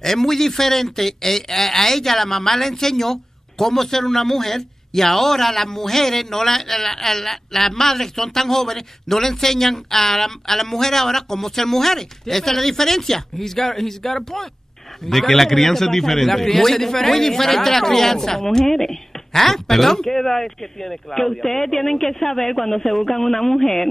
Es muy diferente. Eh, a a ella la mamá le enseñó cómo ser una mujer y ahora las mujeres, no la- la- la- las madres que son tan jóvenes, no le enseñan a, la- a las mujeres ahora cómo ser mujeres. Esa es la diferencia. He's got, he's got a point. De que la crianza es diferente. La crianza Muy, es diferente. muy diferente la Como- crianza. como mujeres. ¿Ah? ¿Perdón? ¿Qué edad es que tiene Que Claudia? ustedes tienen que saber cuando se buscan una mujer,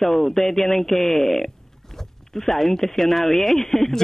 so ustedes tienen que, tú sabes, impresionar bien.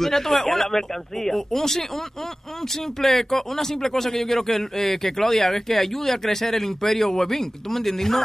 Mira, tú una- la mercancía. un, un sim- un- un- un simple, una simple cosa que yo quiero que, eh, que Claudia haga es que ayude a crecer el imperio Webin. ¿Tú me entiendes? Y no,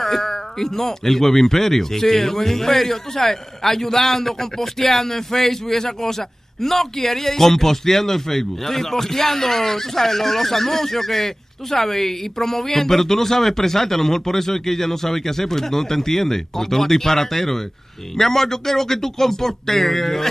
no El web imperio. Sí, el buen imperio, tú sabes, ayudando, composteando en Facebook y esa cosa. No quiere, Composteando en Facebook. sí, posteando, tú sabes, lo- los, anuncios que, tú sabes, y, promoviendo. Pero tú no sabes expresarte, a lo mejor por eso es que ella no sabe qué hacer, pues no te entiende. Porque tú eres un disparatero. eh. Mi amor, yo quiero que tú compostees.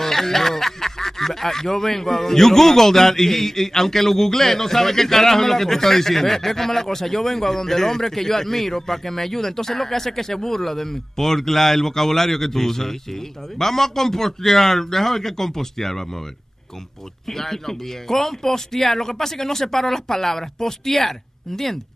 Ah, yo vengo a donde You Google that, y, y- y aunque lo googleé, no sabe qué carajo es lo que tú estás diciendo. Ve, ve cómo es la cosa. Yo vengo a donde el hombre que yo admiro para que me ayude. Entonces lo que hace es que se burla de mí. Por la, el vocabulario que tú Sí, usas. sí, sí. Está bien. Vamos a compostear. Déjame ver qué compostear, vamos a ver. Compostearnos bien. Compostear. Lo que pasa es que no separo las palabras. Postear. ¿Entiendes?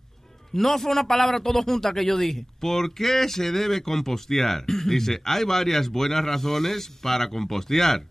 No fue una palabra todo junta que yo dije. ¿Por qué se debe compostear? Dice, hay varias buenas razones para compostear.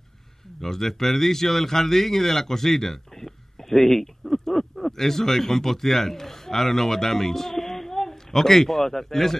Los desperdicios del jardín y de la cocina. Sí. Eso es compostear. I don't know what that means. Ok,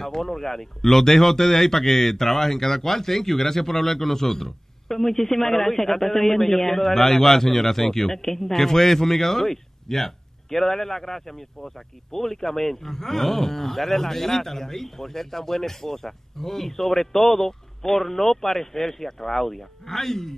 abono orgánico. los dejo a ustedes ahí para que trabajen cada cual. Thank you. Gracias por hablar con nosotros. Pues muchísimas Bueno, gracias, Luis, que pasen buen día. Va igual, señora. Thank you. ¿Qué fue, fumigador? Luis, Ya. quiero darle las gracias a mi esposa aquí, públicamente. Oh. Darle las gracias por ser tan buena esposa. Y sobre todo, por no parecerse a Claudia.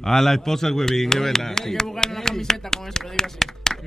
A la esposa de Huevín, es verdad. Hay que buscar una camiseta con eso diga así.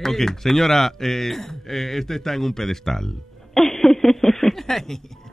Ok, señora, eh, eh, este está en un pedestal.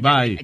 Bye.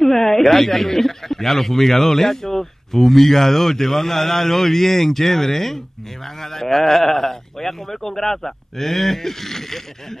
Bye. Gracias, Luis. Ya los fumigadores. ¿eh? Muchachos. Fumigador, te van a dar hoy bien, chévere, ¿eh? Me van a dar. Ah, voy a comer con grasa. ¿Eh?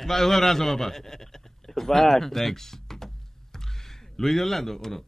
Un abrazo, papá. Bye. Thanks. ¿Luis de Orlando o no?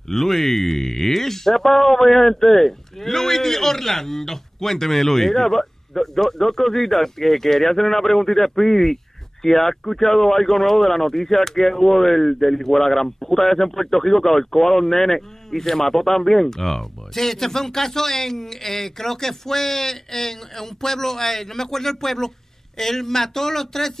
Luis. ¿Qué mi gente? Luis de Orlando. Cuénteme, Luis. Mira, do- do- dos cositas. Que quería hacer una preguntita a Speedy. Si ha escuchado algo nuevo de la noticia que hubo del, del hijo de la gran puta ese en Puerto Rico que ahorcó a los nenes y se mató también. Oh. Sí, este fue un caso en, eh, creo que fue en, en un pueblo, eh, no me acuerdo el pueblo. Él mató a los tres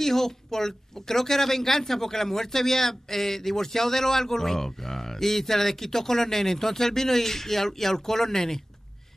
hijos por, creo que era venganza, porque la mujer se había eh, divorciado de él o algo, Luis. Oh, God. y se le desquitó con los nenes. Entonces él vino y, y, y ahorcó a los nenes.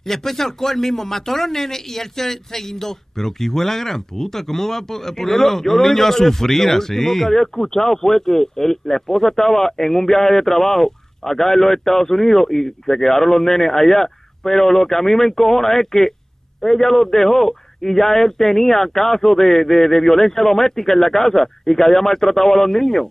Después se ahorcó él mismo, mató a los nenes y él se, se guindó. Pero que hijo de la gran puta, ¿cómo va a a poner lo- lo a único que había- sufrir lo así? último que había escuchado fue que él- la esposa estaba en un viaje de trabajo acá en los Estados Unidos y se quedaron los nenes allá. Pero lo que a mí me encojona es que ella los dejó y ya él tenía casos de, de, de violencia doméstica en la casa y que había maltratado a los niños.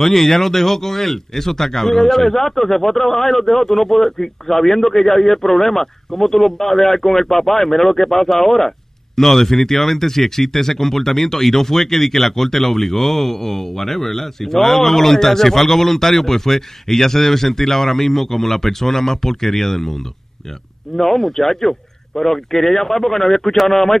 Coño, y ya los dejó con él. Eso está Sí, cabrón. ella, sí. exacto, se fue a trabajar y los dejó. Tú no puedes, sabiendo que ya había el problema, ¿cómo tú los vas a dejar con el papá? Y mira lo que pasa ahora. No, definitivamente si existe ese comportamiento y no fue que, di que la corte la obligó o whatever, ¿verdad? Si fue, No, algo, no, voluntario, ella si fue- fue algo voluntario, pues fue, ella se debe sentir ahora mismo como la persona más porquería del mundo. Ya. No, muchacho. Pero quería llamar porque no había escuchado nada más y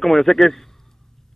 como yo sé que es-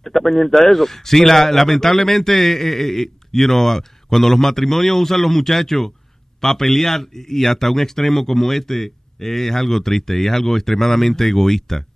está pendiente de eso. Sí, la- lamentablemente, eh, eh, you know, cuando los matrimonios usan los muchachos para pelear y hasta un extremo como este, es algo triste y es algo extremadamente egoísta.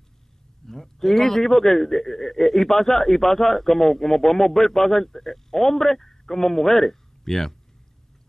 Sí, sí, porque eh, eh, y pasa y pasa como como podemos ver pasa eh, hombres como mujeres. Yeah.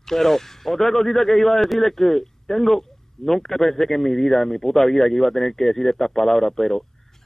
Pero otra cosita que iba a decir es que tengo nunca pensé que en mi vida, en mi puta vida, que iba a tener que decir estas palabras, pero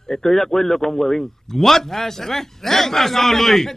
estoy de acuerdo con Huevín. What? ¿Qué pasó, Luis?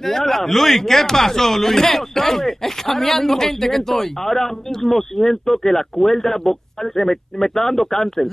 Luis, ¿qué pasó, Luis? Es ahora cambiando mismo gente que siento- estoy. Ahora mismo siento que la cuerda vocal se me, me está dando cáncer.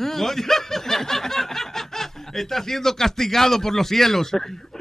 Está siendo castigado por los cielos.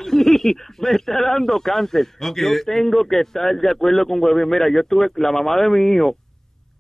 Sí, me está dando cáncer. Ok. Yo tengo que estar de acuerdo con Huevín. Mira, yo estuve, la mamá de mi hijo,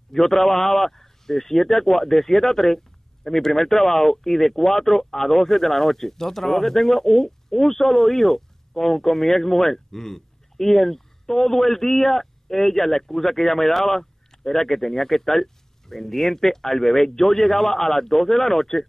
yo trabajaba de 7 a, cua- de 7 a 3 en mi primer trabajo y de 4 a 12 de la noche. Dos Yo trabajos. que tengo un, un solo hijo con, con mi ex mujer. Mm. Y en todo el día, ella, la excusa que ella me daba era que tenía que estar pendiente al bebé. Yo llegaba a las 12 de la noche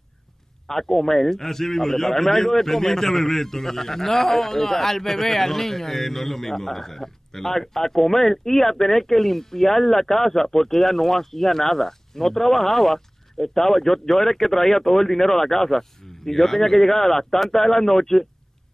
a comer, Así a mismo, yo prepararme algo de comer. pendiente a beber todos los días. No, no, al bebé, al No, niño. eh, no es lo mismo. A, a comer y a tener que limpiar la casa porque ella no hacía nada, no trabajaba, estaba yo yo era el que traía todo el dinero a la casa y yo diablo. tenía que llegar a las tantas de la noche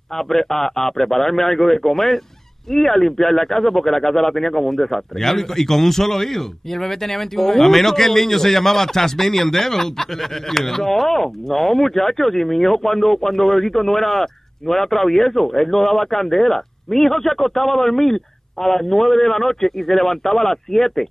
a, pre- a, a prepararme algo de comer y a limpiar la casa porque la casa la tenía como un desastre. Diablo, y con- y con un solo hijo. Y el bebé tenía 21 Oh. A años. menos que el niño se llamaba Tasmanian Devil. you know. No, no muchachos, y mi hijo cuando cuando bebito no era no era travieso, él no daba candela. Mi hijo se acostaba a dormir a las nueve de la noche y se levantaba a las siete.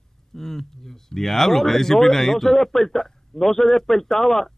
Diablo, no, qué no- disciplinadito. no se desperta, no se despertaba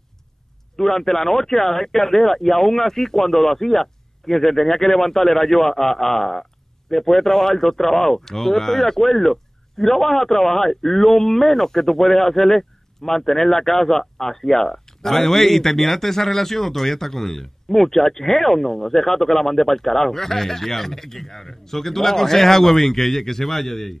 durante la noche a dar candela y aún así cuando lo hacía quien se tenía que levantar era yo a, a- a- después de trabajar dos trabajos Oh, yo estoy de acuerdo si no vas a trabajar lo menos que tú puedes hacer es mantener la casa aseada By the way, ¿y terminaste esa relación o todavía estás con ella? muchacho hell no hace rato que la mandé para el carajo Eh, diablo. So que tú No, le aconsejas a. Huevín que, que se vaya de ahí.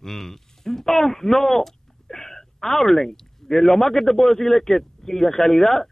no, no hablen. De Lo más que te puedo decir es que si en realidad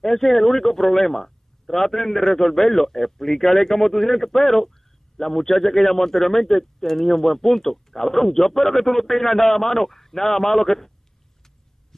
ese es el único problema, traten de resolverlo. Explícale cómo tú sientes, pero la muchacha que llamó anteriormente tenía un buen punto. Cabrón, yo espero que tú no tengas nada malo, nada malo que,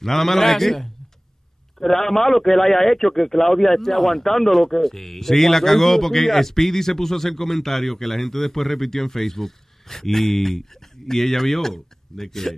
Nada malo qué. que nada malo que él haya hecho, que Claudia esté aguantando lo que... que Sí, la cagó porque Speedy se puso a hacer comentarios que la gente después repitió en Facebook y, y ella vio de que...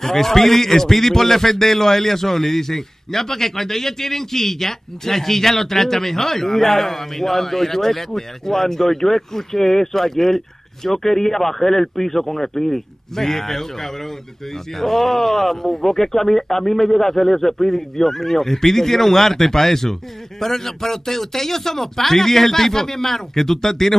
Porque Speedy, Speedy por defenderlo a él y a Sony dicen, No, porque cuando ellos tienen chilla, la chilla lo trata mejor. Mira, no, yo chilete. cuando yo escuché eso ayer, yo quería bajar el piso con Speedy. Sí, es que es un cabrón, te estoy diciendo. Oh, porque es que a mí, a mí me llega a hacer eso, Speedy, Dios mío. Speedy tiene un arte para eso. Pero, no, pero usted, usted y yo somos panas. Speedy ¿Qué es el pasa, tipo mi hermano? que tú tienes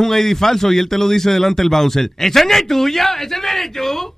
un ID falso y él te lo dice delante del bouncer. ¡Eso no es tuyo! ¡Eso no eres tú!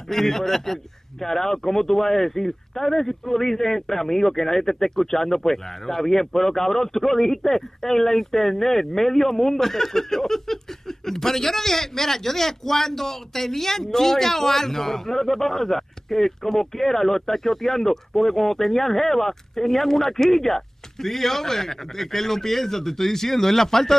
Speedy, pero es que, carajo, ¿cómo tú vas a decir? Tal vez si tú lo dices entre amigos, que nadie te esté escuchando, pues está bien. Pero cabrón, tú lo dijiste en la internet, medio mundo te escuchó. Pero yo no dije, mira, yo dije cuando tenían No chilla o algo. pero ¿sabes lo que pasa? Que como quiera lo está choteando, porque cuando tenían jeva, tenían una quilla. Sí, hombre, es que él no piensa, te estoy diciendo. Es la falta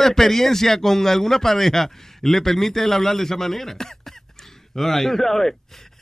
de experiencia con alguna pareja le permite él hablar de esa manera. All right. Tú sabes.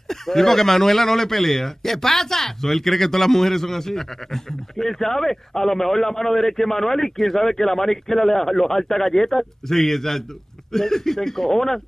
Sí, porque Manuela no le pelea. ¿Qué pasa? So, él cree que todas las mujeres son así. ¿Quién sabe? A lo mejor la mano derecha es Manuel y quién sabe que la mano izquierda le los alta galletas. Sí, exacto. Se, se encojonan.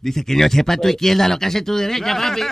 Dice que no sepa tu izquierda lo que hace tu derecha, papi.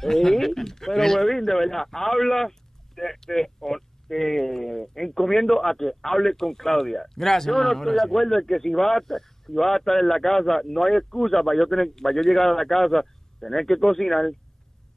Sí, pero huevín, de verdad, habla de, de- o- de- encomiendo a que hable con Claudia. Gracias, Yo no estoy de acuerdo en que si va a, estar- si va a estar en la casa, no hay excusa para yo tener, para yo llegar a la casa, tener que cocinar.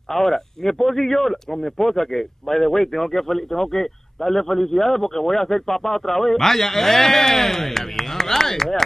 Ahora, mi esposa y yo, con mi esposa, que, by the way, tengo que, tengo que darle felicidades porque voy a ser papá otra vez. Vaya, ¡eh! Vea,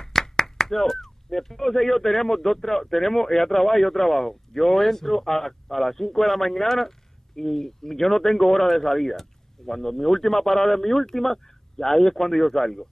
so, mi esposa y yo tenemos dos tra- tenemos ella trabaja y yo trabajo. Yo entro a, a las 5 de la mañana y yo no tengo hora de salida. Cuando mi última parada es mi última, ya ahí es cuando yo salgo.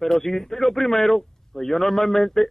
Pero si llego primero, pues yo normalmente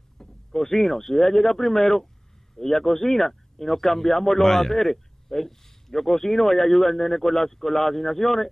cocino. Si ella llega primero, ella cocina y nos cambiamos los Vaya. haceres. Eh, Yo cocino, ella ayuda al nene con las, con las asignaciones.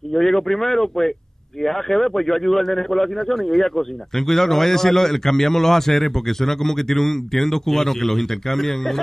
Si yo llego primero, pues si es AGB, pues yo ayudo al nene con las asignaciones y ella cocina. Ten cuidado, no vaya a decirlo, el- cambiamos los aceres porque suena como que tienen, un- tienen dos cubanos que los intercambian.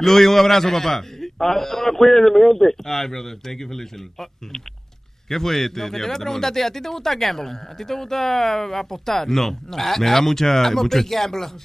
Luis, un abrazo, papá. Ahora cuídense, mi gente. Ay, brother, thank you for listening. ¿Qué fue este? Que te voy a diablo? preguntar a ti, ¿a ti te gusta gambling? ¿A ti te gusta apostar? No, me da mucha, I'm a mucho,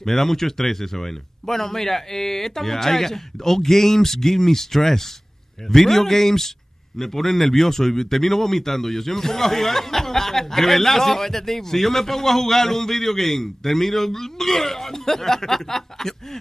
me da mucho estrés esa vaina. Bueno, mira, eh, esta Yeah, muchacha... got- all games give me stress. Video games me ponen nervioso y termino vomitando. Yo si yo me pongo a jugar, de verdad, No, si- este tipo. si, yo me pongo a jugar un video game, termino,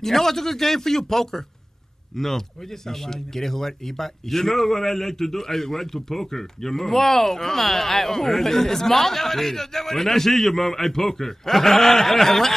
You know what's a good game for you? Poker. No. ¿Quieres jugar? Iba, You know what I like to do? I want to poker your mom. Whoa, come on. I- who- his mom? When I see your mom, I poker. when,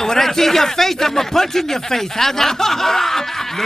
when I see your face, I'm gonna punch in your face. How's that?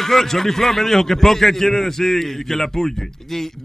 No, Sonny Flow me dijo que poker quiere decir que la puye.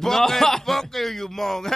Poker, poker, you mong.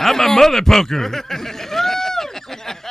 I'm a mother poker.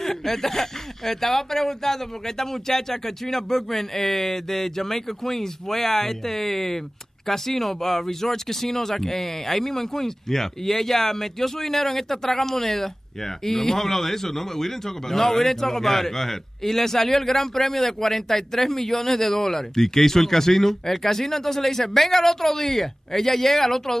Esta- Estaba preguntando porque esta muchacha, Katrina Bookman, eh, de Jamaica, Queens, fue a este casino, uh, Resorts Casinos, aquí- eh, ahí mismo en Queens. Yeah. Y ella metió su dinero en esta tragamoneda. Yeah. Y- No hemos hablado de eso, no, we didn't talk about No, it. we didn't talk about Yeah, it. go ahead. Y le salió el gran premio de 43 millones de dólares. ¿Y qué hizo el casino? El casino entonces le dice, venga al otro día. Ella llega al otro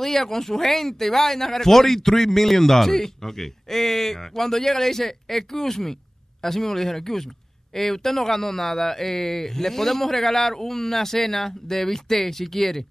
día con su gente y vaina. 43 million. Sí. Okay. Eh, cuando llega le dice, excuse me. Así mismo le dijeron, excuse me. Eh, usted no ganó nada. Eh, Le podemos regalar una cena de bistec si quiere.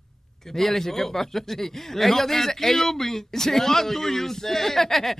Ella le dice, ¿qué pasó? Sí. Ellos dicen, "Excuse ellos, Sí. what do you say?"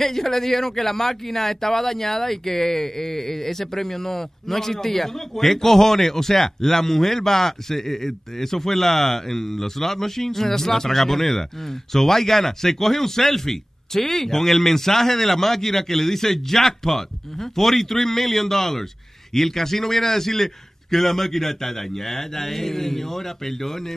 ellos le dijeron que la máquina estaba dañada y que eh, eh, ese premio no, no, existía. ¿Qué cojones? O sea, la mujer va, se- eh, eh, eso fue la, en los slot machines, En los la slot tragamoneda. machines. Mm. So va y gana, se coge un selfie. Sí. Con el mensaje de la máquina que le dice jackpot, 43 million dollars. Y el casino viene a decirle que la máquina está dañada, eh, señora, perdone,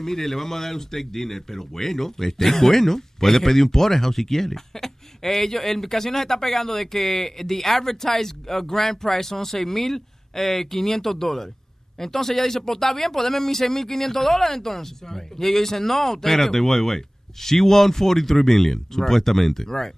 mire, le vamos a dar un steak dinner. Pero bueno, steak bueno. Puede pedir un porterhouse si quiere. Eh, ellos- el casino se está pegando de que the advertised uh, grand price son 6.500 dólares. Entonces ella dice, pues está bien, pues deme mis 6.500 dólares entonces. Y ellos dicen, no. usted- Espérate, güey, güey. She won 43 million, supuestamente. Right.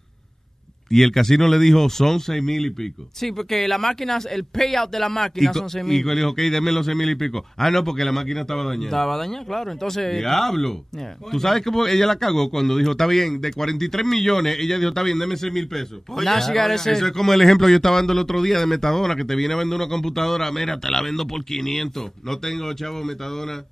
Y el casino le dijo, son 6 mil y pico. Sí, porque la máquina, el payout de la Y, máquina son 6 y mil. le dijo, ok, denme los 6 mil y pico. Ah, no, porque la máquina estaba dañada. Estaba dañada, claro. Entonces. Diablo. Yeah. Tú sabes que ella la cagó cuando dijo, está bien, de 43 millones, ella dijo, está bien, deme 6 mil pesos. Say- Eso es como el ejemplo que yo estaba dando el otro día de Metadona, que te viene a vender una computadora, mira, te la vendo por 500. No tengo, chavo, Metadona.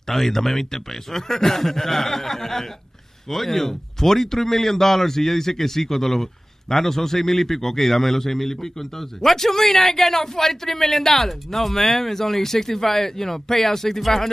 Está bien, dame 20 pesos. Coño, 43 million dollars y ella dice que sí cuando lo... Ah, no, son 6 mil y pico. Ok, dame los 6 mil y pico entonces. What you mean I ain't getting no $43 million? No, man. It's only 65 you know, payout $6,500.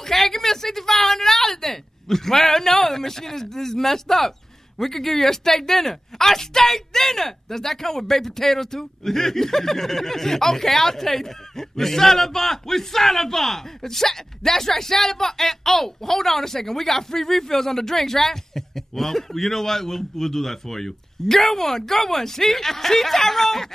Okay, give me a $6,500 then. well, no, the machine is, is messed up. We could give you a steak dinner. A steak dinner! Does that come with baked potatoes too? okay, I'll take. We salad bar! We salad bar! Sa- That's right, salad bar. And oh, hold on a second. We got free refills on the drinks, right? Well, you know what? We'll, we'll do that for you. Good one, good one. See, see, Tyrone,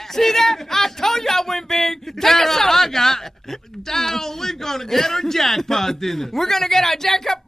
see that? I told you I went big. Take Tyrone. I got- Tyrone, we're gonna get our jackpot dinner. We're gonna get our jackpot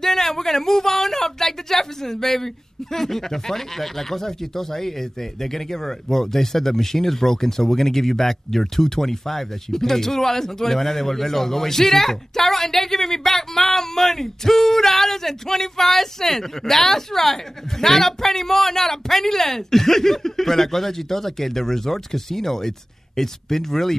dinner and uh, we're gonna move on up like the Jeffersons, baby. The funny, la, la cosa chistosa ahí is they, they're gonna give her. Well, they said the machine is broken, so we're gonna give you back your two twenty five that she The paid. two dollars and twenty. Le van a devolver los dos See that, 25. Tyrone? And they're giving me back my money, two dollars and twenty five cents. That's right. Not a penny more, not a penny less. Pero la cosa chistosa que the resorts casino, it's it's been really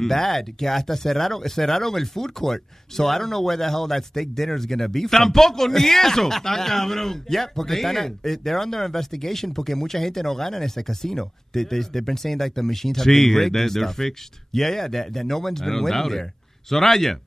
bad. Que hasta cerraron cerraron el food court. So I don't know where the hell that steak dinner is gonna be. From. Tampoco, ni eso. Está cabrón. Yeah, porque están, eh, they're under investigation porque mucha gente no gana en ese casino. They, they, they've been saying like the machines have Sí, been rigged they're, they're stuff. fixed. Yeah, yeah, that, that no one's I been winning doubt it. there. Soraya.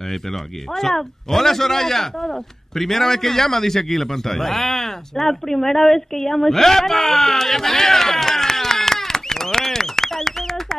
Eh, pero aquí. Hola. So- Hola, Soraya. Primera vez que llama, dice aquí la pantalla. Ah, La primera vez que llamo. ¡Epa! Saludos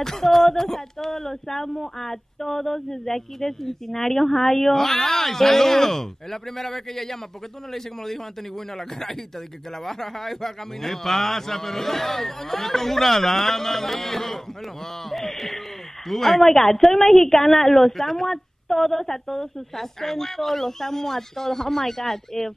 a todos, a todos los amo, a todos desde aquí de Cincinnati, Ohio. ¡Ay, saludos! Es la primera vez que ella llama. ¿Por qué tú no le dices como lo dijo Anthony Wynn a la carajita? De que, que la va a rajar y va a caminar. ¿Qué pasa? Pero esto es una dama, mijo. Ves. Oh my God, soy mexicana, los amo a todos, a todos sus acentos, los amo a todos. Oh my God, eh,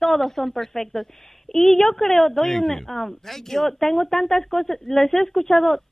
todos son perfectos. Y yo creo, doy Thank un, um, yo tengo tantas cosas, les he escuchado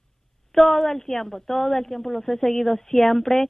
todo el tiempo, todo el tiempo los he seguido siempre.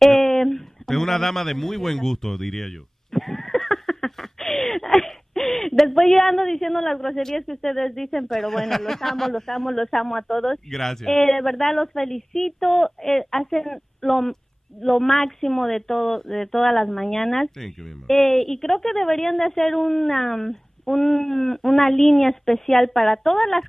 Eh, Es una dama de muy buen gusto, diría yo. después yo ando diciendo las groserías que ustedes dicen, pero bueno, los amo, los amo, los amo a todos. Gracias. Eh, de verdad los felicito, eh, hacen lo, lo máximo de todo, de todas las mañanas. Thank you. Eh, y creo que deberían de hacer una, un- una línea especial para todas las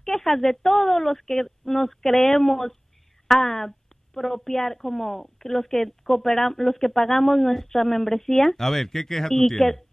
quejas de todos los que nos creemos a apropiar como los que cooperam- los que pagamos nuestra membresía A ver, ¿qué queja tú y tienes? que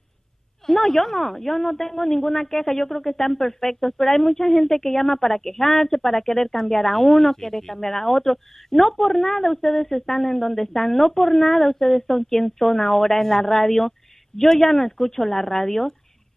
no, yo no, yo no tengo ninguna queja, yo creo que están perfectos, pero hay mucha gente que llama para quejarse, para querer cambiar a uno, querer cambiar a otro. No por nada ustedes están en donde están, no por nada ustedes son quien son ahora en la radio. Yo ya no escucho la radio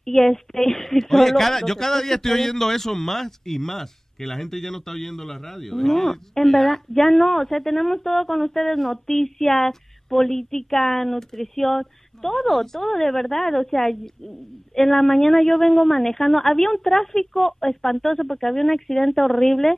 y este Oye, cada- yo cada día estoy oyendo eso más y más. Que la gente ya no está oyendo la radio. No, en verdad, ya no. O sea, tenemos todo con ustedes, noticias, política, nutrición, todo, todo de verdad. O sea, en la mañana yo vengo manejando. Había un tráfico espantoso porque había un accidente horrible.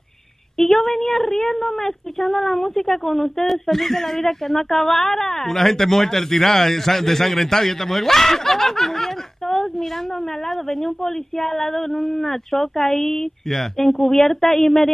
Y yo venía riéndome, escuchando la música con ustedes, feliz de la vida que no acabara. Una gente muerta retirada, desangrentada y esta mujer. Todos, muriendo- todos mirándome al lado. Venía un policía al lado en una troca ahí Yeah. encubierta y me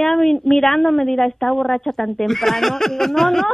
mirándome, dirá, está borracha tan temprano. Digo, no, no,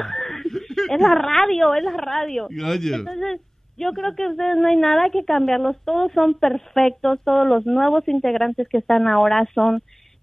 es la radio, es la radio. Oye. Entonces, yo creo que ustedes no hay nada que cambiarlos, todos son perfectos, todos los nuevos integrantes que están ahora son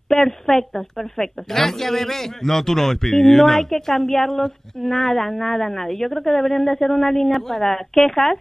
perfectos, perfectos. Gracias, Y- bebé. No, tú no, Speedy. y no hay que cambiarlos nada, nada, nada. Yo creo que deberían de hacer una línea para quejas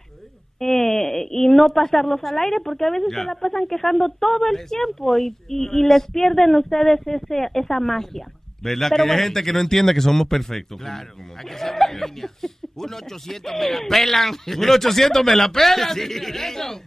eh, y no pasarlos al aire, porque a veces Ya. se la pasan quejando todo el tiempo y, y, y les pierden ustedes ese, esa magia. ¿Verdad? Pero que hay gente que no entiende que somos perfectos. Claro, hay que hacer una línea. 1-800 me la pelan. 1-800 me la pelan. Sí,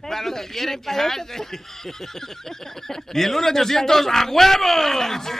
para los que quieren quejarse. Y el 1-800 a huevos.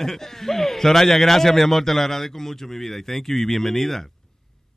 Soraya, gracias, mi amor. Te lo agradezco mucho, mi vida. Y thank you y bienvenida.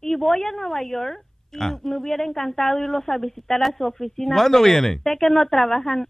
Y voy a Nueva York y Ah. me hubiera encantado irlos a visitar a su oficina. ¿Cuándo viene? Sé que no trabajan.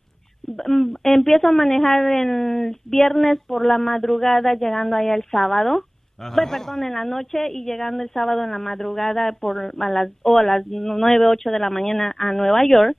Empiezo a manejar el viernes por la madrugada, llegando allá el sábado. Ajá. Perdón, en la noche y llegando el sábado en la madrugada por a las o a las nueve, ocho de la mañana a Nueva York.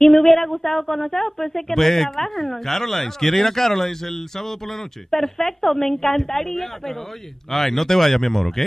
Y me hubiera gustado conocerlos, pero sé que Pues, no trabajan. ¿no? Carolines, ¿quiere ir a Carolines el sábado por la noche? Perfecto, me encantaría, pero Ay, no te vayas, mi amor, ¿ok?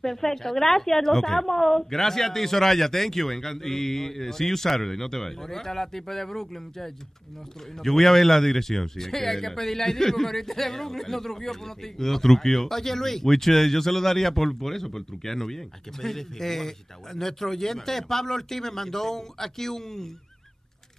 perfecto, gracias, los amo. Gracias a ti, Soraya. Thank you. Y eh, see you Saturday. No te vayas. Ahorita la tipa de Brooklyn, muchachos. Nos nos Yo voy a ver la dirección, sí. Sí, hay que hay que pedirle ID porque ahorita de Brooklyn nos truqueó por. Los truqueó. Oye, Luis. Which, eh, yo se lo daría por, por eso, por truquearnos bien. Eh, nuestro oyente Pablo Ortiz me mandó un- aquí un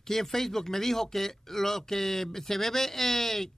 aquí en Facebook me dijo que lo que se bebe eh,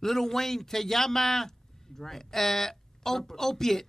Little Wayne se llama eh, op- opiate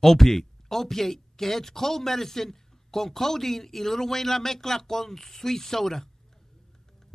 Opiate. opiate que es cold medicine con codeine y Little Wayne la mezcla con sweet soda.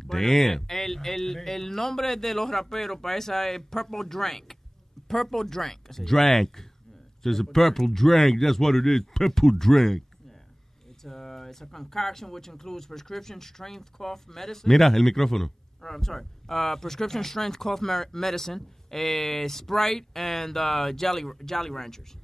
Damn. El, el, el nombre de los raperos para esa es Purple Drank. Purple Drank. Drank. There's a purple drink. That's what it is. Purple drink. It's a, it's a concoction which includes prescription strength cough medicine. Mira, el micrófono. Uh, I'm sorry. Uh, prescription strength cough medicine, eh, Sprite, and uh, Jolly, Jolly Ranchers.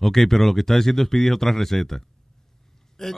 Ok, pero lo que está diciendo es pedir otra receta.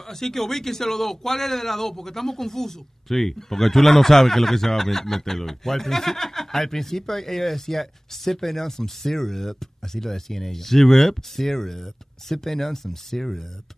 Así que ubíquense los dos. ¿Cuál es el de las dos? Porque estamos confusos. Sí, porque Chula no sabe qué es lo que se va a me- meter hoy. Al, principio, al principio ella decía, sipping on some syrup. Así lo decían ellos. Syrup? Syrup. Sipping on some syrup.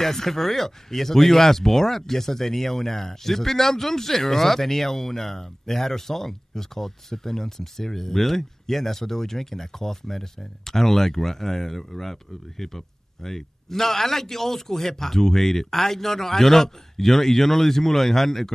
Yes, for real. Y eso Who you tenía- ask, Borat? Y eso tenía una... eso- Sipping on some syrup. Eso tenía una... They had a song. It was called Sipping on some syrup. Really? Yeah, and that's what they were drinking, that cough medicine. I don't like rap, uh, rap uh, hip hop. I No, I like the old school hip hop. do hate it. I no no I yo no, love- yo no, y yo no lo disimulo en Han, eh,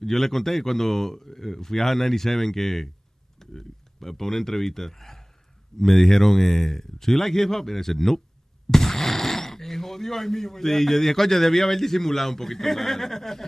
yo le conté cuando eh, fui a Han 97 que eh, para una entrevista me dijeron, eh, "Do you like hip hop?" Y I said, "Nope." Jodió ahí mismo. ya. Sí, yo dije, coño, debía haber disimulado un poquito más.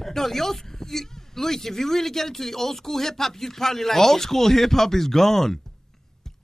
No, the old you, Luis, if you really get into the old school hip hop, you'd probably like Old it. school hip hop is gone.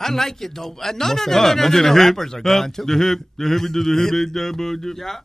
I like it though. Uh, no, no, no, no, the- no, most no, of the no. rappers are gone, too. The hip, the hip, the hip, the hip. Ya.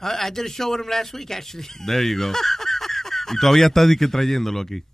I, I did a show with him last week actually. There you go. Y todavía está que trayéndolo aquí.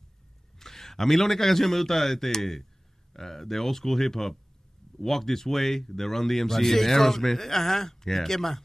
A mí la única canción que me gusta este, uh, de old school hip hop, Walk This Way, de Run DMC Sí, and con- Aerosmith. Ajá. Yeah. ¿Qué más?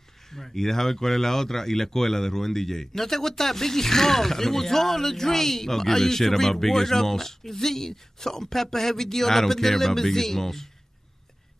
Y deja ver cuál es la otra. Y la escuela de Rubén DJ. No te gusta Biggie Smalls. It was all a dream. Don't give I a used shit about Biggie Up Smalls. magazine, Salt and Pepper Heavy Deal I up don't in the care about Biggie limousine. Smalls.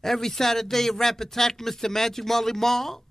Every Saturday, Rap Attack, Mr. Magic Molly Mall.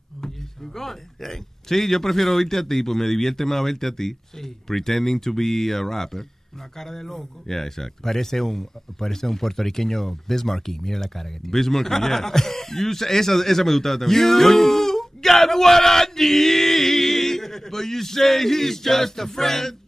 You good? Okay. Sí, yo prefiero oírte a ti, pues me divierte más verte a ti. Sí. Pretending to be a rapper. Una cara de loco. Yeah, exacto. Parece un, parece un puertorriqueño Bismarcky. Mira la cara que tiene. Bismarck, yeah. You esa, esa me gustaba también. You Yo- got what I need, but you say he's just a friend.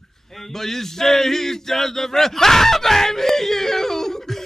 But you say he's just a friend. Oh, baby, you.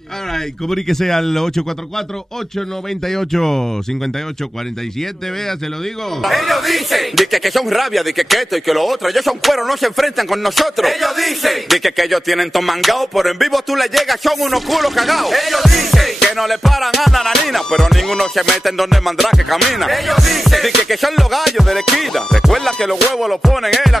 All right, comuníquese al 844-898-5847. Vea, se lo digo. Ellos dicen de que, que son rabia, de que, que esto y que lo otro. Ellos son cuero, no se enfrentan con nosotros. Ellos dicen de que, que ellos tienen tomangao, pero en vivo tú le llegas, son unos culos cagados. Ellos dicen que no le paran a la nanina, pero ninguno se mete en donde mandrá que camina. Ellos dicen de que, que son los gallos de la esquina. Recuerda que los huevos los ponen en la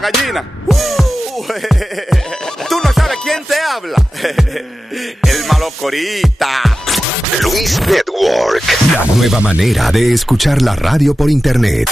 gallina. Uh, quién te habla. El malo corita. Luis Network, la nueva manera de escuchar la radio por internet.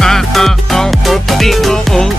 Ah, ah, oh, oh, oh, oh, oh.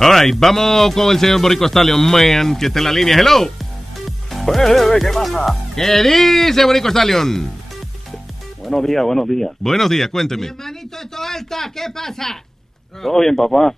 All right, vamos con el señor Borico Stallion Man, que está en la línea. Hello. ¿Qué pasa? ¿Qué dice Borico Stallion? Buenos días, buenos días. Buenos días, cuénteme. Hermanito, esto alta, ¿qué pasa? Todo bien, papá.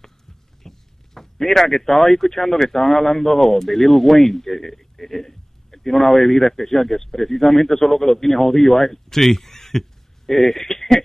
Mira, que estaba ahí escuchando que estaban hablando de Lil Wayne, que, tiene una bebida especial, que es precisamente eso lo que lo tiene jodido a él. Sí. Eh,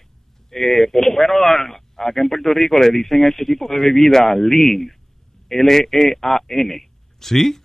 eh, por lo menos a- acá en Puerto Rico le dicen a ese tipo de bebida lean, L-E-A-N. ¿Sí?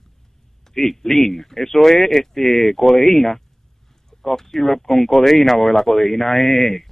Sí, lean. Eso es este codeína, cough syrup con codeína, porque la codeína es,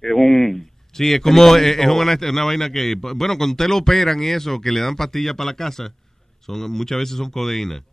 es un Sí, es como eh, es una, una vaina que, bueno, cuando usted lo operan y eso, que le dan pastillas para la casa, son muchas veces son codeína.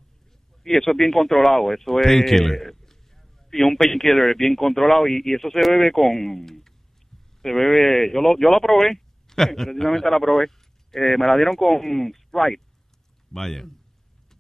Sí, eso es bien controlado. Eso es. Painkiller. Sí, un painkiller bien controlado. Y, y eso se bebe con. Se bebe. Yo lo, yo lo probé. precisamente la probé. Eh, me la dieron con Sprite. Vaya.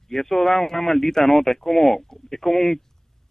Y eso da una maldita nota. Es como. Es como un,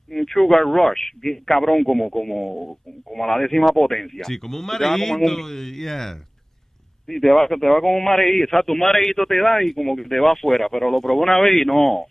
un sugar rush. Bien cabrón, como, como, como a la décima potencia. Sí, como un mareíto, eh, yeah. Sí, te va, te va como un mareíto. Exacto, un mareíto te da y como que te va afuera. Pero lo probé una vez y no.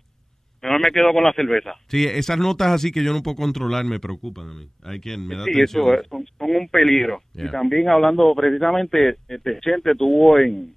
Mejor me quedo con la cerveza. Sí, esas notas así que yo no puedo controlar me preocupan a mí. Hay quien me da Sí, atención. eso es- son, son un peligro. Yeah. Y también hablando precisamente, este Chente tuvo en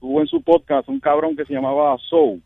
tuvo en su podcast un cabrón que se llamaba Soul.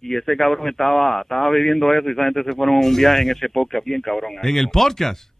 Y ese cabrón estaba estaba bebiendo eso y esa gente se fueron a un viaje en ese podcast bien cabrón. En el podcast.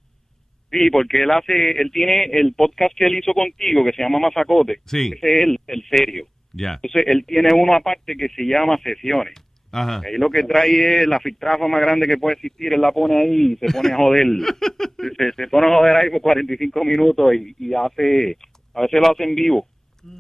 Sí, porque él hace, él tiene el podcast que él hizo contigo que se llama Mazacote. Sí. Ese es el, el serio. Ya. Entonces él tiene uno aparte que se llama Sesiones. Ajá. Ahí lo que trae es la filtrafa más grande que puede existir, él la pone ahí y se pone a joder. se, se pone a joder ahí por 45 minutos y, y hace, a veces lo hace en vivo.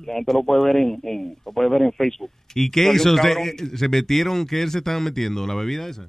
La gente lo puede ver en, en- lo puede ver en Facebook. ¿Y qué hizo? un ¿Se, cabrón. se metieron? ¿Qué él se estaba metiendo? ¿La bebida esa?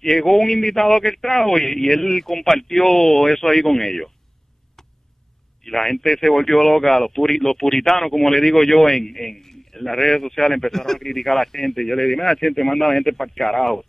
Llegó un invitado que él trajo y, y él compartió eso ahí con ellos. Y la gente se volvió loca, los, puri- los puritanos, como le digo yo, en, en las redes sociales empezaron a criticar a la gente. Yo le dije, mira, gente, manda a la gente para el carajo.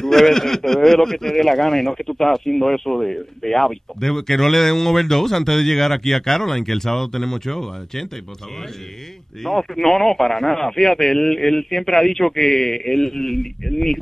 Tú debes, te debes lo que te dé la gana y no que tú estás haciendo eso de, de hábito. De- que no le den un overdose antes de llegar aquí a Caroline, que el sábado tenemos show. A 80, y por favor. Sí. No, no, no, para nada. Fíjate, él, él siempre ha dicho que él, él ni,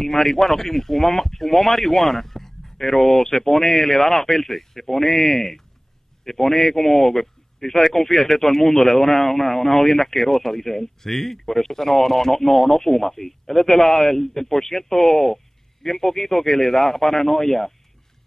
ni marihuana, sí, fuma- fumó marihuana, pero se pone, le da la perse, se pone, se pone como, empieza a desconfiar de todo el mundo, le da una, una, una jodienda asquerosa, dice él. Sí. Por eso que no, no, no, no, no fuma, sí. Él es de la, del, del por ciento bien poquito que le da paranoia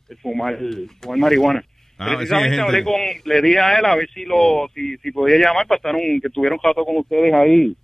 el fumar, el fumar marihuana. Ah, Precisamente hablé con, le dije a él a ver si lo, si, si podía llamar para estar un, que tuviera un rato con ustedes ahí,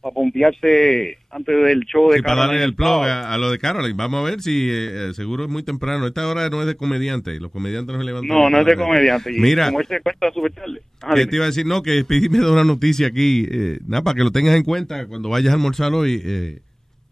para pompearse antes del show de Sí, para darle el plug a, a lo de Caroline. Vamos a ver si eh, eh, seguro es muy temprano. Esta hora no es de comediante. Los comediantes no se levantan. No, no es de comediante. Y Mira, como él se cuenta súper tarde. Ah, que dime. te iba a decir, no, que Speedy me da una noticia aquí. eh, nada, para que lo tengas en cuenta cuando vayas a almorzar hoy, eh,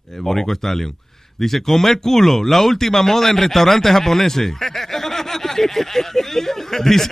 eh, Borico Stallion. Dice, comer culo, la última moda en restaurantes japoneses. Dice,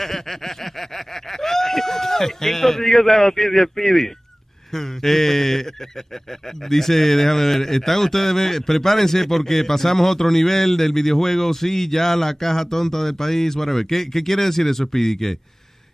¿Quién consigue esa noticia, Speedy? Eh, dice, déjame ver, están ustedes, prepárense porque pasamos a otro nivel del videojuego, sí, ya la caja tonta del país, whatever. ¿Qué, qué quiere decir eso, Speedy? ¿Qué,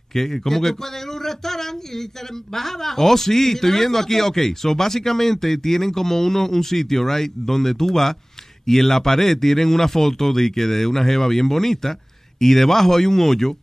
qué, cómo que que, tú puedes ir a un restaurante y te vas abajo. Oh, sí, estoy viendo aquí. Ok, so básicamente tienen como uno, un sitio, right, donde tú vas y en la pared tienen una foto de que de una jeva bien bonita y debajo hay un hoyo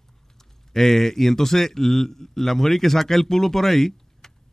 eh, y entonces la mujer que saca el culo por ahí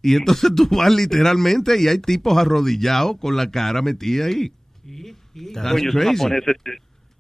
y entonces tú vas literalmente y hay tipos arrodillados con la cara metida ahí. Esos crazy. japoneses,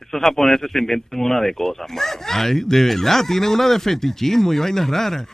esos japoneses se inventan una de cosas, mano. Ay, de verdad, tienen una de fetichismo y vainas raras.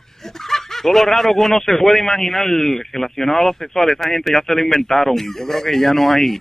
Todo lo raro que uno se puede imaginar relacionado a lo sexual, esa gente ya se lo inventaron. Yo creo que ya no hay.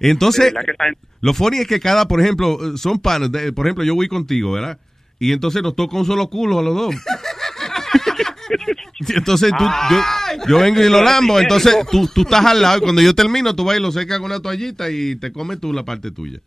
Entonces, gente- lo funny es que cada, por ejemplo, son panos. de- por ejemplo, yo voy contigo, ¿verdad? Y entonces nos toca un solo culo a los dos. Y entonces tú, yo, yo vengo y lo lambo, entonces tú, tú estás al lado y cuando yo termino tú vas y lo secas con una toallita y te comes tú la parte tuya.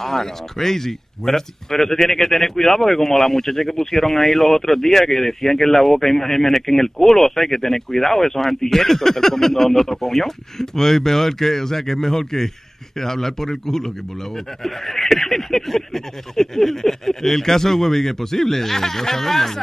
Ah, no. Crazy. Pero, pero eso tiene que tener cuidado porque como la muchacha que pusieron ahí los otros días que decían que en la boca hay más gérmenes que en el culo, o sea, hay que tener cuidado, esos antigénicos estar comiendo donde otro comió. Pues mejor que, o sea, que es mejor que, que hablar por el culo que por la boca. El caso de Webin es posible. no sabemos.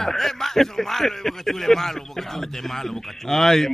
Eso es malo, Boca Chula es malo, Boca Chula es malo, Boca Chula. Ay,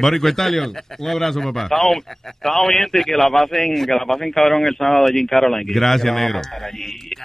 Borico Stallion, un abrazo, papá. Estamos, estamos bien, gente, que la pasen, que la pasen cabrón el sábado allí en Caroline. Gracias, negro.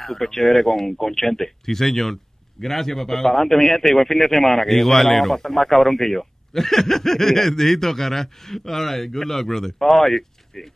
súper chévere con, con Chente. Sí, señor. Gracias, Pues papá. para adelante, mi gente, igual fin de semana. Que Igual, negro. a pasar más cabrón que yo. Dito, cara. All right, good luck, brother. Bye.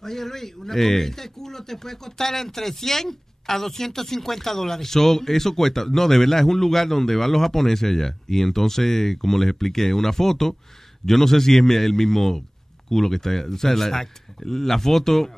Oye, Luis, una Eh. de culo te puede costar entre 100 a 250 dólares. So, eso cuesta. No, de verdad, es un lugar donde van los japoneses allá. Y entonces, como les expliqué, una foto. Yo no sé si es el mismo culo que está allá. O sea, la, Exacto. la foto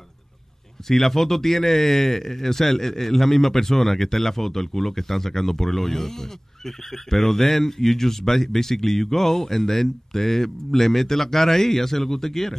si la foto tiene, eh, o sea, es la misma persona que está en la foto, el culo que están sacando por el hoyo después. Pero then you just ba- basically you go and then te le mete la cara ahí y hace lo que usted quiera.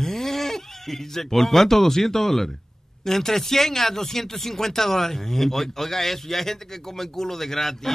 ¿Por cuánto? 200 dólares. Entre 100 a 250 dólares. O- Oiga eso, ya hay gente que come culo de gratis.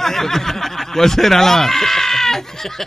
¿Cuál será la,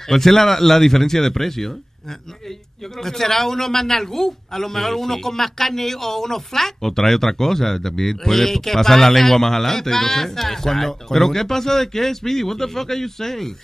cuál será la, la diferencia de precio? eh? Pues será uno más nalgú, a lo mejor uno con más carne o uno flat. O trae otra cosa, también puede ¿qué pasar la lengua más ¿Qué adelante. no sé. pasa? Cuando- Pero ¿qué pasa de qué, Speedy? What the fuck are you saying?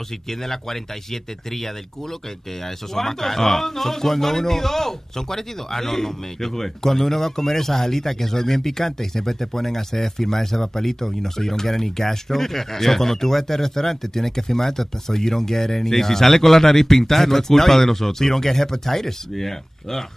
O si tiene la 47 tría del culo, que, que a eso son más ¿Cuántos caros. son? No, son Cuando uno- 42. ¿Son 42? Ah, no, no, me... ¿Qué fue? Cuando uno va a comer esas alitas que son bien picantes y siempre te ponen a hacer firmar ese papelito y no so you don't get any gastro. Yeah. So cuando tú vas a este restaurante tienes que firmar esto so you don't get any Sí, si uh, sale con la nariz pintada, no es culpa no, de nosotros. So you don't get hepatitis. Yeah. Ugh.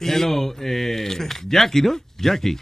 Hello, eh, Jackie, ¿no? Jackie.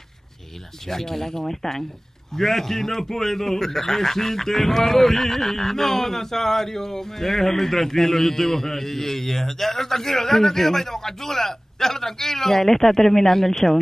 Sí, hola, ¿cómo están? Yo aquí no puedo decirte valorino. No, Nazario. me- Déjame tranquilo, yo estoy borracho. Déjalo tranquilo, déjalo tranquilo, maíz de boca chula. Déjalo tranquilo. Ya él está terminando el show.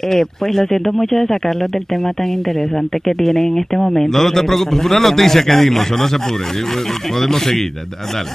Eh, pues lo siento mucho de sacarlos del tema tan interesante que tienen en este momento. No, no te preocupes, fue una noticia que dimos, o no se apure. Podemos seguir, da- dale.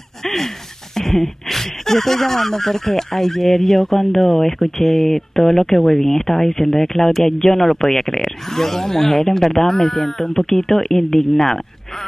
Yo estoy llamando porque ayer yo cuando escuché todo lo que Webin estaba diciendo de Claudia, yo no lo podía creer. Yo como mujer en verdad me siento un poquito indignada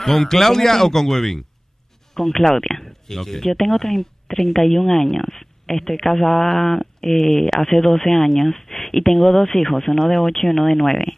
¿Con Claudia o con Webin? con Claudia. Ok. Yo tengo trein- 31 años, estoy casada eh, hace 12 años y tengo dos hijos, uno de 8 y uno de 9.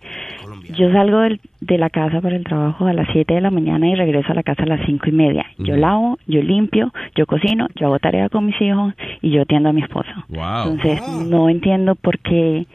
Yo salgo del- de la casa para el trabajo a las 7 de la mañana y regreso a la casa a las 5 y media. Yo lavo, yo limpio, yo cocino, yo hago tarea con mis hijos y yo atiendo a mi esposo. Wow. Entonces, no entiendo por qué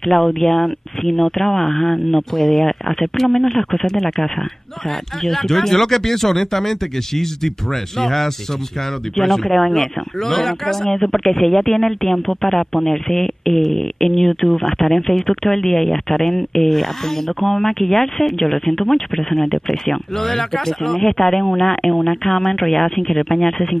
Claudia, si no trabaja, no puede hacer por lo menos las cosas de la casa. O sea, yo, sí Yo, yo pienso- lo que pienso honestamente que she's depressed. She No. has some kind of Yo no creo en eso. lo yo de la no creo casa- en eso porque si ella tiene el tiempo para ponerse eh, en YouTube, a estar en Facebook todo el día y a estar en, eh, aprendiendo cómo maquillarse, yo lo siento mucho, pero eso no es depresión. Lo de la casa, depresión lo- es estar en una en una cama enrollada sin querer bañarse, sin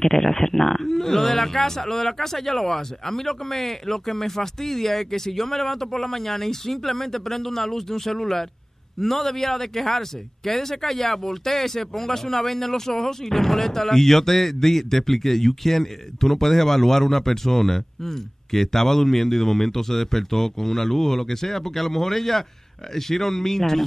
querer hacer nada. Lo de la casa, lo de la casa ya lo hace. A mí lo que me lo que me fastidia es que si yo me levanto por la mañana y simplemente prendo una luz de un celular, no debiera de quejarse. Quédese callado, volteese, póngase una venda en los ojos y le molesta la Y yo te, di- te expliqué, you can't, eh, tú no puedes evaluar una persona Mm. que estaba durmiendo y de momento se despertó con una luz o lo que sea, porque a lo mejor ella, eh, she don't mean Claro.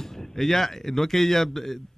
to, ella, eh, no es que ella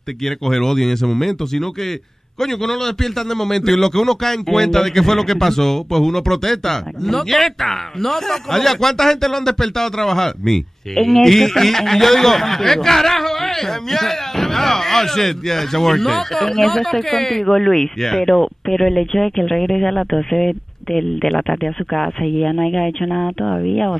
te quiere coger odio en ese momento, sino que, coño, que uno lo despiertan de momento y lo que uno cae en cuenta de qué fue lo que pasó, pues uno protesta. No, ¡Nieta! Como Allá, ¿cuánta gente lo han despertado a trabajar? Mi. En Y, yo eso digo, estoy ¿qué contigo. carajo, eh? Oh, oh, shit, yeah, it's a work day. En eso estoy contigo, Luis, Yeah. pero pero el hecho de que él regrese a las 12 de, del- de la tarde a su casa y ella no haya hecho nada todavía, o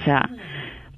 sea,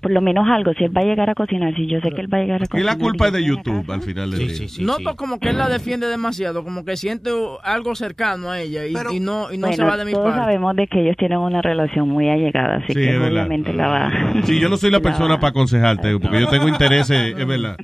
por lo menos algo, si él va a llegar a cocinar, si yo sé que él va a llegar a Y cocinar. la culpa y es de YouTube al final del día. Noto como que él la defiende demasiado, como que siente algo cercano a ella y, y no, y no se va de mi todos parte. sabemos de que ellos tienen una relación muy allegada, así Sí, que obviamente la va. Sí, yo no soy la persona para aconsejarte, porque yo tengo intereses, es verdad.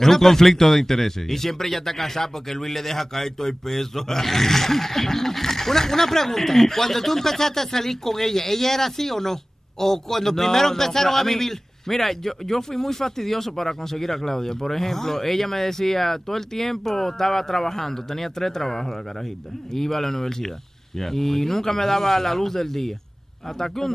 Es un conflicto de intereses. Y siempre ella está casada porque Luis le deja caer todo el peso. Una, una pregunta. Cuando tú empezaste a salir con ella, ¿ella era así o no? O cuando No, primero no, empezaron a mí- vivir. Mira, yo, yo fui muy fastidioso para conseguir a Claudia. Por ejemplo, ella me decía, todo el tiempo estaba trabajando, tenía tres trabajos la carajita, iba a la universidad. Yeah. Y nunca me daba la luz del día. Hasta que un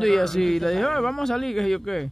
día sí, le dije, "Ay, vamos a salir, que yo qué.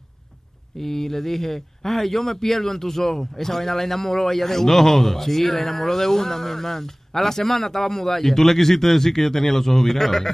Y le dije, ay, yo me pierdo en tus ojos. Esa vaina la enamoró a ella de una. No jodas. Sí, la enamoró de una, mi hermano. A la semana estaba mudada ya. Y tú le quisiste decir que yo tenía los ojos virados. ¿eh?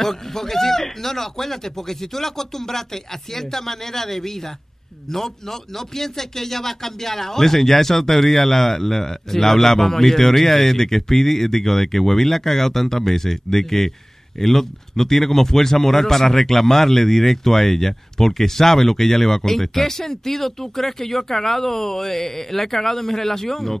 Por- Porque, si, no, no, acuérdate, porque si tú la acostumbraste a cierta manera de vida, no, no, no pienses que ella va a cambiar ahora. Listen, ya esa teoría la, la, Sí, la la hablamos. Mi ayer, teoría sí, sí, es de que Speedy, digo, de que Webin la ha cagado tantas veces, de que él no, no tiene como fuerza moral Pero para sí. reclamarle directo a ella, porque sabe lo que ella le va a ¿En contestar. qué sentido tú crees que yo he cagado, eh, la he cagado en mi relación? No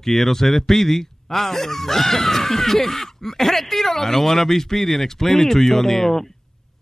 quiero ser Speedy. Ah, ok. sí. Retiro lo I dicho. don't want to be Speedy and explain Sí, it to you on the pero, air.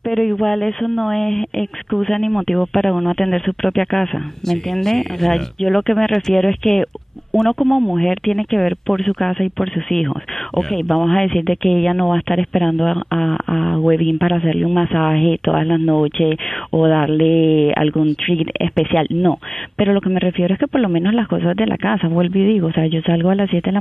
Pero igual eso no es excusa ni motivo para uno atender su propia casa, ¿me entiende? o sea, yo lo que me refiero es que uno como mujer tiene que ver por su casa y por sus hijos. Ok, vamos a decir de que ella no va a estar esperando a, a, a Webin para hacerle un masaje todas las noches o darle algún treat especial, no. Pero lo que me refiero es que por lo menos las cosas de la casa, vuelvo y digo, o sea, yo salgo a las 7 de la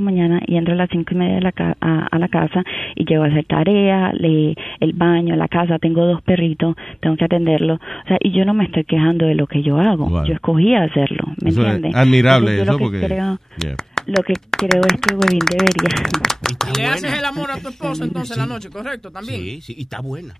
mañana y entro a las cinco y media de la ca- a, a la casa y llego a hacer tarea, le, el baño, la casa, tengo dos perritos, tengo que atenderlo, o sea, y yo no me estoy quejando de lo que yo hago, Wow. yo escogí hacerlo, ¿me Eso es entiendes? admirable Entonces, eso lo que porque... creo- Yeah. lo que creo es que Webin debería Y le haces el amor a tu esposa entonces en la noche, ¿correcto? También. Sí, sí, y está buena.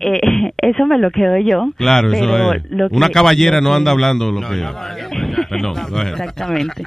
Eh, eso me lo quedo yo Claro, pero eso es. lo que- Una caballera lo no anda hablando lo que... Exactamente,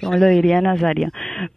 como lo diría Nazario.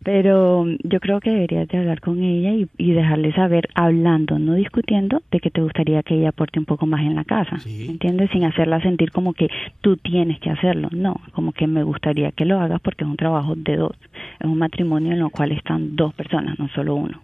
Pero yo creo que deberías de hablar con ella y, y dejarle saber, hablando, no discutiendo, de que te gustaría que ella aporte un poco más en la casa. ¿me ¿Entiendes? Sin hacerla sentir como que tú tienes que hacerlo. No, como que me gustaría que lo hagas porque es un trabajo de dos. Es un matrimonio en el cual están dos personas, no solo uno.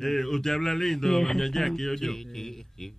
Eh, usted habla lindo, doña Jackie, o yo.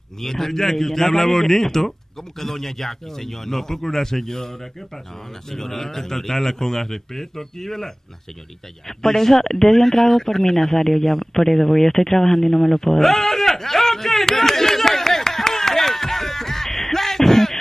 Nieta. Doña Jackie, usted habla bonito. ¿Cómo que doña Jackie, señor? No, porque una señora, ¿qué pasa? No, una Hay señorita, que tratarla con respeto aquí, ¿verdad? Una señorita Jackie. Por eso, desde un trago por mi Nazario, ya, por eso, porque yo estoy trabajando y no me lo puedo dar.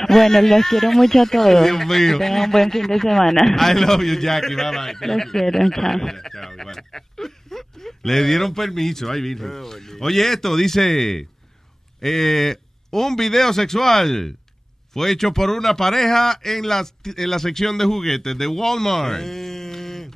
Bueno, los quiero mucho a todos. Dios mío. Que tengan un buen fin de semana. I love you, Jackie. Bye bye. Los quiero, chao. Chao, igual. Le dieron permiso, ay, virgen. Oye, esto dice: eh, un video sexual fue hecho por una pareja en la, en la sección de juguetes de Walmart.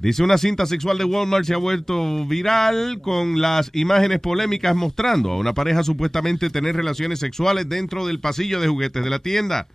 Dice una cinta sexual de Walmart se ha vuelto viral con las imágenes polémicas mostrando a una pareja supuestamente tener relaciones sexuales dentro del pasillo de juguetes de la tienda.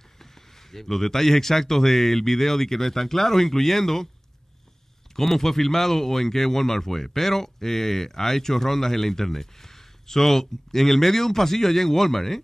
Los detalles exactos del video de que no están claros, incluyendo cómo fue filmado o en qué Walmart fue, pero eh, ha hecho rondas en la internet. So, en el medio de un pasillo allá en Walmart, ¿eh?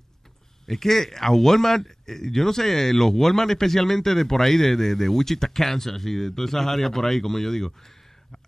Es que a Walmart, eh, yo no sé, los Walmart especialmente de por ahí, de, de, de Wichita, Kansas y de todas esas áreas por ahí, como yo digo,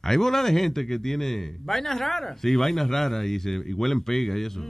hay bola de gente que tiene, Vainas raras. sí, vainas raras y, se, y huelen pega y eso.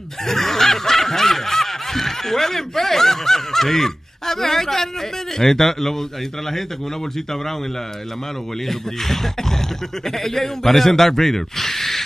Huelen pega. Sí. A ver, I got a minute. Ahí entra, lo- ahí entra la gente con una bolsita brown en la, en la mano hueliendo. por- Ellos hay un video- Parecen Darth Vader.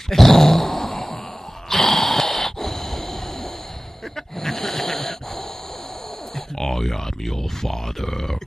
I am your father.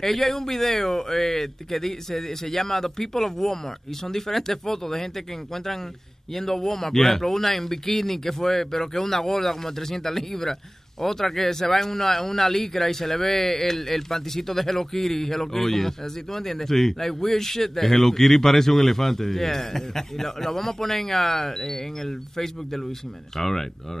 Ellos hay un video eh, que di- se, se llama The People of Walmart y son diferentes fotos de gente que encuentran yendo a Walmart. Por Yeah. ejemplo, una en bikini que fue, pero que es una gorda como de 300 libras. Otra que se va en una, una licra y se le ve el, el panticito de Hello Kitty. Hello Kitty Oh, como- yes. así, ¿tú me entiendes? Sí. Like weird shit. that- Hello Kitty parece un elefante. Yeah, y lo, lo vamos a poner en, ah, en el Facebook de Luis Jiménez. All right, all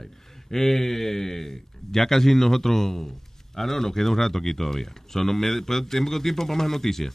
right. Eh, ya casi nosotros... Ah, no, nos queda un rato aquí todavía. So, no me- pues, tengo tiempo para más noticias.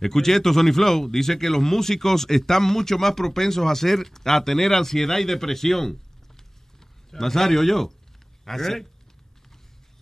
Escuche esto, Sony Flow. Dice que los músicos están mucho más propensos a, hacer, a tener ansiedad y depresión. Nazario, yo. Ansi-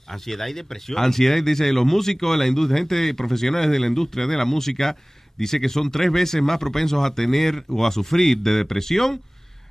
Ansiedad y depresión. Ansiedad, dice, los músicos de la industria, gente profesionales de la industria de la música, dice que son tres veces más propensos a tener o a sufrir de depresión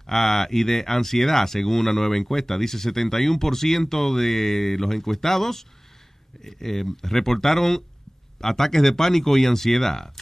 ah, y de ansiedad, según una nueva encuesta. Dice 71% de los encuestados eh, eh, reportaron ataques de pánico y ansiedad.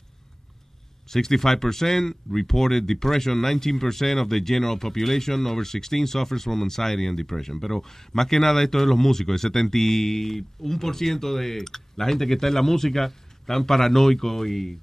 65% reported depression, 19% of the general population over 16 suffers from anxiety and depression. Pero más que nada esto de los músicos, el 71% de la gente que está en la música están paranoicos y,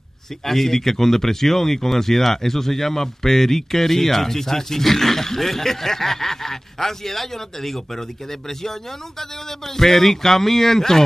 Sí, y, que con depresión y con ansiedad. Eso se llama periquería. Sí, sí, sí, sí, sí, sí. Ansiedad yo no te digo, pero di que depresión, yo nunca tengo depresión. Pericamiento.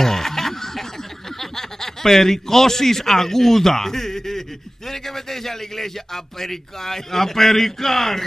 Pericosis aguda. Tiene que meterse a la iglesia a pericar. A pericar.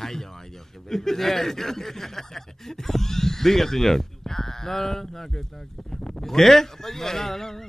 Ay, Dios, ay, Dios. Diga, señor. No, no, no, no, que está ¿Qué? No, nada, no, no.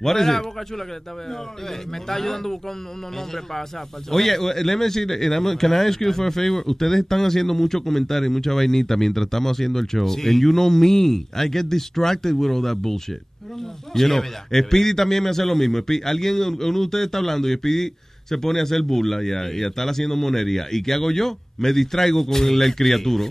What is era it? Boca Chula que le estaba, me está ayudando a buscar un- unos nombres para. Para el Oye, let me I'm- can I ask you for a favor? Ustedes están haciendo mucho comentario y mucha vainita mientras estamos haciendo el show. Sí. And you know me, I get distracted with all that bullshit. Sí, You know, es verdad, Speedy también me hace lo mismo. Speedy- alguien, uno de ustedes está hablando y Speedy se pone a hacer burla y a, y a estar haciendo monería. ¿Y qué hago yo? Me distraigo con el, el criaturo.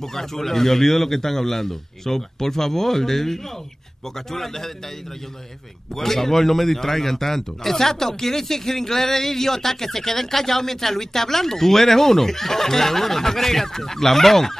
Boca Y Chula. me olvido de lo que están hablando. So, por favor, David, Boca Chula, deja de estar distrayendo al jefe. por favor, no me distraigan tanto. Exacto, quiere decir que en inglés eres idiota que se queden callados mientras Luis está hablando. Tú eres uno. Agrégate. Lambón.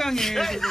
Hagan eso.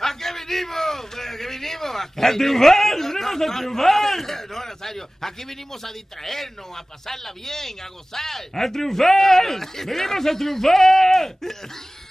¿A qué vinimos? ¿A qué vinimos? Aquí ¡A triunfar! ¡Venimos a triunfar! No, Nazario, aquí vinimos a distraernos, a pasarla bien, a gozar. ¡A triunfar! ¡Venimos a triunfar!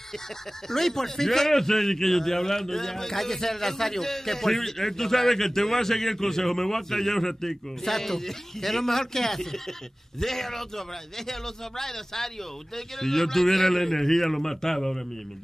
Luis, por fin. Yo que- no sé de qué yo estoy hablando ya. Cállese, Nazario. Que por Sí, tú sabes que te voy a seguir el consejo, me voy a callar un ratico. Exacto. ¿Qué es lo mejor que hace? Déjalo otro hablar, déjalo hablar, Nazario. Si yo tuviera la energía, lo mataba ahora mismo.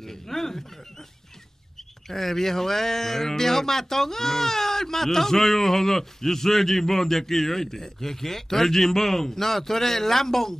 Eh, viejo, eh, viejo no. matón. ¡Ah, el matón! Yo soy un jodón, yo soy el jimbón de aquí, ¿oíste? ¿Qué, qué? Tú El jimbón. No, tú eres Lambón.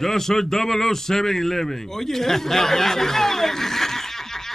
Yo soy 00711. Oye.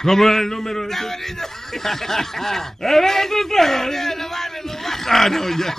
¿Cómo es el número de? ¡Eh! Ah, no, ya.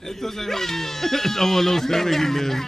Esto se y medio.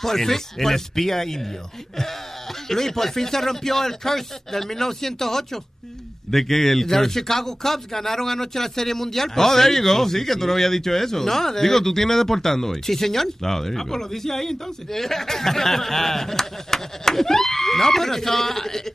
Por El, fin, es- el por- espía indio. Luis, por fin se rompió el curse del 1908. De que el. De los Chicago Cubs ganaron anoche la Serie Mundial. Oh, there you go. Sí, que tú no habías dicho eso. No, de- Digo, tú tienes deportando hoy. Sí, señor. No, there you Ah, go. pues lo dice ahí entonces. No, pero eso,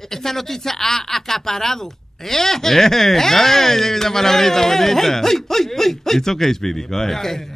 esta noticia ha acaparado. ¡Eh! ¡Eh! ¡Eh! Llega esa palabrita ¡Eh! bonita. ¡Ay, ay, ay! It's okay, Speedy. Go ahead.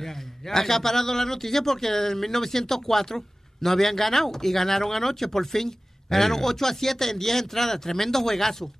Ok. Ha acaparado la noticia porque en 1904 no habían ganado y ganaron anoche por fin. Ganaron There you go. 8 a 7 en 10 entradas. Tremendo juegazo.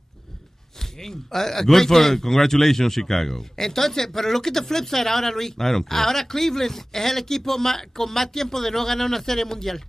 A- a Good for. game. Congratulations, Chicago. Entonces, pero look at the flip side ahora, Luis. I don't care. Ahora Cleveland es el equipo más- con más tiempo de no ganar una serie mundial.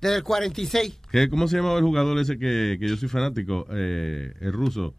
Desde el 46. ¿Qué, ¿Cómo se llamaba el jugador ese que, que yo soy fanático? Eh, el ruso.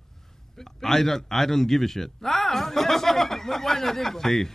I don't, I don't give a shit. Ah, ya sé. Muy bueno, tipo. Sí.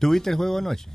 ¿Tuviste el juego anoche?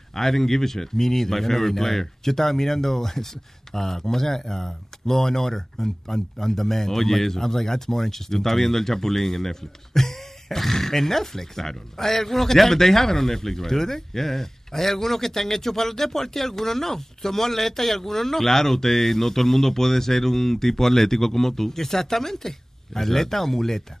I didn't give a shit. Me neither. My no favorite player. Yo estaba mirando, ah, ¿cómo se llama? Ah, Law and Order on, on, on demand. I'm Oye, like, eso. I was like, that's more interesting. Tú estás to me. viendo el Chapulín en Netflix. en Netflix. I don't know. Hay algunos que Yeah, están- but they have it on Netflix, right? Do they? Yeah. Hay algunos que están hechos para los deportes y algunos no. Somos atletas y algunos no. Claro, usted, no todo el mundo puede ser un tipo atlético como tú. Exactamente. ¿Atleta o muleta?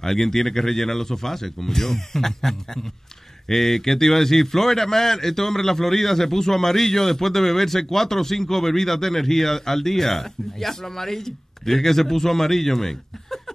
Alguien tiene que rellenar los sofás, como yo. eh, ¿Qué te iba a decir? Florida Man, este hombre en la Florida se puso amarillo después de beberse cuatro o cinco bebidas de energía al día. Diablo amarillo. Dice que se puso amarillo, man.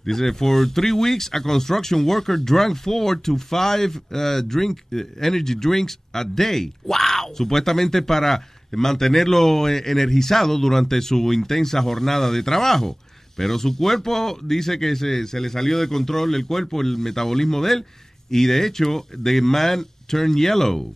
Dice, for three weeks, a construction worker drank four to five uh, drink, uh, energy drinks a day. ¡Wow! Supuestamente para mantenerlo eh, energizado durante su intensa jornada de trabajo. Pero su cuerpo dice que se, se le salió de control el cuerpo, el metabolismo de él. Y de hecho, the man turned yellow.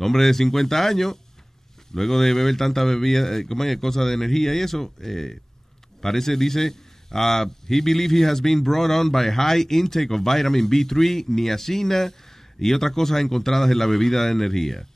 El hombre de 50 años, luego de beber tanta bebida, eh, ¿cómo es? Cosas de energía y eso, eh, parece, dice, uh, he believes he has been brought on by high intake of vitamin B3, niacina y otras cosas encontradas en la bebida de energía.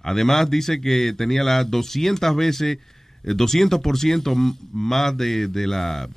Además, dice que tenía las 200 veces, eh, 200% m- más de, de la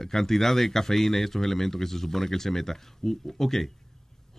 eh, cantidad de cafeína y estos elementos que se supone que él se meta. Ok.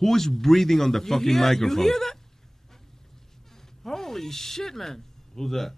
Who is breathing on the You fucking hear, microphone? You hear that? Holy shit, man. Who's that?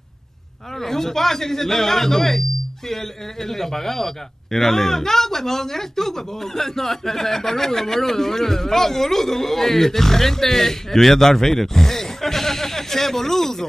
I don't know. Es un pase que se está dando. ¿eh? Sí, el, el, el, está apagado acá. Era no, Leo. no, huevón, eres tú, huevón. no, boludo, boludo, boludo. Oh, boludo, huevón. Sí, diferente. Yo ya Darth Vader. ¡Che, boludo!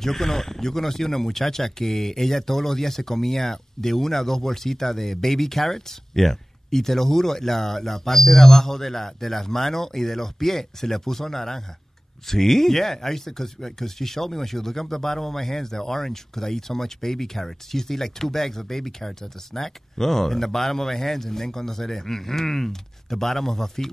Yo, cono- yo conocí una muchacha que ella todos los días se comía de una a dos bolsitas de baby carrots. Yeah. Y te lo juro, la, la parte de abajo de, la, de las manos y de los pies se le puso naranja. ¿Sí? Yeah, I used to, because she showed me when she was looking up the bottom of my hands, they're orange because I eat so much baby carrots. She used to eat like two bags of baby carrots as a snack Oh. in the bottom of my hands, and then cuando se le, mhm, the bottom of her feet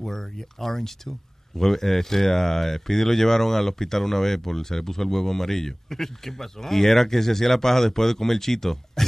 were orange too. Este, a Speedy lo llevaron al hospital una vez por se le puso el huevo amarillo. ¿Qué pasó? Y era que se hacía la paja después de comer chito.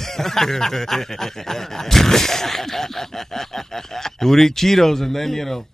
You eat Cheetos and then, you know,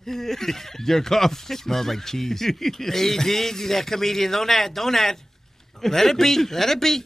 jerk off. Smells like cheese. Easy, that comedian. Don't add, don't add. Let it be, let it be.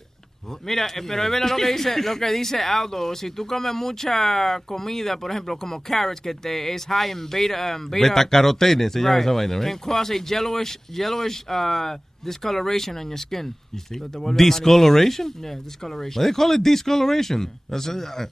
Mira, eh, pero es verdad lo que dice lo que dice Aldo. Si tú comes mucha comida, por ejemplo, como carrots, que te, es high en beta, um, beta, Betacarotene se llama Right. esa vaina, can right? cause a yellowish, yellowish uh, discoloration on your skin. Vuelve Discoloration? Yeah, discoloration. Why they call it discoloration? That's a, uh,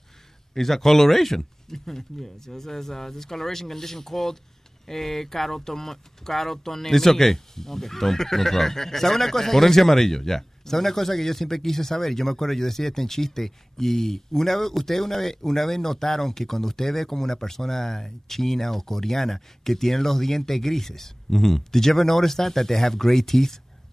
it's a coloration. yeah, so it's a discoloration condition called eh, carotom carotonemia. It's okay. Okay. Don't- no problem. ¿Sabe una cosa? Ponerse amarillo, ya. ¿Sabe una cosa que yo siempre quise saber? Yo me acuerdo, yo decía este en chiste, y una vez, ustedes una vez, una vez notaron que cuando usted ve como una persona china o coreana que tienen los dientes grises, Mhm. did you ever notice that, that they have gray teeth?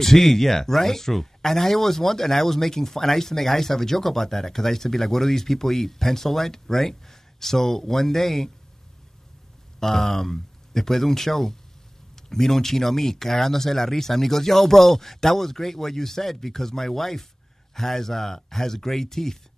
Sí, yeah, Right? that's true. And I always wondered, and I was making fun, and I used to make, I used to have a joke about that, because I used to be like, what do these people eat? Pencil lead, right? So one day, um, después de un show, vino un chino a mí, cagándose la risa, and he goes, yo, bro, that was great what you said, because my wife has, uh, has gray teeth.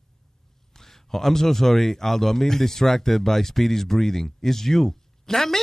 Oh, I'm so sorry, Aldo. I'm being distracted by Speedy's breathing. It's you. Not me.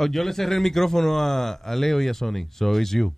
Oh, yo le cerré el micrófono a, a Leo y a Sony, so it's you.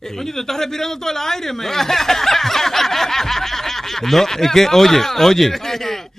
Eh, Coño, te estás respirando todo el aire, man. No, es que, oye, oye,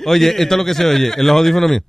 oye, esto es lo que se oye en los audífonos míos.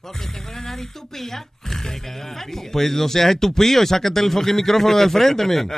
Porque tengo Pues no seas estúpido y sácate el fucking micrófono del frente, man.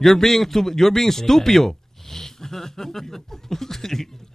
You're being, stu- you're being stupio.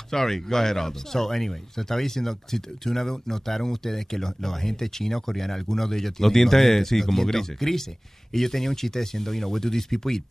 Sorry, go ahead, Aldo. So, anyway, so estaba diciendo, si t- si una vez notaron ustedes que los, los agentes chinos o coreanos, algunos de ellos tienen Los dientes, sí, como dientes grises. Y yo tenía un chiste diciendo, you know, what do these people eat?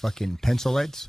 Fucking pencil heads.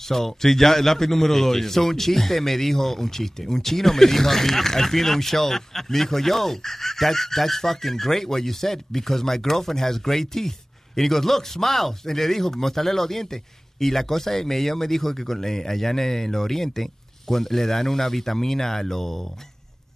So, Sí, ya el lápiz número dos. So un chiste me dijo, un chiste, un chino me dijo a mí al fin de un show, me dijo, yo, that's, that's fucking great what you said, because my girlfriend has great teeth. And he goes, look, smile. Y le dijo, mostrarle los dientes. Y la cosa, me, ella me dijo que con- eh, allá en el oriente, cuando le dan una vitamina a lo,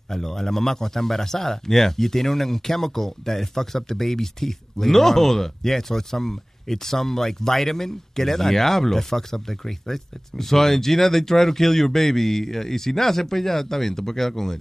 a, lo- a la mamá cuando está embarazada, Yeah. y tiene un, un chemical that fucks up the baby's teeth. No on. Yeah, so it's some, it's some like vitamin que le dan Diablo. that fucks up the teeth. That's- that's- So in China they try to kill your baby. eh, y si nace, pues ya está bien, te puedes quedar con él.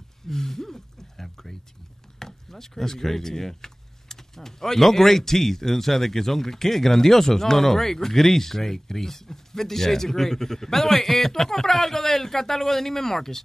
Have great That's That's crazy, teeth. yeah. Oye, no eh, great teeth, o sea, de que son ¿qué? grandiosos. No, No, no, gray, gray. gris. Gray, gris. Fifty Yeah. Shades of Grey. By the way, eh, ¿tú has comprado algo del catálogo de Neiman Marcus?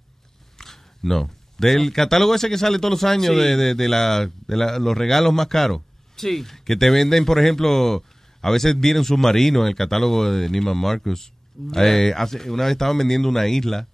No. Del catálogo ese que sale todos los años Sí. de, de, de la, de la- los regalos más caros. Sí. Que te venden, por ejemplo, a veces vienen submarinos en el catálogo de Neiman Marcus. Yeah. Eh, hace- una vez estaban vendiendo una isla.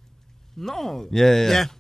No. Yeah, yeah, yeah.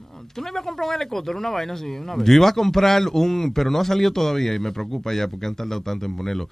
No, Tú no ibas a comprar un helicóptero, una vaina así, una vez. Yo iba a comprar un, pero no ha salido todavía y me preocupa ya porque han tardado tanto en ponerlo.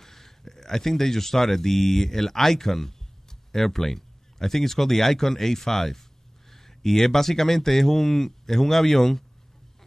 I think they just started the el Icon airplane. I think it's called the Icon A5. Y es básicamente es un es un avión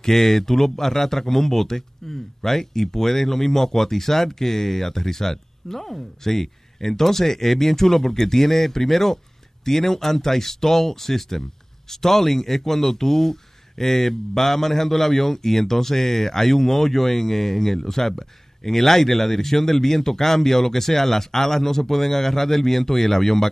que tú lo arrastras como un bote, Mm. right? Y puedes lo mismo acuatizar que aterrizar. No. Sí. Entonces es bien chulo porque tiene, primero, tiene un anti-stall system. Stalling es cuando tú eh, vas manejando el avión y entonces hay un hoyo en, eh, en el, o sea, en el aire, la dirección del viento cambia o lo que sea, las alas no se pueden agarrar del viento y el avión va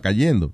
cayendo.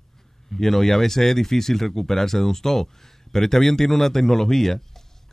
Y a veces es difícil recuperarse de un stall. Pero este avión tiene una tecnología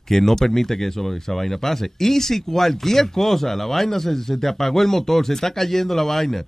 que no permite que eso, esa vaina pase. Y si cualquier cosa, la vaina se, se te apagó el motor, se está cayendo la vaina,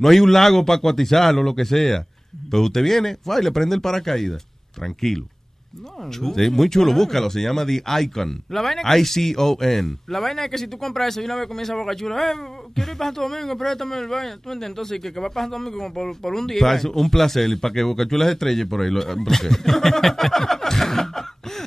no hay un lago para acuatizarlo, lo que sea, pues usted viene y le prende el paracaídas, tranquilo. No, Sí, muy chulo, búscalo, se llama The Icon. La vaina que- I-C-O-N. La vaina es que si tú compras eso y una vez comienza Boca Chula, eh, quiero ir para Santo Domingo, préstame el vaina. ¿Tú entiendes? Entonces, que, que va para Santo Domingo como por, por un día. y Pa- un placer, para que Boca Chula se estrelle por ahí. lo- porque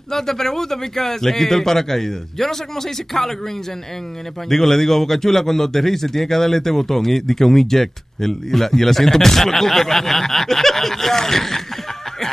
No, te pregunto, porque... le quito el paracaídas. Yo no sé cómo se dice collard greens en, en, en español. Digo, le digo a Boca Chula, cuando aterrice, tiene que darle este botón, y, di que un eject, el, y, la- y el asiento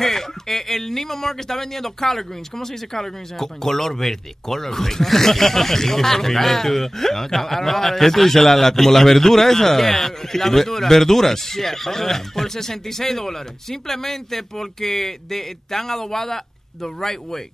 Eh, eh, el Neiman Marcus está vendiendo collard greens. ¿Cómo se dice collard greens en Co- español? color verde, color verde. No, no. ¿Qué tú dices? La, la- como las verduras esas. Yeah, la Ve- verdura. Verduras. Yeah, por 66 dólares. Simplemente porque de- están adobadas the right way.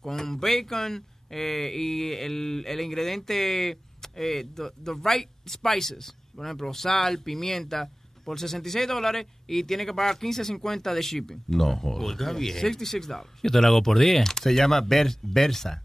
Con bacon eh, y el, el ingrediente, eh, the, the right spices. Por ejemplo, sal, pimienta. Por 66 dólares y tiene que pagar 15.50 de shipping. No, joder. 66 dólares. Yo te lo hago por 10. Se llama Ver- Versa.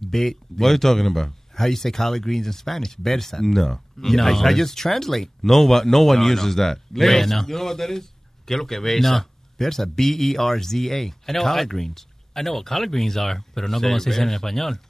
B What are you talking about? How you say collard greens in Spanish? Versa. No. Yeah, I, I just translate. No, one- no one No, uses no. that. Yeah, Leo, no. you know what that is? ¿Qué es lo que ves? No. Versa. B-E-R-Z-A. I know, collard I- greens. I know what collard greens are, pero no como se dice en español.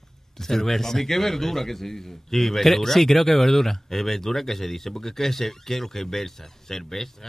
Cerveza. Para mí, ¿qué verdura que se dice? Sí, Cre- verdura. sí, creo que verdura. Es verdura que se dice, porque ¿qué es, qué es lo que es versa? ¿Cerveza?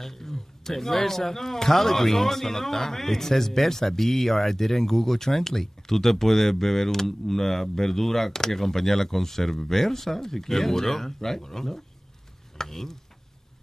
Cerveza. Collard No, greens. no. It says versa. B-E-R. I did it in Google Translate. Tú te puedes beber un- una verdura y acompañarla con cerveza, si quieres. Seguro. Right? No?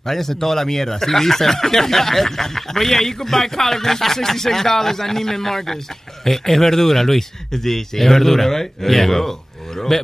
Váyanse toda la mierda. Así dicen. But yeah, you could buy collard greens for $66 at Neiman Marcus. Eh, es verdura, Luis. Sí, sí. Es verdura. right? Yeah.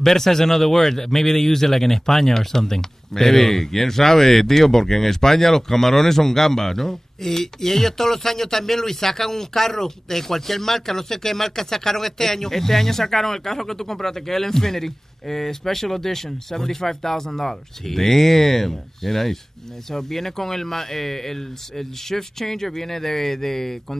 Versa is another word. Maybe they use it like in España or something. Maybe, quién sabe, tío, porque en España los camarones son gambas, ¿no? Y, y ellos todos los años también, Luis, sacan un carro de cualquier marca. No sé qué marca sacaron este año. Este año sacaron el carro que tú compraste, que es el Infinity, eh, Special Edition, $75,000. Damn, qué nice. Eso viene con el, ma- eh, el, el shift changer, viene de, de con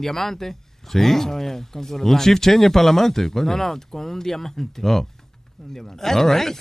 diamante. Sí. So, yeah, con todo el Un shift changer para el amante. No, no, con un diamante. Oh. Un diamante. All right.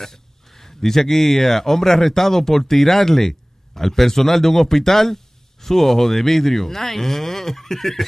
Dice aquí, eh, hombre arrestado por tirarle al personal de un hospital su ojo de vidrio. Nice.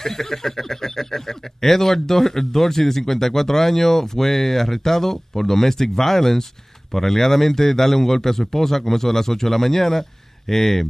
Edward Dor- Dorsey, de 54 años, fue arrestado por domestic violence, por alegadamente darle un golpe a su esposa, como eso de las 8 de la mañana. Eh,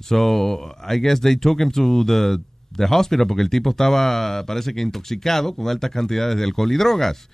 so, I guess they took him to the, the hospital porque el tipo estaba, parece que intoxicado con altas cantidades de alcohol y drogas.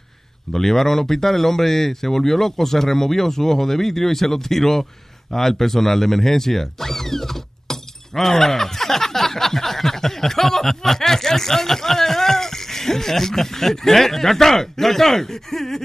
Cuando lo llevaron al hospital, el hombre se volvió loco, se removió su ojo de vidrio y se lo tiró al personal de emergencia. ¿Cómo fue que Eh, doctor, doctor.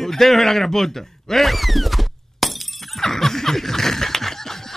Usted es la gran puta. Eh.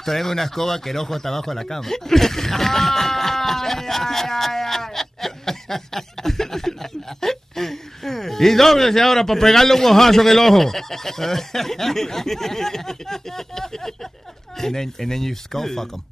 Tráeme una escoba que el ojo está abajo de la cama. Y dóblese ahora para pegarle un ojazo en el ojo. and then, and then you skull fuck them.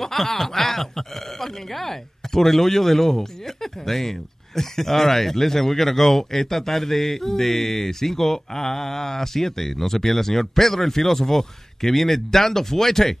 wow. Fucking guy. Por el hoyo del ojo. Damn. All right, listen, we're gonna go esta tarde de 5 a 7. No se pierda el señor Pedro el filósofo que viene dando fuerte.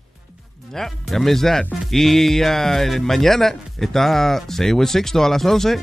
Yep. Ya miss that. Y ah, mañana está Say with Sixto a las 11.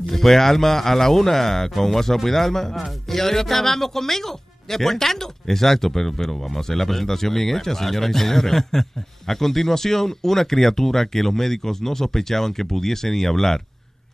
Después Alma a la 1 con WhatsApp with Alma. Y ahorita vamos conmigo, deportando. Exacto, pero, pero vamos a hacer la presentación bien hecha, señoras y señores. A continuación, una criatura que los médicos no sospechaban que pudiese ni hablar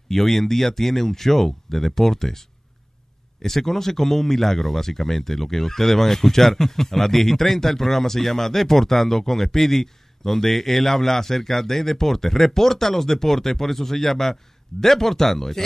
y hoy en día tiene un show de deportes. Eh, Se conoce como un milagro, básicamente, lo que ustedes van a escuchar a las 10 y 30. El programa se llama Deportando con Speedy, donde él habla acerca de deportes. Reporta los deportes, por eso se llama Deportando. Está-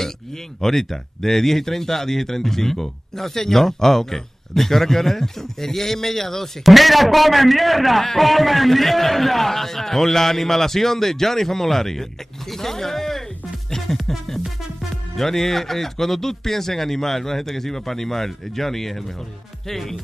Ahorita, de 10 y 30 a 10 y 35. No, señor. ¿No? Ah, ok. ¿De qué hora, qué hora es? De 10 y media a 12. ¡Mira, come mierda! ¡Come mierda! Con la animalación de Johnny Famolari. Sí, señor. Johnny, eh, eh, cuando tú piensas en animal, una gente que sirve para animal, eh, Johnny es el mejor. Sí.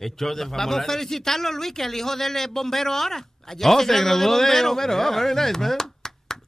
Hecho de Vamos a felicitarlo, Luis, que el hijo de él es bombero ahora. Ayer Oh, se graduó de bombero. bombero. Oh, very nice, man.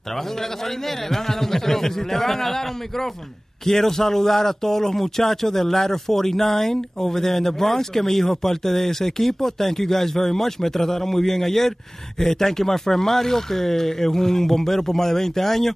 Trabaja en una gasolinera. Le van a dar un micrófono. Le van a dar un micrófono. Quiero saludar a todos los muchachos del Ladder 49 over there in the Bronx, que mi hijo es parte de ese equipo. Thank you guys very much. Me trataron muy bien ayer. Eh, thank you, my friend Mario, que es un bombero por más de 20 años.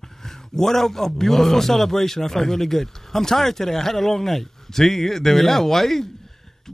What a, a beautiful Wow. celebration. I felt really good. I'm tired today. I had a long night. Sí, de verdad, Yeah. guay.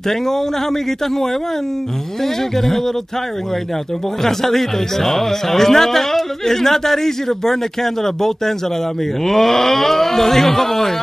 Tengo unas amiguitas nuevas and things are getting a little tiring right now. Estoy un poco cansadito. It's not that, Oh, at it's not that easy to burn the candle at both ends a la amiga. Lo digo como es.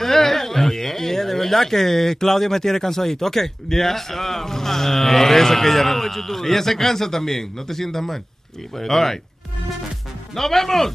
Eh. Yeah, de verdad que Claudia me tiene cansadito. Ok. Yeah. Por eso es que ella, no- ella se cansa también. No te sientas mal. All right. ¡Nos vemos!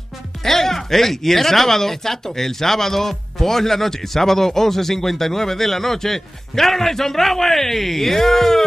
Ey, y el Espérate, sábado, exacto. el sábado por la noche, el sábado 11.59 de la noche, Caroline Broadway.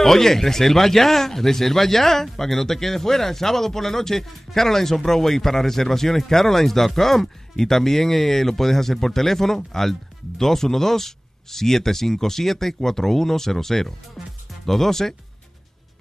Oye, reserva ya, reserva ya, para que no te quede fuera. El sábado por la noche, Caroline's on Broadway para reservaciones, carolines.com. Y también eh, lo puedes hacer por teléfono al 212-757-4100.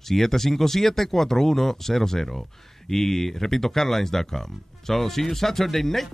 212-757-4100. Y repito, carlines.com. So, see you Saturday night.